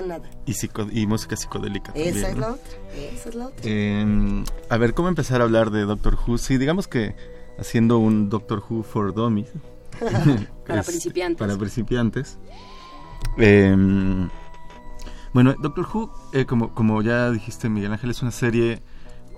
nada. Y, psico- y música psicodélica también. Esa es ¿no? la otra. Esa es la otra. Eh, a ver, ¿cómo empezar a hablar de Doctor Who? Sí, digamos que haciendo un Doctor Who for Dummies. Para Es- principiantes. Para principiantes. Eh, bueno, Doctor Who, eh, como, como ya dijiste, Miguel Ángel, es una serie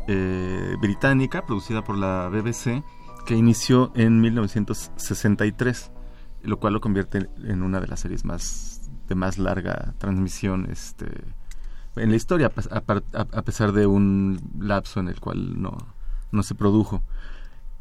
eh, británica producida por la BBC que inició en 1963, lo cual lo convierte en una de las series más de más larga transmisión este, en la historia, a pesar de un lapso en el cual no, no se produjo.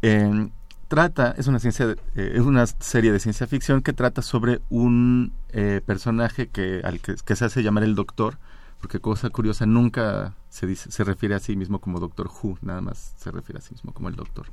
Eh, trata, es una, ciencia, eh, es una serie de ciencia ficción que trata sobre un eh, personaje que, al que, se hace llamar el Doctor, porque cosa curiosa, nunca se, dice, se refiere a sí mismo como Doctor Who, nada más se refiere a sí mismo como el Doctor.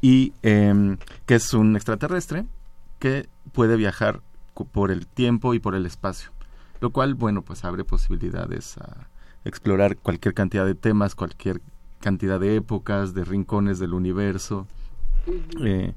Y em, que es un extraterrestre que puede viajar por el tiempo y por el espacio, lo cual, bueno, pues abre posibilidades a explorar cualquier cantidad de temas, cualquier cantidad de épocas, de rincones del universo eh,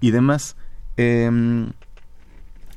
y demás. Em,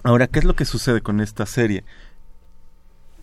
ahora, ¿qué es lo que sucede con esta serie?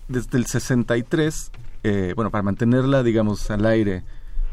Desde el 63, eh, bueno, para mantenerla, digamos, al aire,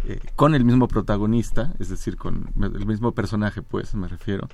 eh, con el mismo protagonista, es decir, con el mismo personaje, pues, me refiero,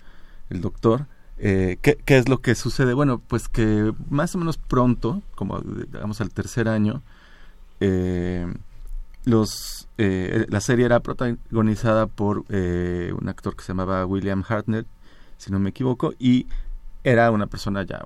el doctor, eh, ¿qué, es lo que sucede? Bueno, pues que más o menos pronto, como digamos al tercer año, eh, los, eh, la serie era protagonizada por un actor que se llamaba William Hartnett, si no me equivoco, y era una persona ya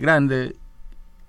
grande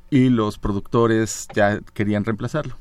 y los productores ya querían reemplazarlo,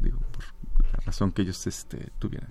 digo, por la razón que ellos este, tuvieran.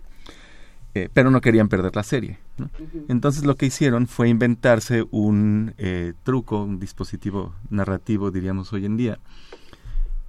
Eh, pero no querían perder la serie. ¿no? Entonces lo que hicieron fue inventarse un eh, truco, un dispositivo narrativo, diríamos hoy en día,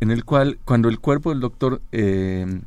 en el cual cuando el cuerpo del doctor eh,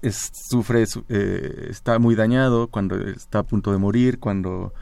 es- sufre, su- eh, está muy dañado, cuando está a punto de morir, cuando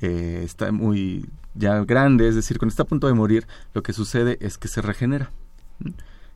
eh, está muy ya grande, es decir, cuando está a punto de morir, lo que sucede es que se regenera.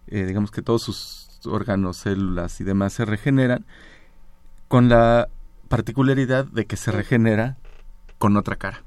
digamos que todos sus órganos, células y demás se regeneran con la particularidad de que se regenera con otra cara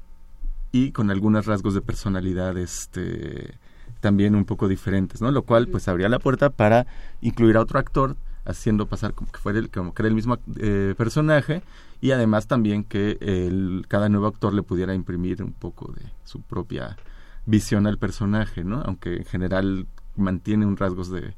y con algunos rasgos de personalidad este también un poco diferentes, ¿no? Lo cual pues abría la puerta para incluir a otro actor haciendo pasar como que fuera el, como que era el mismo eh, personaje y además también que el, cada nuevo actor le pudiera imprimir un poco de su propia visión al personaje, ¿no? Aunque en general mantiene un rasgos de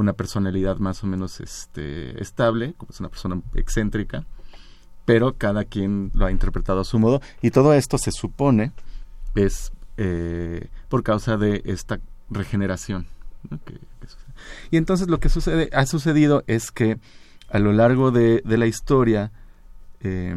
una personalidad más o menos este estable, como es una persona excéntrica, pero cada quien lo ha interpretado a su modo y todo esto se supone es eh, por causa de esta regeneración. Que-. Y entonces lo que sucede, ha sucedido es que a lo largo de, de la historia eh,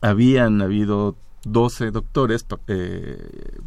habían habido 12 doctores eh,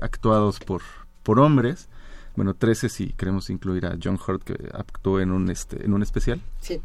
actuados por, por hombres, bueno, 13 si queremos incluir a John Hurt que actuó en un, este, en un especial. Sí.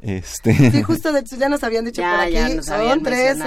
Este... Sí, justo de, ya nos habían dicho por aquí, son 13.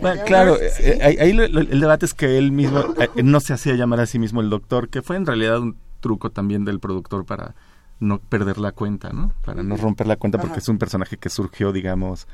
Bueno, claro, eh, ahí, ahí lo- lo- el debate es que él mismo eh, no se hacía llamar a sí mismo el doctor, que fue en realidad un truco también del productor para no perder la cuenta, ¿no? Para no romper la cuenta porque Ajá. es un personaje que surgió, digamos,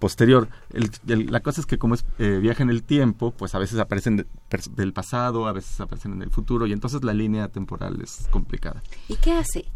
posterior. El- el- la cosa es que como es eh, viaja en el tiempo, pues a veces aparecen de- del pasado, a veces aparecen en el futuro y entonces la línea temporal es complicada. ¿Y qué hace?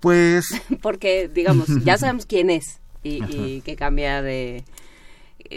Pues Porque, digamos, ya sabemos quién es y, y que cambia de...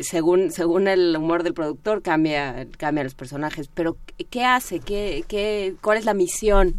Según, según el humor del productor, cambia, cambia los personajes. Pero, ¿qué hace? ¿Qué, qué, ¿Cuál es la misión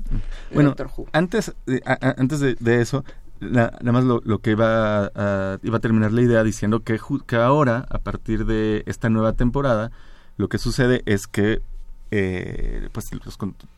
de Bueno, Doctor Who? antes, de, a- a- antes de, de eso, la- nada más lo, lo que iba a, iba a terminar la idea diciendo que, que ahora, a partir de esta nueva temporada, lo que sucede es que eh, pues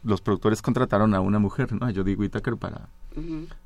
los, productores contrataron a una mujer, ¿no? a Jodie Whittaker, para,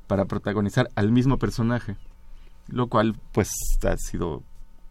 para protagonizar al mismo personaje, lo cual pues ha sido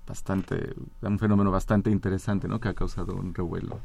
bastante, un fenómeno bastante interesante, ¿no? Que ha causado un revuelo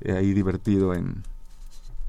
eh, ahí divertido en,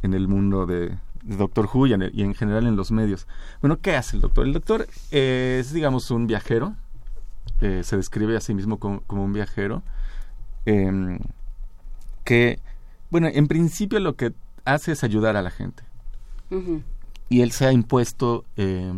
en el mundo de, de Doctor Who y en, el- y en general en los medios. Bueno, ¿qué hace el doctor? El doctor eh, es, digamos, un viajero, eh, se describe a sí mismo como, como un viajero, em, que, bueno, en principio lo que hace es ayudar a la gente y él se ha impuesto eh,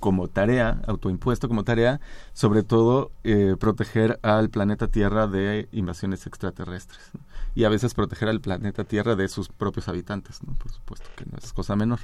como tarea, autoimpuesto como tarea, sobre todo eh, proteger al planeta Tierra de invasiones extraterrestres ¿no? y a veces proteger al planeta Tierra de sus propios habitantes, ¿no? por supuesto que no es cosa menor.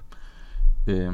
Eh,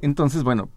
entonces, bueno,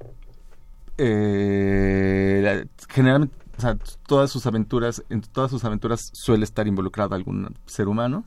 eh, generalmente, o sea, todas sus aventuras, en todas sus aventuras suele estar involucrado algún ser humano.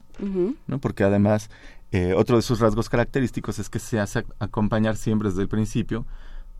¿no? Porque además, eh, otro de sus rasgos característicos es que se hace ac- acompañar siempre desde el principio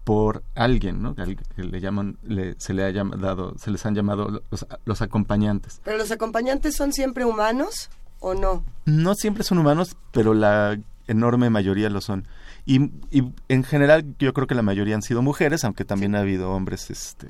por alguien, ¿no? Que le llaman, le- se le ha llam- dado, se les han llamado los, los acompañantes. ¿Pero los acompañantes son siempre humanos o no? No siempre son humanos, pero la enorme mayoría lo son. Y, y en general yo creo que la mayoría han sido mujeres, aunque también ha habido hombres este,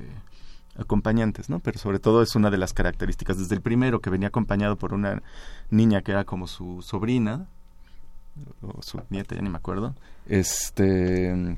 acompañantes, ¿no? Pero sobre todo es una de las características. Desde el primero, que venía acompañado por una niña que era como su sobrina, o su nieta, ya ni me acuerdo, este...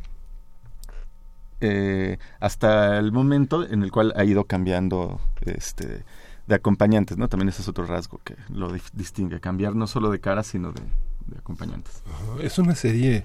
eh, hasta el momento en el cual ha ido cambiando este de acompañantes, ¿no? También ese es otro rasgo que lo distingue, cambiar no solo de cara, sino de, de acompañantes. Es una serie,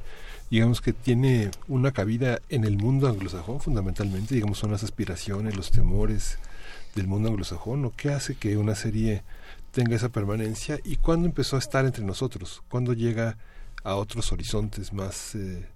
digamos, que tiene una cabida en el mundo anglosajón, fundamentalmente, digamos, son las aspiraciones, los temores del mundo anglosajón, o qué hace que una serie tenga esa permanencia y cuándo empezó a estar entre nosotros, cuándo llega a otros horizontes más eh,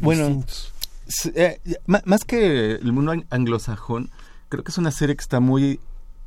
Bueno, distintos. Eh, más que el mundo an- anglosajón, creo que es una serie que está muy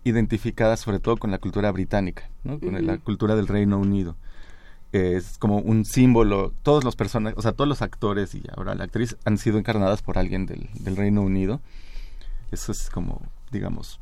identificada sobre todo con la cultura británica, ¿no? con la cultura del Reino Unido. Es como un símbolo, todos los personajes, o sea, todos los actores y ahora la actriz han sido encarnadas por alguien del, del Reino Unido. Eso es como, digamos,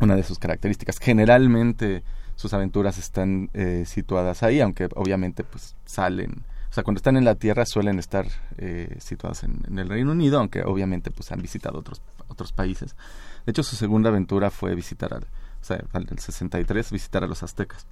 una de sus características. Generalmente sus aventuras están eh, situadas ahí, aunque obviamente pues salen, o sea, cuando están en la Tierra suelen estar eh, situadas en, en el Reino Unido, aunque obviamente pues han visitado otros otros países. De hecho, su segunda aventura fue visitar, al, o sea, al del 63, visitar a los aztecas.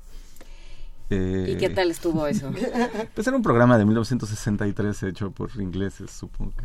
¿Y qué Eh, tal estuvo eso? pues era un programa de 1963 hecho por ingleses, supongo que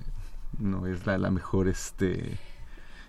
no es la, la mejor este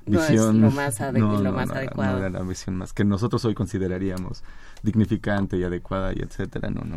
No es visión. lo más ade- lo más era- adecuado. No era la visión más que nosotros hoy consideraríamos dignificante y adecuada y etcétera, no, no.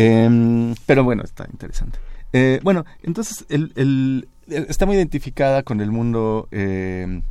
Em, pero bueno, está interesante. Eh, bueno, entonces el, el- el- está muy identificada con el mundo, em,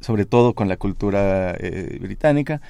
sobre todo con la cultura eh, británica.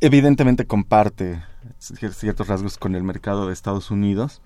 Evidentemente comparte cier- ciertos rasgos con el mercado de Estados Unidos,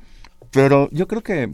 pero yo creo que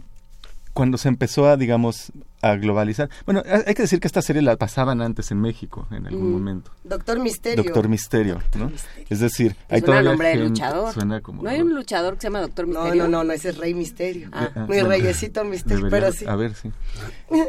cuando se empezó a, digamos, a globalizar, bueno, hay que decir que esta serie la pasaban antes en México en algún Mm. momento. Doctor Misterio. Doctor Misterio, ¿no? Es decir, hay suena todavía nombre de luchador. Suena como ¿No hay un luchador que se llama Doctor No, Misterio? no, no, no, ese es Rey Misterio. Ah. Ah, Mi reyesito Misterio, debería- pero sí. A ver, sí.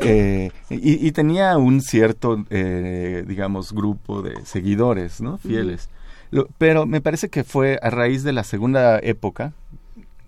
Eh, y, y tenía un cierto, eh, digamos, grupo de seguidores, ¿no? Fieles. Lo- pero me parece que fue a raíz de la segunda época,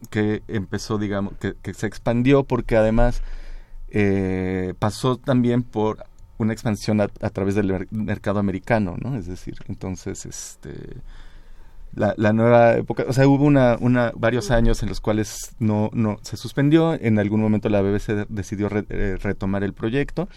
que empezó, digamos, que, que se expandió porque además eh, pasó también por una expansión a, través del mer- mercado americano, ¿no? Es decir, entonces, este, la, nueva época, o sea, hubo una, una, varios años en los cuales no, no se suspendió, en algún momento la BBC decidió re- eh, retomar el proyecto,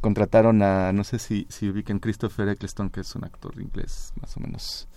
contrataron a, no sé si, si ubican Christopher Eccleston, que es un actor inglés más o menos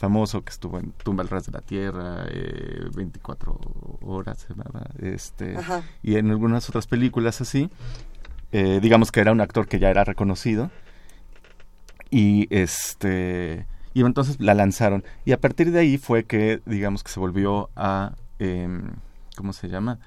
famoso, que estuvo en Tumba al Ras de la Tierra, eh, 24 horas llamaba, este, Ajá. y en algunas otras películas así, eh, digamos que era un actor que ya era reconocido, y este y entonces la lanzaron. Y a partir de ahí fue que digamos que se volvió a em, cómo se llama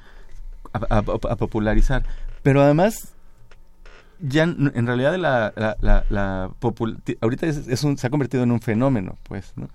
a, a- a popularizar. Pero además ya en realidad la, la, la, la popul- ti- ahorita es, es un, se ha convertido en un fenómeno pues ¿no?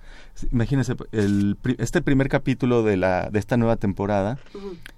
Imagínense el, este primer capítulo de la de esta nueva temporada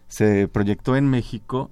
se proyectó en México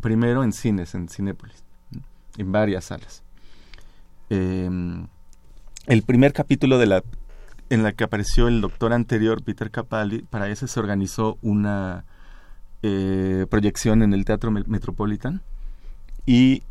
primero en cines en Cinépolis ¿no? en varias salas eh, el primer capítulo de la en la que apareció el doctor anterior Peter Capaldi para ese se organizó una eh, proyección en el Teatro Me- Metropolitan y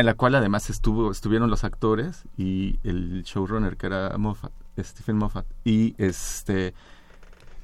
en la cual además estuvo estuvieron los actores y el showrunner que era Moffat, Stephen Moffat y este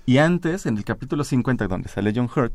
y antes en el capítulo 50 donde sale John Hurt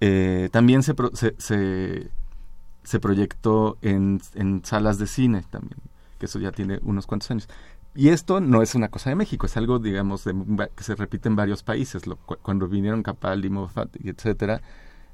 eh, también se, pro- se, se, proyectó en, en salas de cine también, que eso ya tiene unos cuantos años. Y esto no es una cosa de México, es algo, digamos, de, que se repite en varios países. Cuando vinieron Capaldi, Moffat, etcétera,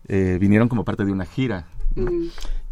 eh, vinieron como parte de una gira.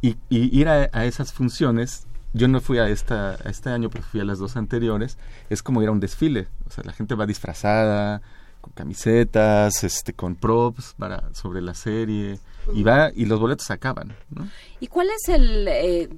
Y, y ir a, a esas funciones, yo no fui a esta a este año, pero fui a las dos anteriores, es como ir a un desfile. O sea, la gente va disfrazada, con camisetas, este, con props para, sobre la serie, y va, y los boletos se acaban, ¿no? ¿Y cuál es el, eh,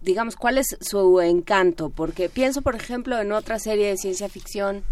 digamos, cuál es su encanto? Porque pienso, por ejemplo, en otra serie de ciencia ficción,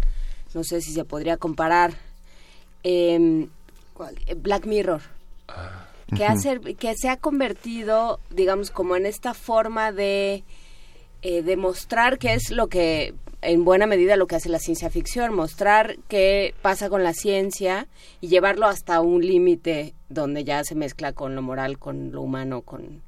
no sé si se podría comparar, em, eh, Black Mirror, que, ha ser- que se ha convertido, digamos, como en esta forma de eh, demostrar qué es lo que, en buena medida, lo que hace la ciencia ficción, mostrar qué pasa con la ciencia y llevarlo hasta un límite donde ya se mezcla con lo moral, con lo humano, con,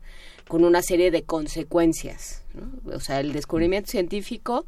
con una serie de consecuencias. ¿no? O sea, el descubrimiento científico,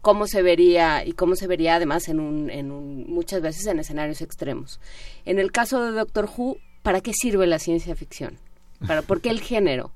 cómo se vería y cómo se vería además en un, en un, muchas veces en escenarios extremos. En el caso de Doctor Who, ¿para qué sirve la ciencia ficción? ¿Para, ¿Por qué el género?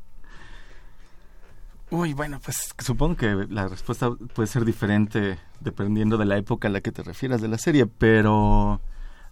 Uy, bueno, pues supongo que la respuesta puede ser diferente dependiendo de la época a la que te refieras de la serie, pero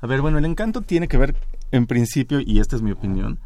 a ver, bueno, el encanto tiene que ver en principio, y esta es mi opinión,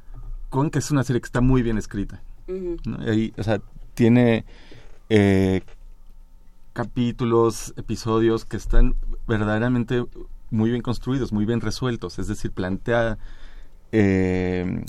con que es una serie que está muy bien escrita. o sea, tiene eh, capítulos, episodios que están verdaderamente muy bien construidos, muy bien resueltos, es decir, plantea eh,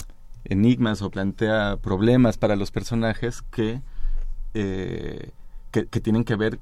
enigmas o plantea problemas para los personajes que, eh, que, que tienen que ver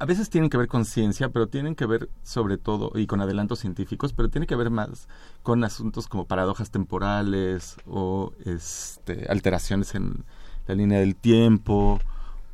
a veces tienen que ver con ciencia, pero tienen que ver sobre todo, y con adelantos científicos, pero tiene que ver más con asuntos como paradojas temporales o este, alteraciones en la línea del tiempo.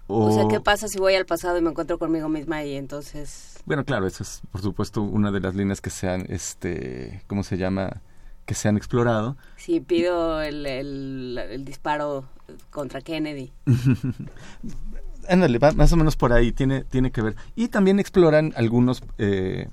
O, O sea, ¿qué pasa si voy al pasado y me encuentro conmigo misma y entonces... Bueno, claro, esa es por supuesto una de las líneas que se han, este, ¿cómo se llama? Que se han explorado. Si pido el, el, el disparo contra Kennedy. Ándale, va más o menos por ahí, tiene, tiene que ver. Y también exploran algunos, eh,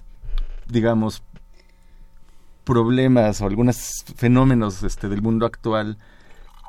digamos, problemas o algunos fenómenos este, del mundo actual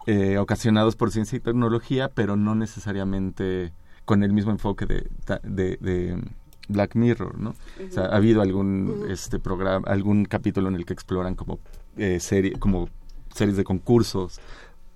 eh, ocasionados por ciencia y tecnología, pero no necesariamente con el mismo enfoque de, de, de Black Mirror, ¿no? O sea, ha habido algún este programa, algún capítulo en el que exploran como eh, serie, como series de concursos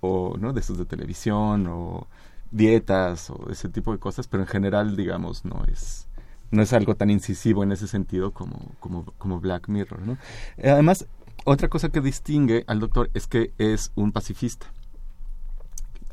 o no de esos de televisión o dietas o ese tipo de cosas, pero en general, digamos, no es no es algo tan incisivo en ese sentido como como como Black Mirror, ¿no? Además, otra cosa que distingue al doctor es que es un pacifista.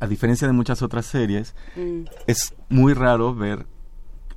A diferencia de muchas otras series, Mm. es muy raro ver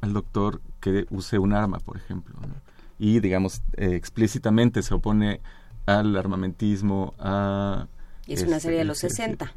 al doctor que use un arma, por ejemplo, ¿no? y digamos eh, explícitamente se opone al armamentismo, a Y es una este, serie de los sí, sí. 60.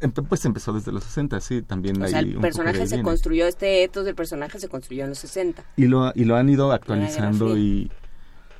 Empe- Pues empezó desde los 60, sí, también O hay sea, el personaje se viene. construyó, este etos del personaje se construyó en los 60. y lo y lo han ido actualizando y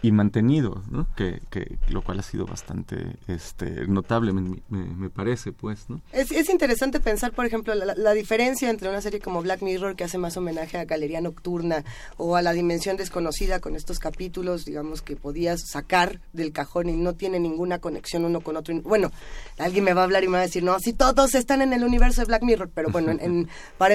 y mantenido, ¿no? Que, que, lo cual ha sido bastante este, notable, me, parece, pues, ¿no? Es, es interesante pensar, por ejemplo, la, la, diferencia entre una serie como Black Mirror, que hace más homenaje a Galería Nocturna, o a La Dimensión Desconocida, con estos capítulos, digamos, que podías sacar del cajón y no tiene ninguna conexión uno con otro. Bueno, alguien me va a hablar y me va a decir, no, si todos están en el universo de Black Mirror, pero bueno, en, para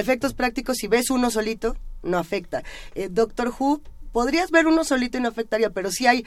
efectos prácticos, si ves uno solito, no afecta. Eh, Doctor Who podrías ver uno solito y no afectaría, pero sí hay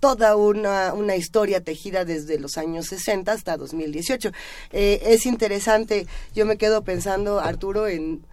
toda una, una historia tejida desde los años 60 hasta 2018. Eh, es interesante, yo me quedo pensando, Arturo, en,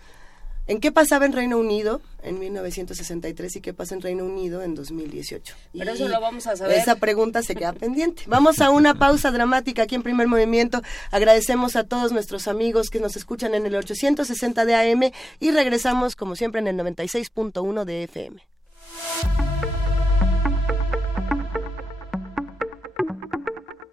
en qué pasaba en Reino Unido en 1963 y qué pasa en Reino Unido en 2018. Pero eso lo vamos a saber. Esa pregunta se queda pendiente. Vamos a una pausa dramática aquí en Primer Movimiento. Agradecemos a todos nuestros amigos que nos escuchan en el 860 de AM y regresamos como siempre en el 96.1 de FM.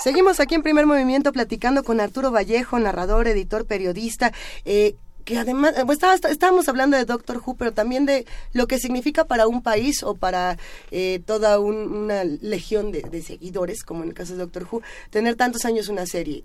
Seguimos aquí en primer movimiento platicando con Arturo Vallejo, narrador, editor, periodista. Eh, que además, pues estábamos hablando de Doctor Who, pero también de lo que significa para un país o para eh, toda una legión de, seguidores, como en el caso de Doctor Who, tener tantos años una serie.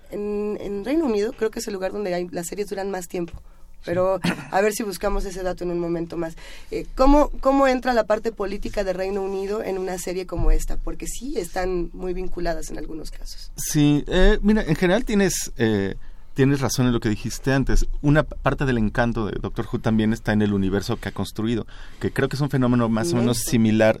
en, en, Reino Unido creo que es el lugar donde hay, las series duran más tiempo pero a ver si buscamos ese dato en un momento más. Eh, ¿cómo, ¿Cómo entra la parte política de Reino Unido en una serie como esta? Porque sí están muy vinculadas en algunos casos. Sí, eh, mira, en general tienes... Eh, tienes razón en lo que dijiste antes. Una parte del encanto de Doctor Who también está en el universo que ha construido, que creo que es un fenómeno más o menos similar,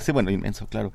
sí, bueno, inmenso, claro,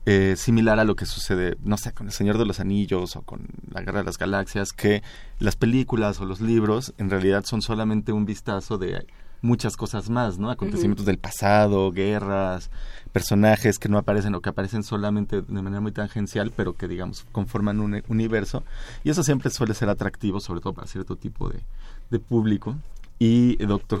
eh, similar a lo que sucede, no sé, con El Señor de los Anillos o con La Guerra de las Galaxias, que las películas o los libros en realidad son solamente un vistazo de muchas cosas más, ¿no? Acontecimientos del pasado, guerras, personajes que no aparecen o que aparecen solamente de manera muy tangencial, pero que, digamos, conforman un universo. Y eso siempre suele ser atractivo, sobre todo para cierto tipo de, público. Y Doctor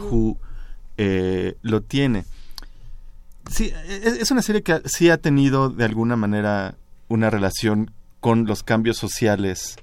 Who eh, lo tiene. Sí, e, es una serie que sí ha tenido de alguna manera una relación con los cambios sociales,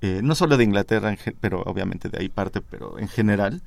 eh, no solo de Inglaterra, pero obviamente de ahí parte, pero en general.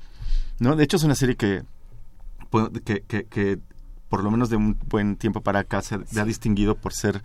¿no? De hecho, es una serie que, que, que, por lo menos de un buen tiempo para acá se ha distinguido por ser,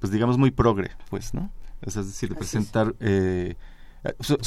pues digamos, muy progre, pues, ¿no? es decir, de presentar... Eh,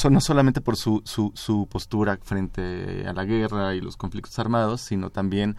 no solamente por su, su, su postura frente a la guerra y los conflictos armados, sino también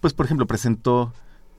pues por ejemplo presentó,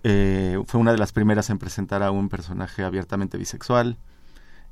eh, fue una de las primeras en presentar a un personaje abiertamente bisexual,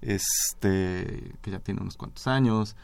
este, que ya tiene unos cuantos años.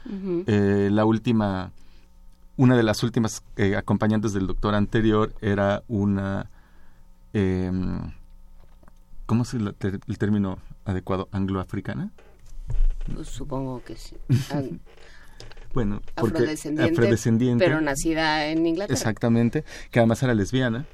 Eh, la última, una de las últimas eh, acompañantes del doctor anterior era una, em, ¿cómo es el, término adecuado? ¿Angloafricana? Pues supongo que sí. bueno, afrodescendiente, pero nacida en Inglaterra. Exactamente, que además era lesbiana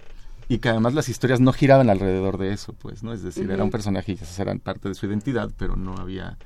y que además las historias no giraban alrededor de eso, pues, ¿no? Es decir, era un personaje y esas eran parte de su identidad, pero no había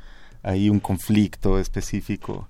ahí un conflicto específico,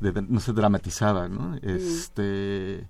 no se dramatizaba, ¿no? Este,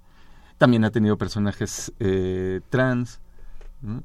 también ha tenido personajes eh, trans,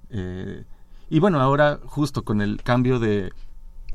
eh, y bueno, ahora justo con el cambio de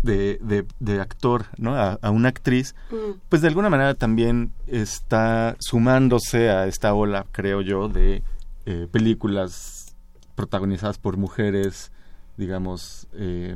de, de, actor ¿no? a, una actriz, mm. pues de alguna manera también está sumándose a esta ola, creo yo, de eh, películas protagonizadas por mujeres, digamos, eh,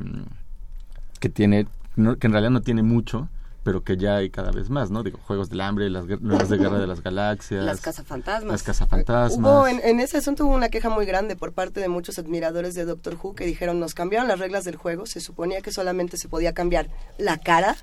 que tiene, que en realidad no tiene mucho, pero que ya hay cada vez más, ¿no? Digo, Juegos del Hambre, las nuevas de Guerra de las Galaxias. Las cazafantasmas. Las cazafantasmas. Hubo, en, en, ese asunto hubo una queja muy grande por parte de muchos admiradores de Doctor Who que dijeron, nos cambiaron las reglas del juego, se suponía que solamente se podía cambiar la cara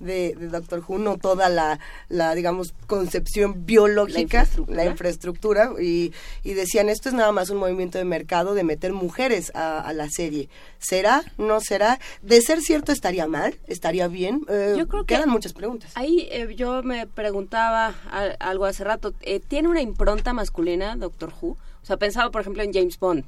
de, Doctor Who, no toda la, la digamos, concepción biológica, la infraestructura, y, y, decían, esto es nada más un movimiento de mercado de meter mujeres a, la serie. ¿Será? ¿No será? De ser cierto, ¿estaría mal? ¿Estaría bien? Eh, yo creo que quedan muchas preguntas. Ahí eh, yo me preguntaba algo hace rato, eh, ¿tiene una impronta masculina Doctor Who? O sea, pensaba, por ejemplo, en James Bond.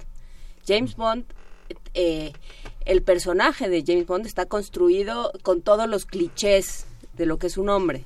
James Bond eh, el personaje de James Bond está construido con todos los clichés de lo que es un hombre.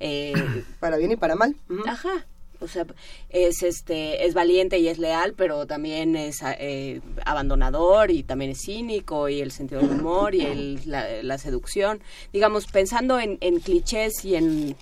Eh, para bien y para mal. Ajá. O sea, es este es valiente y es leal, pero también es eh, abandonador y también es cínico y el sentido del humor y el, la, seducción. Digamos, pensando en, clichés y en,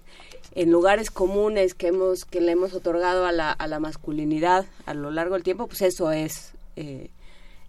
en lugares comunes que hemos que le hemos otorgado a la, a la masculinidad a lo largo del tiempo, pues eso es eh,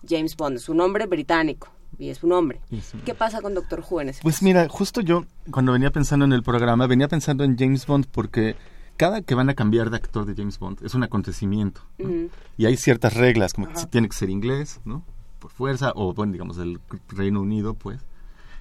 James Bond, es un hombre británico y es un hombre. ¿Qué pasa con Doctor Who en ese Pues mira, justo yo cuando venía pensando en el programa, venía pensando en James Bond porque cada que van a cambiar de actor de James Bond es un acontecimiento. ¿no? Y hay ciertas reglas, como que si tiene que ser inglés, ¿no? Por fuerza, o bueno, digamos del Reino Unido, pues.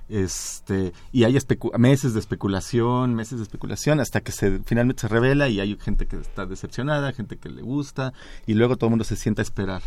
Este, y hay meses de especulación, meses de especulación, hasta que se finalmente se revela y hay gente que está decepcionada, gente que le gusta, y luego todo el mundo se sienta a esperar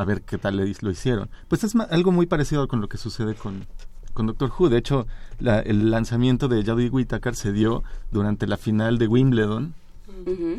a ver qué tal lo hicieron. Pues es algo muy parecido con lo que sucede con, con Doctor Who. De hecho, la- el lanzamiento de Jodie Whittaker se dio durante la final de Wimbledon,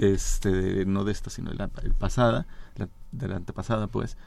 este, no de esta, sino de la, el pasada, la, de la antepasada, pues,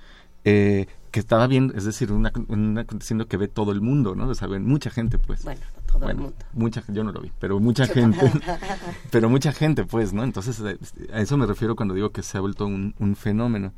eh, que estaba bien, es decir, un, ac- un aconteciendo que ve todo el mundo, ¿no? O sea, ven mucha gente, pues. Bueno, todo el mundo. Mucha, yo no lo vi, pero mucha gente, pero mucha gente, pues, ¿no? Entonces, eh, a eso me refiero cuando digo que se ha vuelto un, un fenómeno.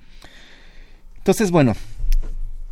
Entonces, bueno,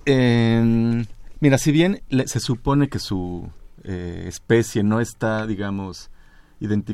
em, mira, si bien le- se supone que su eh, especie no está, digamos,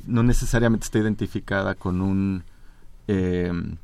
no necesariamente está identificada con un em,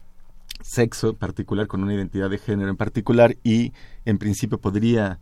sexo particular, con una identidad de género en particular, y en principio podría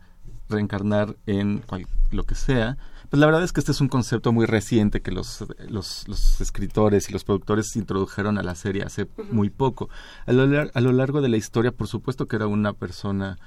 reencarnar en cual- lo que sea, pues la verdad es que este es un concepto muy reciente que los, los, los escritores y los productores introdujeron a la serie hace muy poco. A lo, lar- a lo largo de la historia, por supuesto que era una persona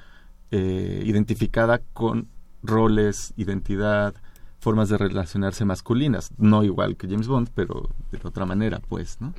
eh, identificada con roles, identidad, formas de relacionarse masculinas, no igual que James Bond, pero de otra manera, pues, ¿no?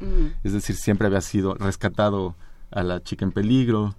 Es decir, siempre había sido rescatado a la chica en peligro,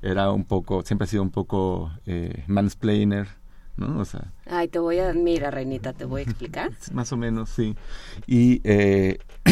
era un poco, siempre ha sido un poco eh, mansplainer, ¿no? O sea, Ay, te voy a, mira, Reinita, te voy a explicar. más o menos, sí. Y eh,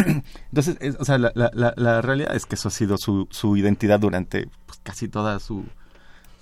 entonces, es- o sea, la, la, la, la realidad es que eso ha sido su, su identidad durante pues, casi toda su,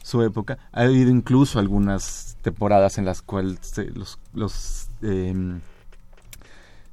su época. Ha habido incluso algunas temporadas en las cuales los, los, em,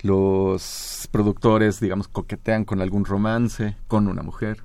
los productores, digamos, coquetean con algún romance con una mujer.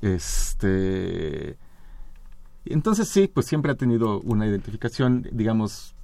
Este. Entonces sí, pues siempre ha tenido una identificación, digamos,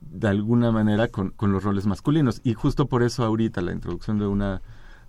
de alguna manera con, con los roles masculinos. Y justo por eso ahorita la introducción de una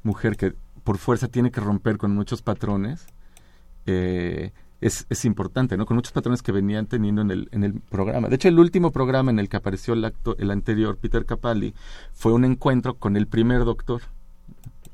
mujer que por fuerza tiene que romper con muchos patrones eh, es, es importante, ¿no? Con muchos patrones que venían teniendo en el, en el programa. De hecho, el último programa en el que apareció el, acto, el anterior, Peter Capaldi, fue un encuentro con el primer doctor.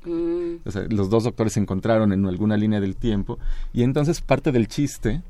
Mm. O sea, los dos doctores se encontraron en alguna línea del tiempo y entonces parte del chiste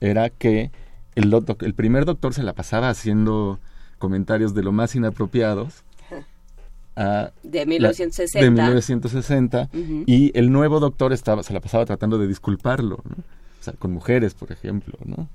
era que el, el primer doctor se la pasaba haciendo comentarios de lo más inapropiados De la- 1960. de 1960 Ujú. y el nuevo doctor estaba se la pasaba tratando de disculparlo ¿no? o sea con mujeres por ejemplo no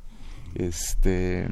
este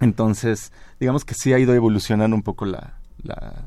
entonces digamos que sí ha ido evolucionando un poco la, la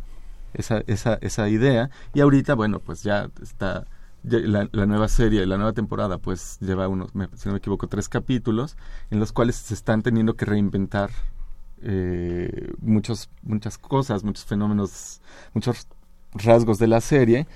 esa, esa, esa idea y ahorita bueno pues ya está la, nueva serie la nueva temporada pues lleva unos si no me equivoco tres capítulos en los cuales se están teniendo que reinventar eh, muchos muchas cosas muchos fenómenos muchos rasgos de la serie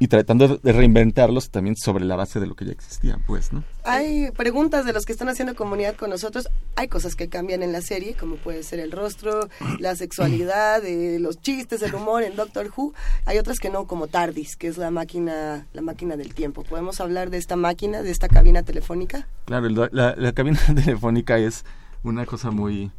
y tratando de- reinventarlos también sobre la base de lo que ya existía pues no Hay preguntas de los que están haciendo comunidad con nosotros. Hay cosas que cambian en la serie, como puede ser el rostro, la sexualidad, eh, los chistes, el humor en Doctor Who. Hay otras que no, como TARDIS, que es la máquina, la máquina del tiempo. ¿Podemos hablar de esta máquina, de esta cabina telefónica? Claro, la, la- la cabina telefónica es una cosa muy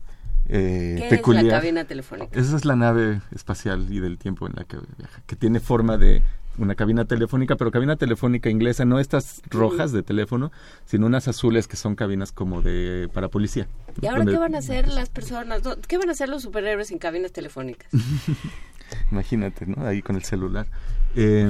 eh, ¿Qué peculiar. es la cabina telefónica? Esa es la nave espacial y del tiempo en la que viaja, que tiene forma de una cabina telefónica, pero cabina telefónica inglesa, no estas rojas de teléfono, sino unas azules que son cabinas como de para policía. ¿Y ahora Donde- qué van a hacer las personas? ¿Qué van a hacer los superhéroes en cabinas telefónicas? Imagínate, ¿no? Ahí con el celular. Eh,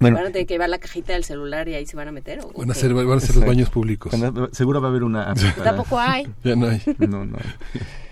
bueno, ¿Van a tener que llevar la cajita del celular y ahí se van a meter? ¿o Van a ser, van a ser los baños públicos. Seguro va a haber una app para- Tampoco hay. Ya no hay. No, no hay.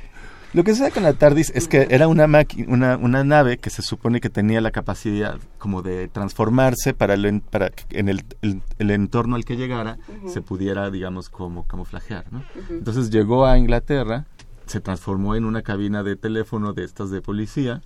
Lo que sucede con la TARDIS es que era una, una, una nave que se supone que tenía la capacidad como de transformarse para, el para que en el, el- el entorno al que llegara se pudiera, digamos, como camuflajear. Entonces llegó a Inglaterra, se transformó en una cabina de teléfono de estas de policía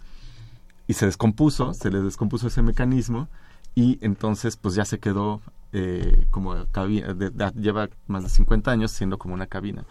y se descompuso, se le descompuso ese mecanismo y entonces pues ya se quedó eh, como cabina, de- de- lleva más de 50 años siendo como una cabina.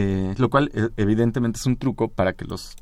Eh, lo cual eh, evidentemente es un truco para que los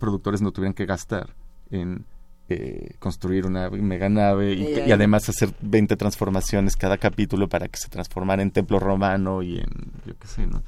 productores no tuvieran que gastar en eh, construir una mega nave y, y, además hacer 20 transformaciones cada capítulo para que se transformara en templo romano y en yo qué sé, ¿no?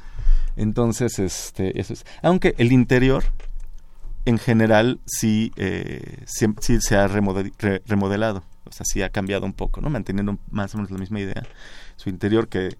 Entonces, este, eso es. Aunque el interior, en general, sí, eh, sí, sí, se ha remodelado. O sea, sí ha cambiado un poco, ¿no? Manteniendo más o menos la misma idea. Su interior que,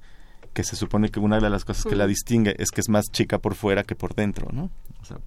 que se supone que una de las cosas que la distingue es que es más chica por fuera que por dentro, ¿no? O sea,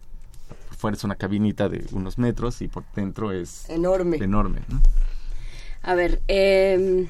por fuera es una cabinita de unos metros y por dentro es enorme. Enorme, ¿no? A ver, eh,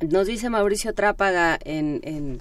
nos dice Mauricio Trápaga en, en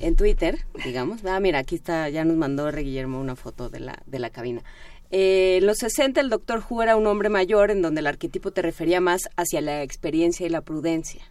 en Twitter, digamos. Ah, mira, aquí está, ya nos mandó R. Guillermo una foto de la, de la cabina. Eh, en los 60 el doctor Who era un hombre mayor en donde el arquetipo te refería más hacia la experiencia y la prudencia.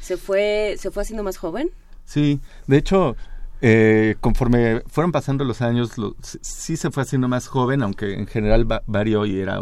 ¿Se fue, ¿se fue haciendo más joven? Sí, de hecho, eh, conforme fueron pasando los años, sí se fue haciendo más joven, aunque en general varió y era,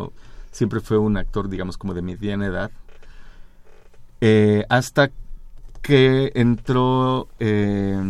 siempre fue un actor, digamos, como de mediana edad. Eh, hasta que entró eh,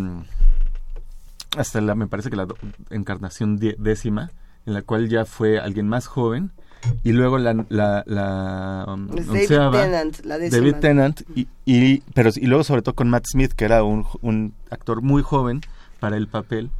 hasta la, me parece que la encarnación décima, en la cual ya fue alguien más joven, y luego la, la, la um, David Tennant, la David Tennant, y, y, pero, y luego sobre todo con Matt Smith, que era un, un actor muy joven para el papel,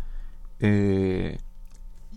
eh,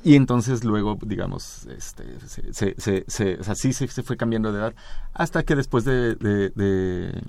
y entonces luego, digamos, este, se, se, se, se, o sea, sí se, fue cambiando de edad, hasta que después de, de, de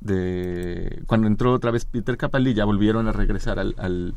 de cuando entró otra vez Peter Capaldi ya volvieron a regresar al, al,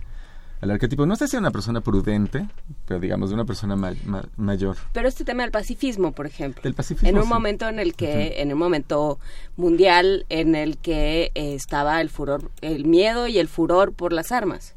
al arquetipo. No sé si una persona prudente, pero digamos de una persona ma ma mayor. Pero este tema del pacifismo, por ejemplo. Del pacifismo. En un sí. momento en el que, uh -huh. en un momento mundial en el que eh, estaba el furor, el miedo y el furor por las armas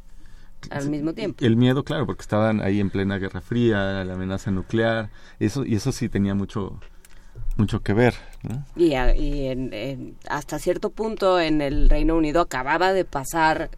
al mismo tiempo. El miedo, claro, porque estaban ahí en plena Guerra Fría, la amenaza nuclear, eso y eso sí tenía mucho mucho que ver. ¿no? Y, a, y en, en, hasta cierto punto en el Reino Unido acababa de pasar,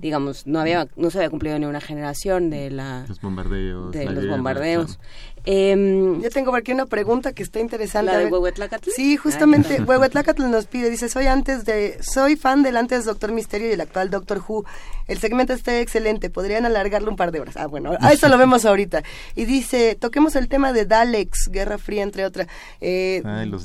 digamos, no había no se había cumplido ni una generación de la los bombardeos, de los guerra, bombardeos. Eh, Yo tengo aquí una pregunta que está interesante. ¿La de Huehuetlacatl? Sí, justamente Huehuetlacatl nos pide, dice, soy antes de, soy fan del antes Doctor Misterio y el actual Doctor Who. El segmento está excelente, podrían alargarlo un par de horas. Ah, bueno, a eso lo vemos ahorita. Y dice, toquemos el tema de Daleks, Guerra Fría, entre otras. Eh, Ay, los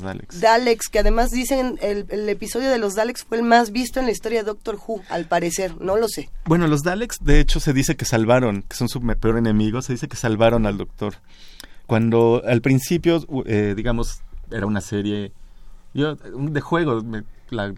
Daleks. Daleks, que además dicen, el, el episodio de los Daleks fue el más visto en la historia de Doctor Who, al parecer, no lo sé. Bueno, los Daleks, de hecho, se dice que salvaron, que son su peor enemigo, se dice que salvaron al Doctor cuando al principio, eh, digamos, era una serie yo de juego, me, la,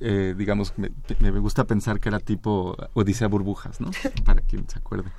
eh, digamos, me, me, gusta pensar que era tipo Odisea Burbujas, ¿no? Para quien se acuerde.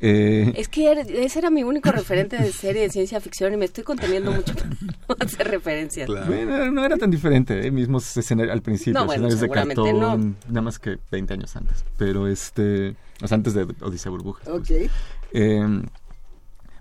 Eh, es que ese era mi único referente de serie de ciencia ficción y me estoy conteniendo mucho para no hacer referencias. Claro. Bueno, no era tan diferente, ¿eh? mismos escenarios al principio, no, bueno, escenarios de cartón, no. nada más que 20 años antes, pero este, o sea, antes de Odisea Burbujas. Ok. Pues.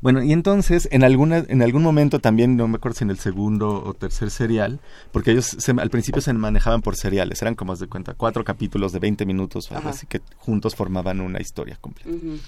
Bueno, y entonces en alguna en algún momento también no me acuerdo si en el segundo o tercer serial, porque ellos se, al principio se manejaban por seriales, eran como de cuenta cuatro capítulos de 20 minutos, algo así que juntos formaban una historia completa, uh -huh.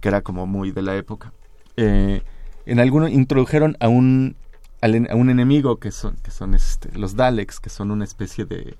que era como muy de la época. Eh, en alguno introdujeron a un a un enemigo que son que son este, los Daleks, que son una especie de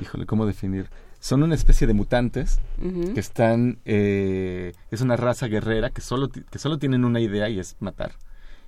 híjole, ¿cómo definir? Son una especie de mutantes uh -huh. que están eh, es una raza guerrera que solo que solo tienen una idea y es matar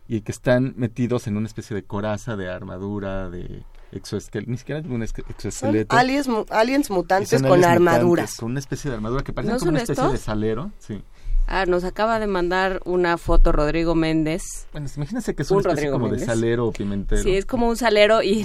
y que están metidos en una especie de coraza de armadura de exoesqueleto ni siquiera un exoesqueleto son aliens, aliens mutantes con aliens armaduras mutantes, con una especie de armadura que parece ¿No como una especie estos? de salero sí Ah, nos acaba de mandar una foto Rodrigo Méndez. Bueno, imagínense que es una especie como Méndez. de salero o pimentero. Sí, es como un salero y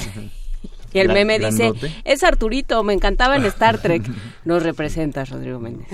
Y el meme dice, es Arturito, me encantaba en Star Trek. Nos representas, Rodrigo Méndez.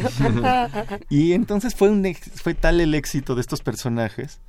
y entonces fue, un, fue tal el éxito de estos personajes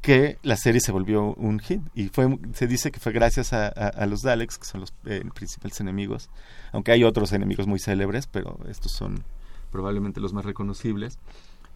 que la serie se volvió un hit. Y fue, se dice que fue gracias a, a, a los Daleks, que son los eh, principales enemigos. Aunque hay otros enemigos muy célebres, pero estos son probablemente los más reconocibles.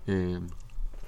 Eh,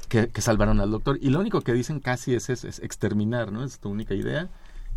que, que, salvaron al doctor. Y lo único que dicen casi es, es, es exterminar, ¿no? Es tu única idea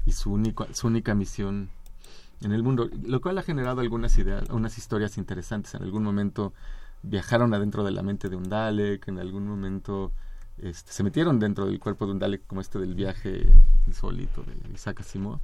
y su, único, su única misión en el mundo, lo cual ha generado algunas ideas, unas historias interesantes. En algún momento viajaron adentro de la mente de un Dalek, en algún momento este, se metieron dentro del cuerpo de un Dalek, como este del viaje insólito de Isaac Asimov.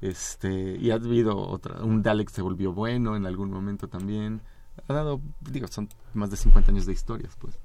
Este, y ha habido otra, un Dalek se volvió bueno en algún momento también. Ha dado, digo, son más de 50 años de historias, pues.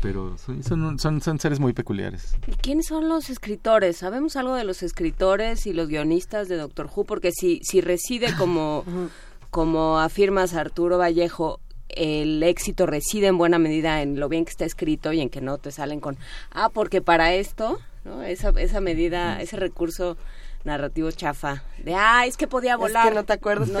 Pero son, son, son, son seres muy peculiares. ¿Y quiénes son los escritores? ¿Sabemos algo de los escritores y los guionistas de Doctor Who? Porque si, si reside como, como afirmas Arturo Vallejo, el éxito reside en buena medida en lo bien que está escrito y en que no te salen con, ah, porque para esto, ¿no? esa, esa medida, ese recurso narrativo chafa, de, ah, es que podía volar. Es que no te acuerdas. No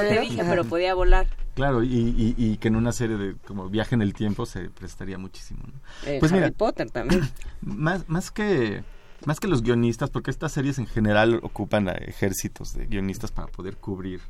te dije, pero podía volar. Claro, y, y, y, que en una serie de como viaje en el tiempo se prestaría muchísimo. ¿no? Eh, pues Harry Potter también. Más, más que más que los guionistas, porque estas series en general ocupan a ejércitos de guionistas para poder cubrir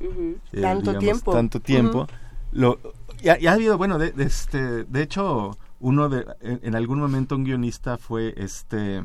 eh, tanto tiempo. Tanto tiempo. Lo, ya, ha habido, bueno, de, de, este, de hecho, uno de, en, en, algún momento un guionista fue este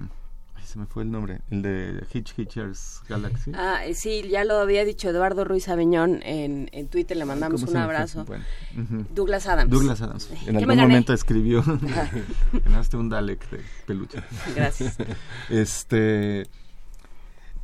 se me fue el nombre, el de Hitch Hitchers Galaxy. Ah, sí, ya lo había dicho Eduardo Ruiz Aviñón en, en Twitter, le mandamos un abrazo. Bueno, uh -huh. Douglas Adams. Douglas Adams. En algún momento escribió, ganaste un Dalek de peluche. Gracias. este...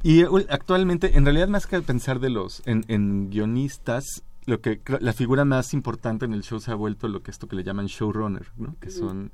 Y actualmente, en realidad más que pensar de los, en, en guionistas, lo que la figura más importante en el show se ha vuelto lo que esto que le llaman showrunner, ¿no? Que son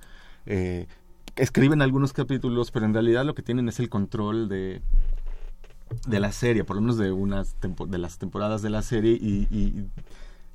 eh, escriben algunos capítulos, pero en realidad lo que tienen es el control de de la serie, por lo menos de unas de las temporadas de la serie y,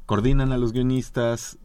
coordinan a los guionistas,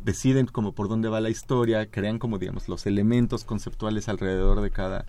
deciden como por dónde va la historia, crean como digamos los elementos conceptuales alrededor de cada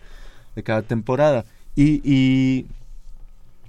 de cada temporada y, y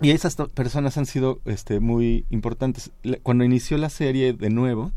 y esas personas han sido este, muy importantes. Cuando inició la serie de nuevo,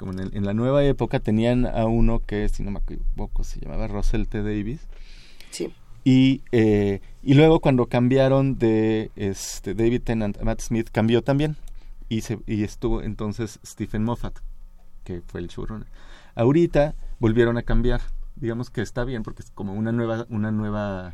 como en, el, en, la nueva época, tenían a uno que, si no me equivoco, se llamaba Russell T. Davis. Sí. Y, eh, y luego cuando cambiaron de este, David Tennant a Matt Smith, cambió también. Y, se, y estuvo entonces Stephen Moffat, que fue el showrunner. Ahorita volvieron a cambiar. Digamos que está bien porque es como una nueva, una nueva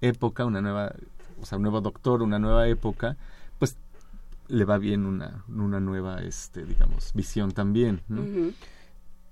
época, una nueva o sea, un nuevo doctor, una nueva época, le va bien una, una nueva, este, digamos, visión también, ¿no? Uh -huh.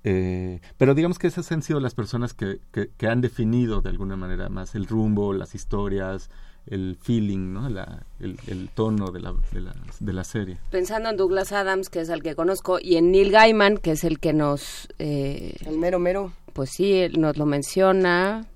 eh, pero digamos que esas han sido las personas que, que, que, han definido de alguna manera más el rumbo, las historias, el feeling, ¿no? La, el, el, tono de la, de, la, de la serie. Pensando en Douglas Adams, que es el que conozco, y en Neil Gaiman, que es el que nos... Eh, el mero mero. Pues sí, él nos lo menciona,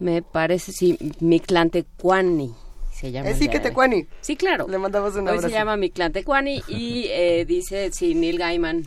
me parece, sí, Mictlantecuani se llama. Es sí que Tecuani. Sí, claro. Le mandamos un abrazo. Hoy se llama Mi Clan Tecuani y eh, dice, sí, Neil Gaiman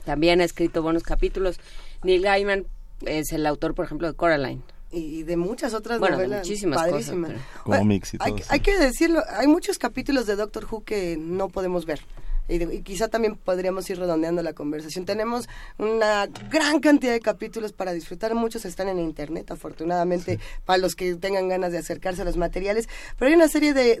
también ha escrito buenos capítulos. Neil Gaiman es el autor, por ejemplo, de Coraline. Y de muchas otras bueno, novelas. muchísimas padrísimas. cosas. Pero... Cómics y todo. Hay, hay, que decirlo, hay muchos capítulos de Doctor Who que no podemos ver. Y, de, y, quizá también podríamos ir redondeando la conversación. Tenemos una gran cantidad de capítulos para disfrutar, muchos están en internet, afortunadamente, sí. para los que tengan ganas de acercarse a los materiales, pero hay una serie de,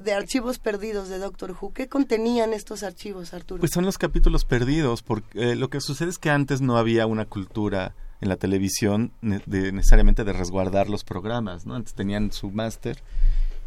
de, archivos perdidos de Doctor Who. ¿Qué contenían estos archivos, Arturo? Pues son los capítulos perdidos, porque eh, lo que sucede es que antes no había una cultura en la televisión de, necesariamente de resguardar los programas, ¿no? Antes tenían su máster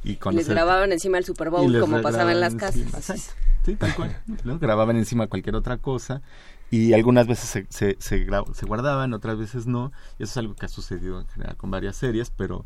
y cuando les se... grababan encima el Super Bowl como pasaba en las encima. casas. Exacto. Sí, tal cual. ¿no? Grababan encima cualquier otra cosa y algunas veces se, se, se, se, guardaban, otras veces no. Y eso es algo que ha sucedido en general con varias series, pero,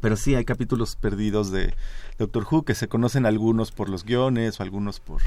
pero sí hay capítulos perdidos de Doctor Who que se conocen algunos por los guiones o algunos por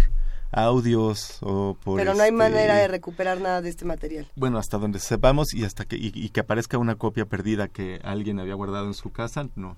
audios o por pero no hay este... manera de recuperar nada de este material bueno hasta donde sepamos y hasta que y, y que aparezca una copia perdida que alguien había guardado en su casa no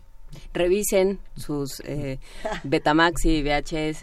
revisen sus eh, Betamax y VHS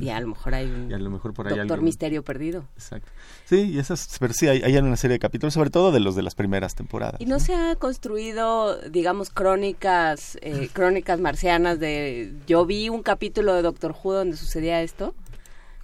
y a lo mejor hay un y a lo mejor por ahí Doctor algún... Misterio perdido. Exacto. Sí, y esas, pero sí, hay, hay, una serie de capítulos, sobre todo de los de las primeras temporadas. ¿Y no, ¿no? se ha construido, digamos, crónicas, eh, crónicas marcianas de... Yo vi un capítulo de Doctor Who donde sucedía esto.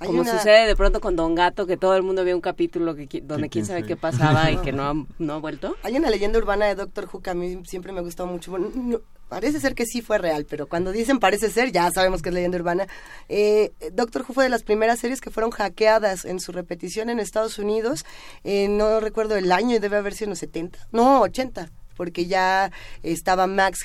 Hay como una... sucede de pronto con Don Gato, que todo el mundo vio un capítulo que, donde quién sabe qué pasaba y que no ha, no ha vuelto. Hay una leyenda urbana de Doctor Who que a mí siempre me ha gustado mucho. Bueno, no, parece ser que sí fue real, pero cuando dicen parece ser, ya sabemos que es leyenda urbana. Eh, Doctor Who fue de las primeras series que fueron hackeadas en su repetición en Estados Unidos. Eh, no recuerdo el año, debe haber sido en los 70, no, 80 porque ya estaba Max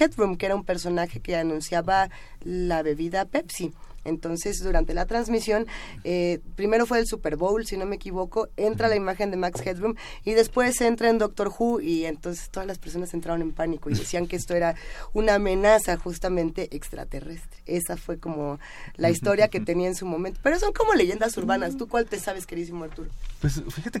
Headroom, que era un personaje que anunciaba la bebida Pepsi Entonces, durante la transmisión, eh, primero fue el Super Bowl, si no me equivoco, entra la imagen de Max Headroom y después entra en Doctor Who y entonces todas las personas entraron en pánico y decían que esto era una amenaza justamente extraterrestre. Esa fue como la historia que tenía en su momento. Pero son como leyendas urbanas. ¿Tú cuál te sabes, queridísimo Arturo? Pues fíjate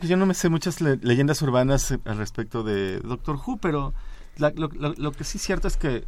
que yo no me sé muchas leyendas urbanas al respecto de Doctor Who, pero lo, lo que sí es cierto es que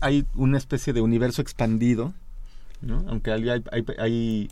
hay una especie de universo expandido aunque hay, hay,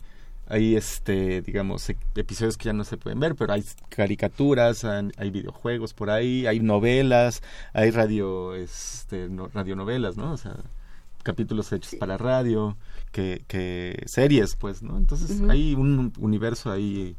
hay, este, digamos, e, episodios que ya no se pueden ver, pero hay caricaturas, hay, videojuegos por ahí, hay novelas, hay radio, este, radionovelas, ¿no? O sea, capítulos hechos para radio, que, que series, pues, ¿no? Entonces hay un universo ahí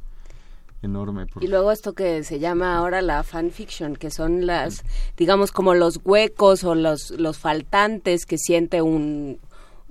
enorme. Y luego esto que se llama ahora la fanfiction, que son las, digamos, como los huecos o los, los faltantes que siente un,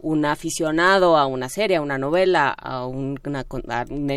un aficionado a una serie, a una novela, a un,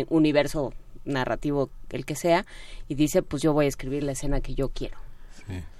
universo narrativo, el que sea, y dice, pues yo voy a escribir la escena que yo quiero.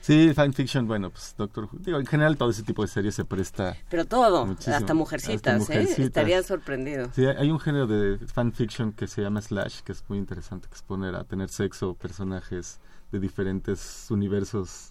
Sí, fanfiction, bueno, pues Doctor digo, en general todo ese tipo de series se presta. Pero todo, hasta mujercitas, ¿eh? Estaría sorprendido. Sí, hay un género de fanfiction que se llama slash, que es muy interesante, que es poner a tener sexo personajes de diferentes universos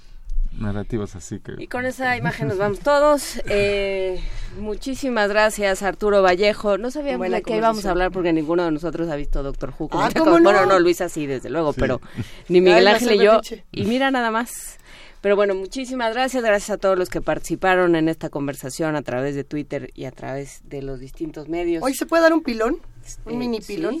narrativas, así que... Y con esa imagen nos vamos todos. Eh, muchísimas gracias, Arturo Vallejo. No sabíamos de qué íbamos a hablar porque ninguno de nosotros ha visto Doctor Who. Ah, bueno, no, Luisa sí, desde luego, pero ni Miguel Ángel y yo. Y mira nada más. Pero bueno, muchísimas gracias, gracias a todos los que participaron en esta conversación a través de Twitter y a través de los distintos medios. Hoy se puede dar un pilón, un mini pilón.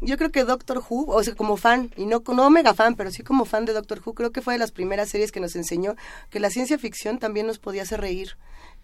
Yo creo que Doctor Who, o sea, como fan, y no, no mega fan, pero sí como fan de Doctor Who, creo que fue de las primeras series que nos enseñó que la ciencia ficción también nos podía hacer reír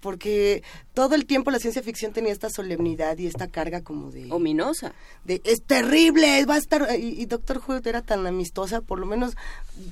porque todo el tiempo la ciencia ficción tenía esta solemnidad y esta carga como de... Ominosa. De, es terrible, va a estar... Y, Doctor Who era tan amistosa, por lo menos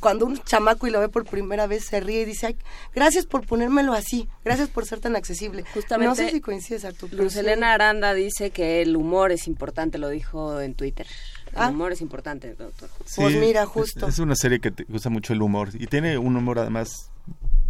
cuando un chamaco y lo ve por primera vez se ríe y dice, gracias por ponérmelo así, gracias por ser tan accesible. Justamente, no sé si coincides, Arturo. Luz Elena Aranda dice que el humor es importante, lo dijo en Twitter. El ah. humor es importante, Doctor Who. pues mira, justo. Es, es una serie que te gusta mucho el humor y tiene un humor además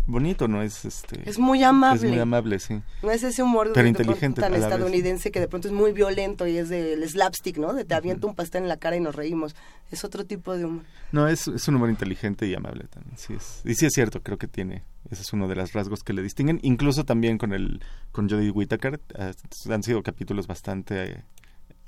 bonito, no es este es muy amable. Es muy amable, sí. No es ese humor Pero inteligente tan estadounidense que de pronto es muy violento y es del slapstick, ¿no? De te aviento un pastel en la cara y nos reímos. Es otro tipo de humor. No, es, es un humor inteligente y amable también, sí es. Y sí es cierto, creo que tiene ese es uno de los rasgos que le distinguen, incluso también con el con Jodie Whittaker, eh, han sido capítulos bastante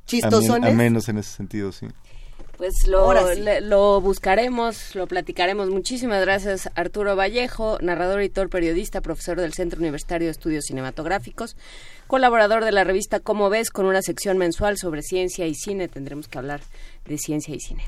chistosones, menos en ese sentido, sí. Pues lo, lo buscaremos, lo platicaremos. Muchísimas gracias Arturo Vallejo, narrador, editor, periodista, profesor del Centro Universitario de Estudios Cinematográficos, colaborador de la revista Cómo ves, con una sección mensual sobre ciencia y cine. Tendremos que hablar de ciencia y cine.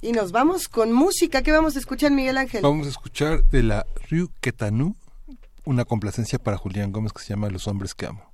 Y nos vamos con música. ¿Qué vamos a escuchar, Miguel Ángel? Vamos a escuchar de la Rue Quetanú una complacencia para Julián Gómez que se llama Los hombres que amo.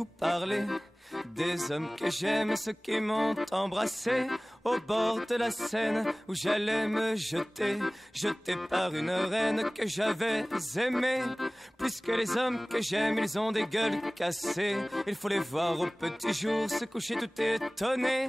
Vous parler des hommes que j'aime, ceux qui m'ont embrassé au bord de la Seine où j'allais me jeter, jeté par une reine que j'avais aimée. Plus que les hommes que j'aime, ils ont des gueules cassées. Il faut les voir au petit jour se coucher tout étonné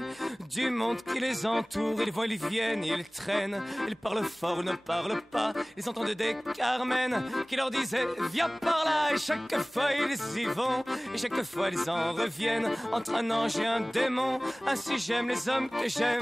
du monde qui les entoure. Ils vont, ils viennent, ils traînent, ils parlent fort ou ne parlent pas. Ils entendent des Carmen qui leur disaient viens par là et chaque fois ils y vont et chaque fois ils en reviennent entre un ange et un démon. Ainsi j'aime les hommes que j'aime.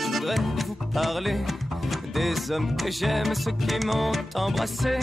Je voudrais vous parler des hommes que j'aime, ceux qui m'ont embrassé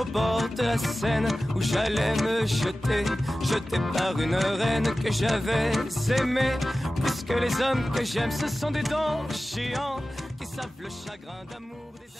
au bord de la Seine où j'allais me jeter, jeté par une reine que j'avais aimée. Puisque les hommes que j'aime, ce sont des dents géants qui savent le chagrin d'amour des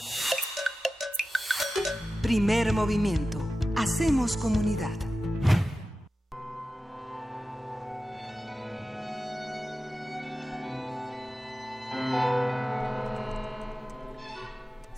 Primer movimiento. Hacemos comunidad.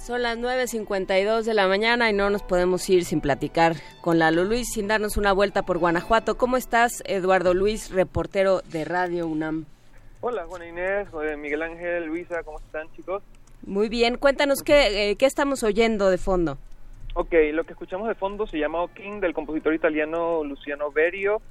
Son las 9.52 de la mañana y no nos podemos ir sin platicar con Lalo Luis, sin darnos una vuelta por Guanajuato. ¿Cómo estás, Eduardo Luis, reportero de Radio UNAM? Hola, Juana Inés, eh, Miguel Ángel, Luisa, ¿cómo están chicos? Muy bien, cuéntanos qué, eh, qué estamos oyendo de fondo. Ok, lo que escuchamos de fondo se llama O King del compositor italiano Luciano Berio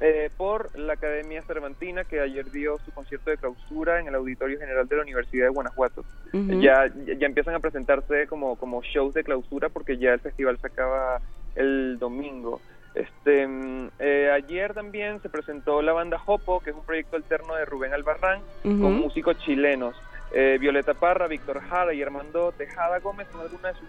eh, por la Academia Cervantina que ayer dio su concierto de clausura en el Auditorio General de la Universidad de Guanajuato. Ujú. ya, ya empiezan a presentarse como, como shows de clausura porque ya el festival se acaba el domingo. Este, mm, eh, ayer también se presentó la banda Jopo, que es un proyecto alterno de Rubén Albarrán con músicos chilenos. Eh, Violeta Parra, Víctor Jara y Armando Tejada Gómez son algunas de sus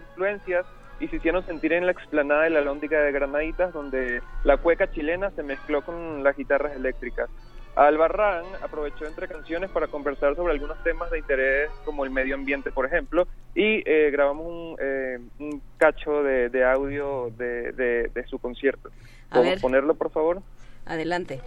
influencias y se hicieron sentir en la explanada de la Lóndiga de Granaditas, donde la cueca chilena se mezcló con las guitarras eléctricas. Albarrán aprovechó entre canciones para conversar sobre algunos temas de interés como el medio ambiente, por ejemplo, y eh, grabamos un, eh, un cacho de, de audio de, de- de su concierto. A ¿Podemos ponerlo, por favor? Adelante.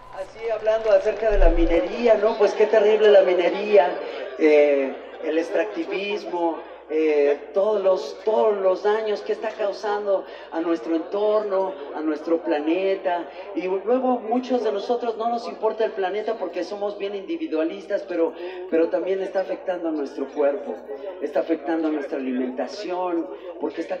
Así hablando acerca de la minería, ¿no? Pues qué terrible la minería, eh, el extractivismo, eh, todos, los, todos los daños que está causando a nuestro entorno, a nuestro planeta. Y luego muchos de nosotros no nos importa el planeta porque somos bien individualistas, pero, pero también está afectando a nuestro cuerpo, está afectando a nuestra alimentación, porque está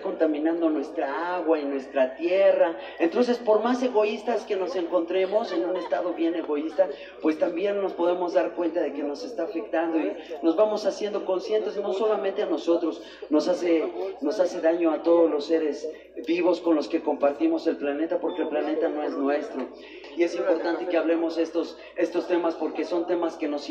contaminando nuestra agua y nuestra tierra. Entonces, por más egoístas que nos encontremos en un estado bien egoísta, pues también nos podemos dar cuenta de que nos está afectando y nos vamos haciendo conscientes, no solamente a nosotros, nos hace, nos hace daño a todos los seres vivos con los que compartimos el planeta, porque el planeta no es nuestro. Y es importante que hablemos estos, estos temas porque son temas que nos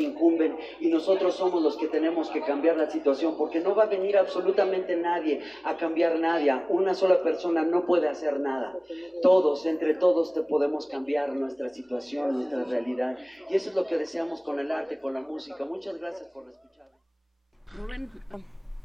incumben y nosotros somos los que tenemos que cambiar la situación, porque no va a venir absolutamente nadie a cambiar nadie. Una sola persona no puede hacer nada. Todos, entre todos, te podemos cambiar nuestra situación, nuestra realidad. Y eso es lo que deseamos con el arte, con la música. Muchas gracias por escuchar.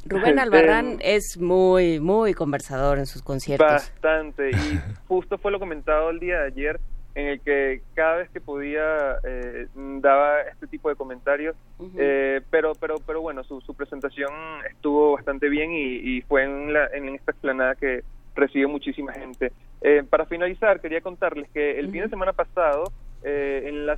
Rubén Albarrán es muy, muy conversador en sus conciertos. Bastante. Y justo fue lo comentado el día de ayer, en el que cada vez que podía eh, daba este tipo de comentarios. Eh, pero, pero, pero bueno, su, su presentación estuvo bastante bien y, y fue en, la, en esta explanada que recibió muchísima gente. Eh, para finalizar, quería contarles que el fin de semana pasado eh, en la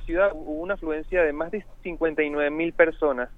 ciudad hubo una afluencia de más de 59 mil personas.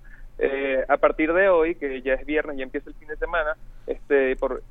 Eh, a partir de hoy, que ya es viernes, ya empieza el fin de semana, este, por,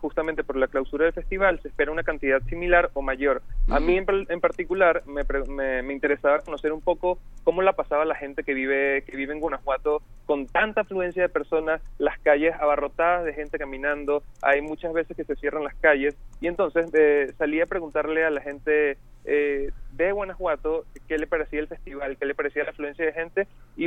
justamente por la clausura del festival, se espera una cantidad similar o mayor. A mí en, par- en particular me, me, me interesaba conocer un poco cómo la pasaba la gente que vive, que vive en Guanajuato con tanta afluencia de personas, las calles abarrotadas de gente caminando, hay muchas veces que se cierran las calles y entonces eh, salí a preguntarle a la gente eh, de Guanajuato qué le parecía el festival, qué le parecía la afluencia de gente y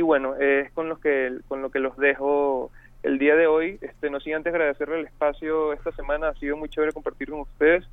bueno, es con los que con lo que los dejo el día de hoy. Este, no sin antes agradecerle el espacio esta semana, ha sido muy chévere compartir con ustedes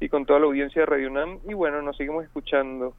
y con toda la audiencia de Radio UNAM y bueno, nos seguimos escuchando.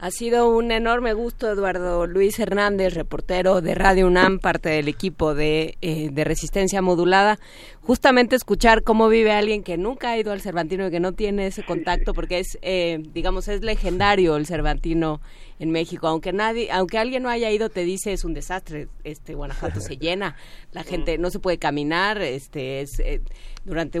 Ha sido un enorme gusto, Eduardo Luis Hernández, reportero de Radio UNAM, parte del equipo de, eh, de Resistencia Modulada. Justamente escuchar cómo vive alguien que nunca ha ido al Cervantino y que no tiene ese contacto, porque es, eh, digamos, es legendario el Cervantino en México. Aunque nadie, aunque alguien no haya ido, te dice es un desastre. Este Guanajuato se llena, la gente no se puede caminar. Este es eh, durante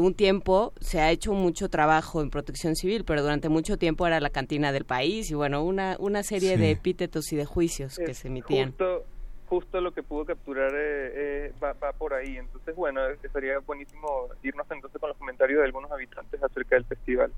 un tiempo se ha hecho mucho trabajo en Protección Civil, pero durante mucho tiempo era la cantina del país y bueno, una una serie Sí. de epítetos y de juicios que Es se emitían. Justo, justo lo que pudo capturar eh, eh, va, va por ahí. Entonces, bueno, sería buenísimo irnos entonces con los comentarios de algunos habitantes acerca del festival.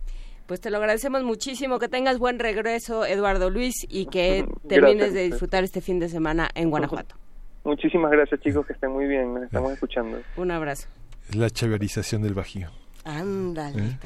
Pues te lo agradecemos muchísimo, que tengas buen regreso, Eduardo Luis, y que termines Gracias. de disfrutar este fin de semana en Guanajuato. Muchísimas gracias, chicos, que estén muy bien. Nos estamos escuchando. Un abrazo. Es la chaverización del Bajío. Ándale. ¿Eh?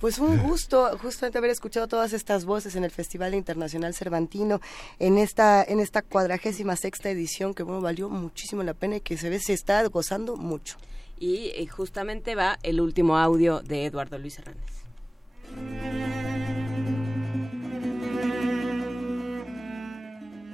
Pues un gusto justamente haber escuchado todas estas voces en el Festival Internacional Cervantino en esta en esta cuadragésima sexta edición que bueno valió muchísimo la pena y que se ve se está gozando mucho. Y eh, justamente va el último audio de Eduardo Luis Hernández.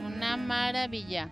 Una maravilla.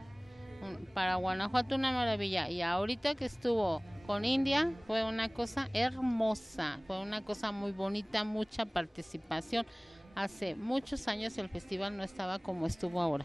Para Guanajuato una maravilla. Y ahorita que estuvo con India fue una cosa hermosa. Fue una cosa muy bonita, mucha participación. Hace muchos años el festival no estaba como estuvo ahora.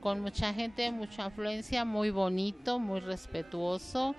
Con mucha gente, mucha afluencia, muy bonito, muy respetuoso,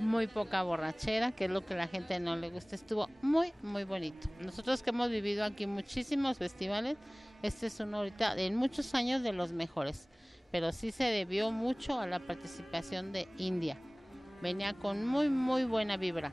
muy poca borrachera, que es lo que la gente no le gusta. Estuvo muy, muy bonito. Nosotros que hemos vivido aquí muchísimos festivales, este es uno ahorita en muchos años de los mejores. pero sí se debió mucho a la participación de India. Venía con muy, muy buena vibra.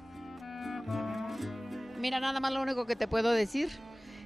Mira, nada más lo único que te puedo decir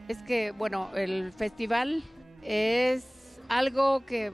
es que, bueno, el festival es algo que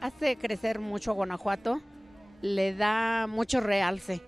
hace crecer mucho Guanajuato, le da mucho realce.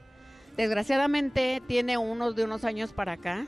Desgraciadamente tiene unos de unos años para acá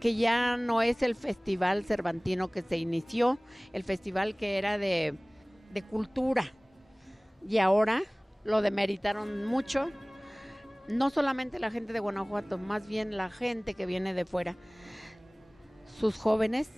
que ya no es el festival cervantino que se inició, el festival que era de, de cultura. Y ahora lo demeritaron mucho, no solamente la gente de Guanajuato, más bien la gente que viene de fuera. Sus jóvenes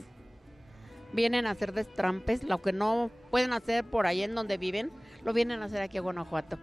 vienen a hacer destrampes, lo que no pueden hacer por ahí en donde viven, lo vienen a hacer aquí a Guanajuato.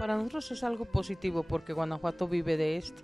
Para nosotros es algo positivo porque Guanajuato vive de esto,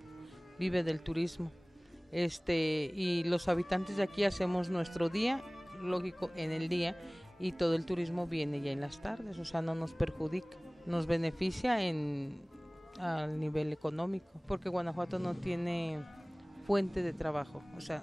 vive del turismo. Este, y los habitantes de aquí hacemos nuestro día, lógico, en el día y todo el turismo viene ya en las tardes, o sea, no nos perjudica, nos beneficia en al nivel económico, porque Guanajuato no tiene fuente de trabajo, o sea,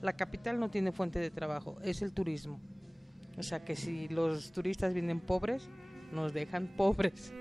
la capital no tiene fuente de trabajo, es el turismo. O sea que si los turistas vienen pobres, nos dejan pobres.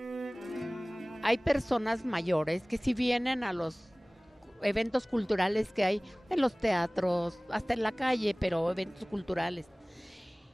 Hay personas mayores que si vienen a los eventos culturales que hay en los teatros, hasta en la calle, pero eventos culturales.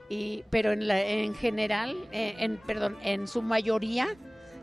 Y, pero en, la, en general, eh, en, perdón, en su mayoría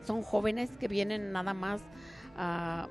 son jóvenes que vienen nada más a,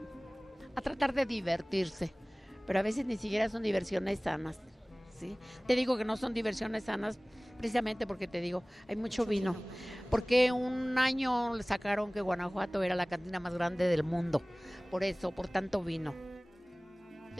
a tratar de divertirse, pero a veces ni siquiera son diversiones sanas. Te digo que no son diversiones sanas precisamente porque te digo, hay mucho vino. Porque un año sacaron que Guanajuato era la cantina más grande del mundo. Por eso, por tanto vino.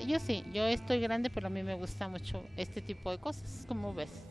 Yo sí, yo estoy grande, pero a mí me gusta mucho este tipo de cosas, como ves.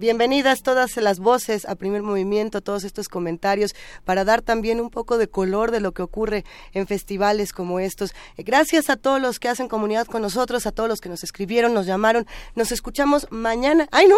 Bienvenidas todas las voces a primer movimiento, todos estos comentarios, para dar también un poco de color de lo que ocurre en festivales como estos. Gracias a todos los que hacen comunidad con nosotros, a todos los que nos escribieron, nos llamaron. Nos escuchamos mañana. ¡Ay, no!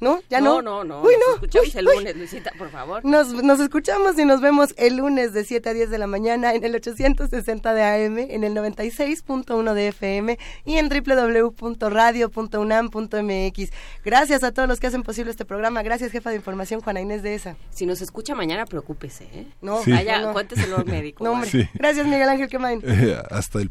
¿No? ¿Ya no? No, no, Uy, Nos no. escuchamos Uy, el uy. lunes, Luisita, por favor. Nos, nos escuchamos y nos vemos el lunes de 7 a 10 de la mañana en el 860 de AM, en el 96.1 de FM y en www.radio.unam.mx. Gracias a todos los que hacen posible este programa. Gracias, jefa de información, Juana Inés de esa. Si nos escucha mañana, preocúpese, ¿eh? No, Sí. Vaya, no. cuénteselo al médico. No, hombre. Sí. Gracias, Miguel Ángel Quemain. Eh, hasta el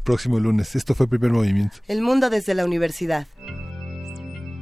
próximo lunes. Esto fue Primer Movimiento. El mundo desde la universidad.